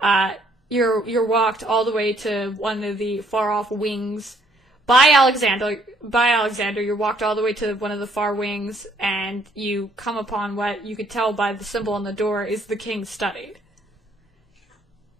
uh, you're you're walked all the way to one of the far off wings by Alexander. By Alexander, you're walked all the way to one of the far wings, and you come upon what you could tell by the symbol on the door is the king's study.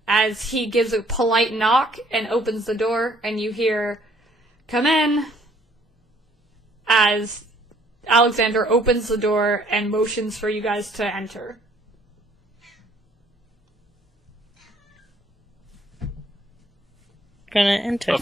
As he gives a polite knock and opens the door, and you hear, "Come in." As Alexander opens the door and motions for you guys to enter. Gonna enter. Uh,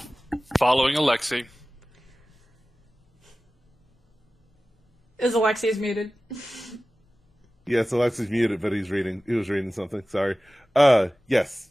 following Alexi. Is Alexi's muted? Yes, Alexi's muted, but he's reading. He was reading something. Sorry. Uh, yes.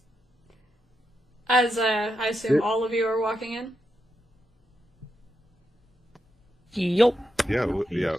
As uh, I assume Yep. all of you are walking in. Yup. Yeah. w- Yeah.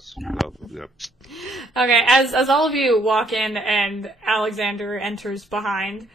Yeah. Okay, as as all of you walk in and Alexander enters behind,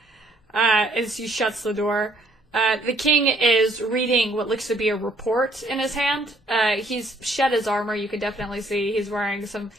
uh, as he shuts the door, uh, the king is reading what looks to be a report in his hand. Uh, he's shed his armor. You can definitely see he's wearing some.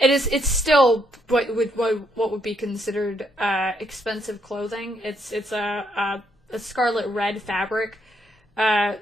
It is. It's still what would what, what would be considered uh, expensive clothing. It's it's a a, a scarlet red fabric. Uh,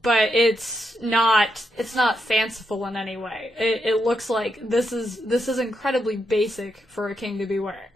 but it's not it's not fanciful in any way. It, it looks like this is this is incredibly basic for a king to be wearing.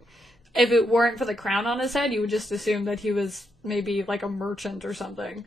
If it weren't for the crown on his head, you would just assume that he was maybe like a merchant or something.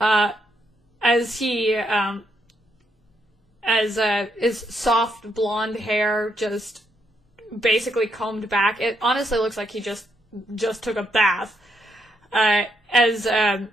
Uh, as he um, as uh, his soft blonde hair just basically combed back. It honestly looks like he just just took a bath. Uh, as um,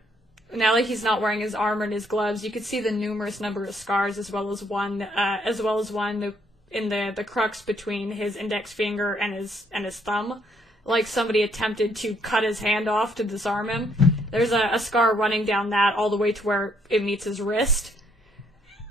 now that he's not wearing his armor and his gloves, you could see the numerous number of scars, as well as one, uh, as well as one in the the crux between his index finger and his and his thumb, like somebody attempted to cut his hand off to disarm him. There's a, a scar running down that all the way to where it meets his wrist.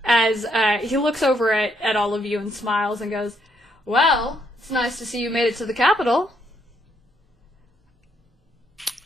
As uh, he looks over at, at all of you and smiles and goes, "Well, it's nice to see you made it to the capital."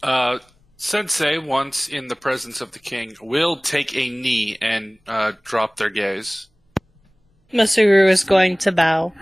Uh, Sensei, once in the presence of the king, will take a knee and uh, drop their gaze. Masuru is going to bow.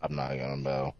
I'm not gonna bow.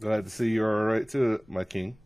Glad to see you're all right too, my king.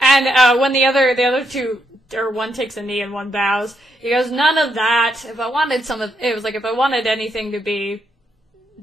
And uh, when the other the other two or one takes a knee and one bows, he goes, "None of that. If I wanted some of it was like if I wanted anything to be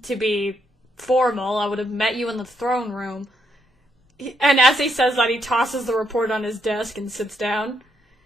to be formal, I would have met you in the throne room." He- And as he says that, he tosses the report on his desk and sits down.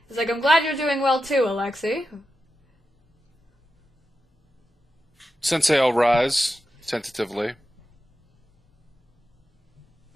He's like, "I'm glad you're doing well too, Alexi." Sensei I'll rise tentatively.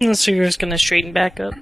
Masuru is going to straighten back up.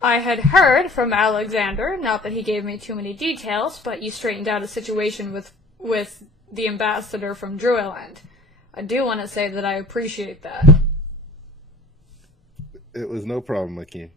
I had heard from Alexander, not that he gave me too many details, but you straightened out a situation with with the ambassador from Druiland. I do want to say that I appreciate that. It was no problem, king.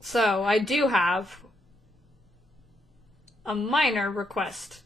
So I do have a minor request.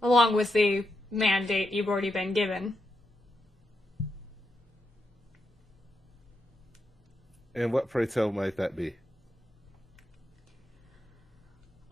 Along with the mandate you've already been given. And what, pray tell, might that be?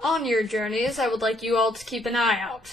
On your journeys, I would like you all to keep an eye out.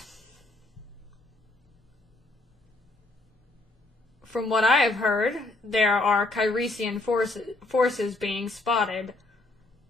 From what I have heard, there are Kyresian forces, forces being spotted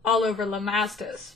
all over Lamastus.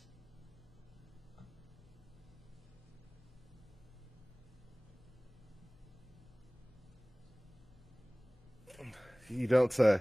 You don't say.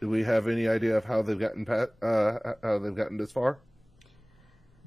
Do we have any idea of how they've gotten pat, uh, how they've gotten this far?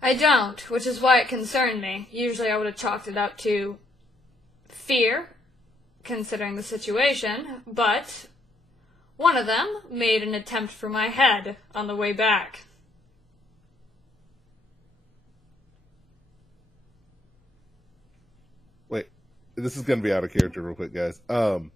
I don't, which is why it concerned me. Usually I would have chalked it up to fear, considering the situation, but one of them made an attempt for my head on the way back. Wait, this is going to be out of character real quick, guys. Um,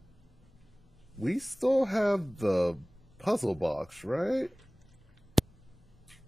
we still have the puzzle box, right?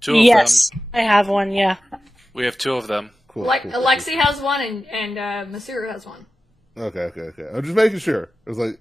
Two of yes, them. I have one, yeah. We have two of them. Cool. Like cool, cool, Alexi has one and and uh, Masuru has one. Okay, okay, okay. I'm just making sure. It was like,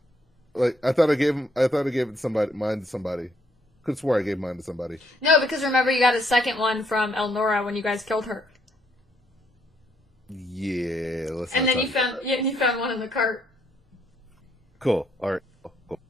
like I thought I gave him. I thought I gave it to somebody. Mine to somebody. Could swear I gave mine to somebody. No, because remember you got a second one from Elnora when you guys killed her, Yeah. Let's and then you found yeah, you found one in the cart. Cool. All right. Cool, cool.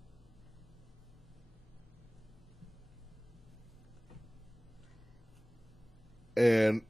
And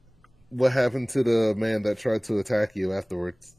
what happened to the man that tried to attack you afterwards?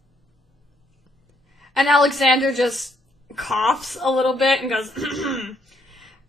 And Alexander just coughs a little bit and goes,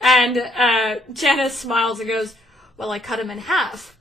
and uh, Janice smiles and goes, "Well, I cut him in half."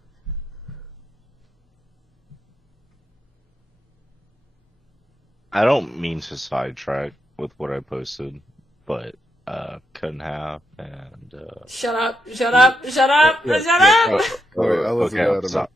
I don't mean to sidetrack with what I posted, but uh, cut in half and uh, Shut up! Shut up! Shut up! Yeah, Shut yeah, up! All right, I'll listen okay, I'll that. stop.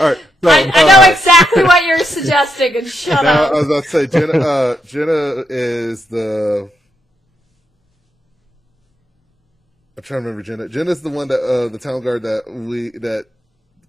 All right. So, I, I know uh, exactly what you're suggesting, and shut Now, I up. was about to say, Jenna, uh, Jenna is the. I'm trying to remember Jenna. Jenna's the one that uh, the town guard that we that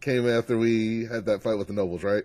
came after we had that fight with the nobles, right?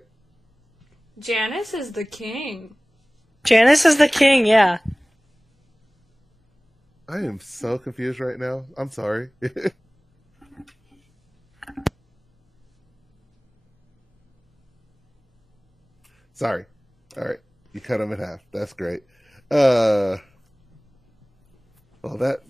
Janice is the king. Janice is the king, yeah. I am so confused right now. I'm sorry. sorry. All right, you cut them in half. That's great. Uh, well, that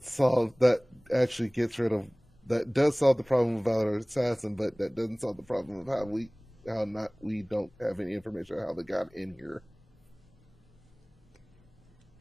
solved. That actually gets rid of. That does solve the problem of Valor Assassin, but that doesn't solve the problem of how we, how not we don't have any information on how they got in here.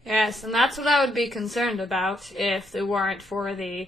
Yes, and that's what I would be concerned about if it weren't for the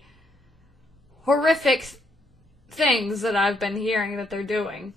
horrific things that I've been hearing that they're doing.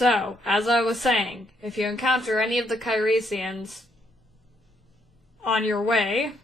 So, as I was saying, if you encounter any of the Kyresians on your way,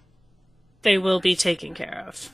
They will be taken care of.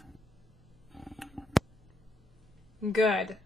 good.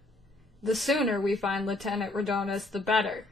The sooner we find Lieutenant Rodonis, the better.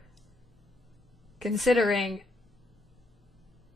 Considering,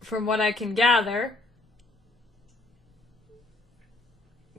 from what I can gather,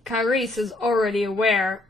Kyrese is already aware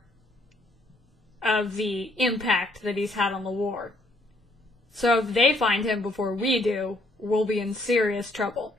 of the impact that he's had on the war. So if they find him before we do, we'll be in serious trouble.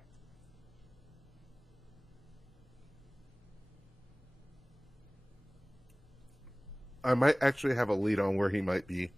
I might actually have a lead on where he might be.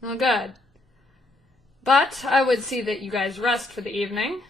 Well, good. But I would see that you guys rest for the evening.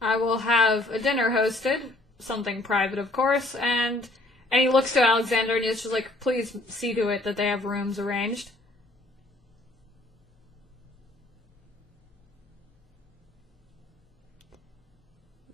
I will have a dinner hosted, something private, of course, and and he looks to Alexander and he's just like, please see to it that they have rooms arranged.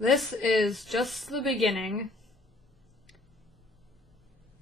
This is just the beginning.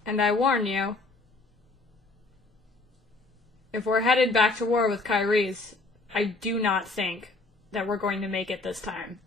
And I warn you, if we're headed back to war with Kyrie's, I do not think that we're going to make it this time.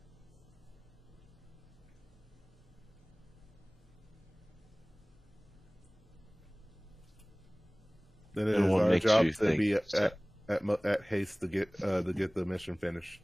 Then it And is our makes job you to think be at, at, at, at haste to get uh, to get the mission finished.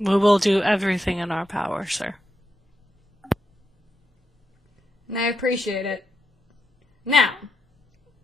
We will do everything in our power, sir. And I appreciate it. Now,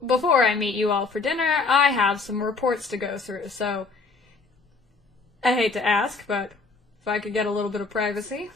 before I meet you all for dinner, I have some reports to go through, so I hate to ask, but if I could get a little bit of privacy.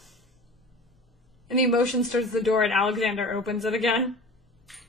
And he motions towards the door and Alexander opens it again.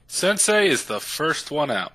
Sensei is the first one out.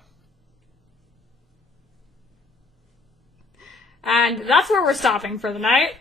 And that's where we're stopping for the night.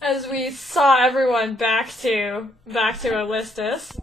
As we saw everyone back to back to Olistus.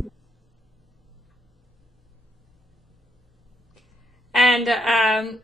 And um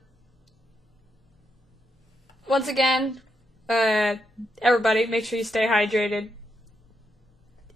once again, uh everybody make sure you stay hydrated.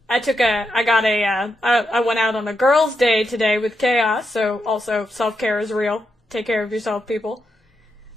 I took a I got a uh I, I went out on a girls' day today with chaos, so also self-care is real. Take care of yourself, people.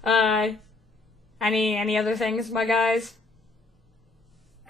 Uh any any other things, my guys?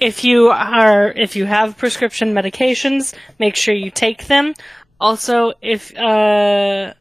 If you are, if you have prescription medications, make sure you take them. Also, if uh,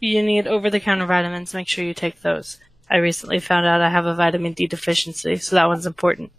you need over-the-counter vitamins, make sure you take those. I recently found out I have a vitamin D deficiency, so that one's important.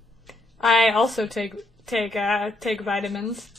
I also take take uh take vitamins.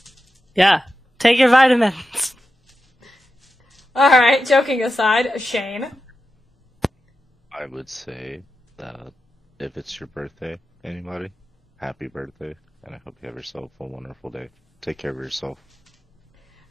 Yeah, take your vitamins. All right, joking aside, Shane. I would say that if it's your birthday, anybody, happy birthday, and I hope you have yourself a wonderful day. Take care of yourself.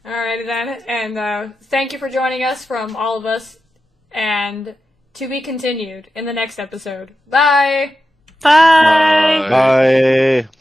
Alrighty then, and uh, thank you for joining us from all of us, and to be continued in the next episode. Bye. Bye. Bye.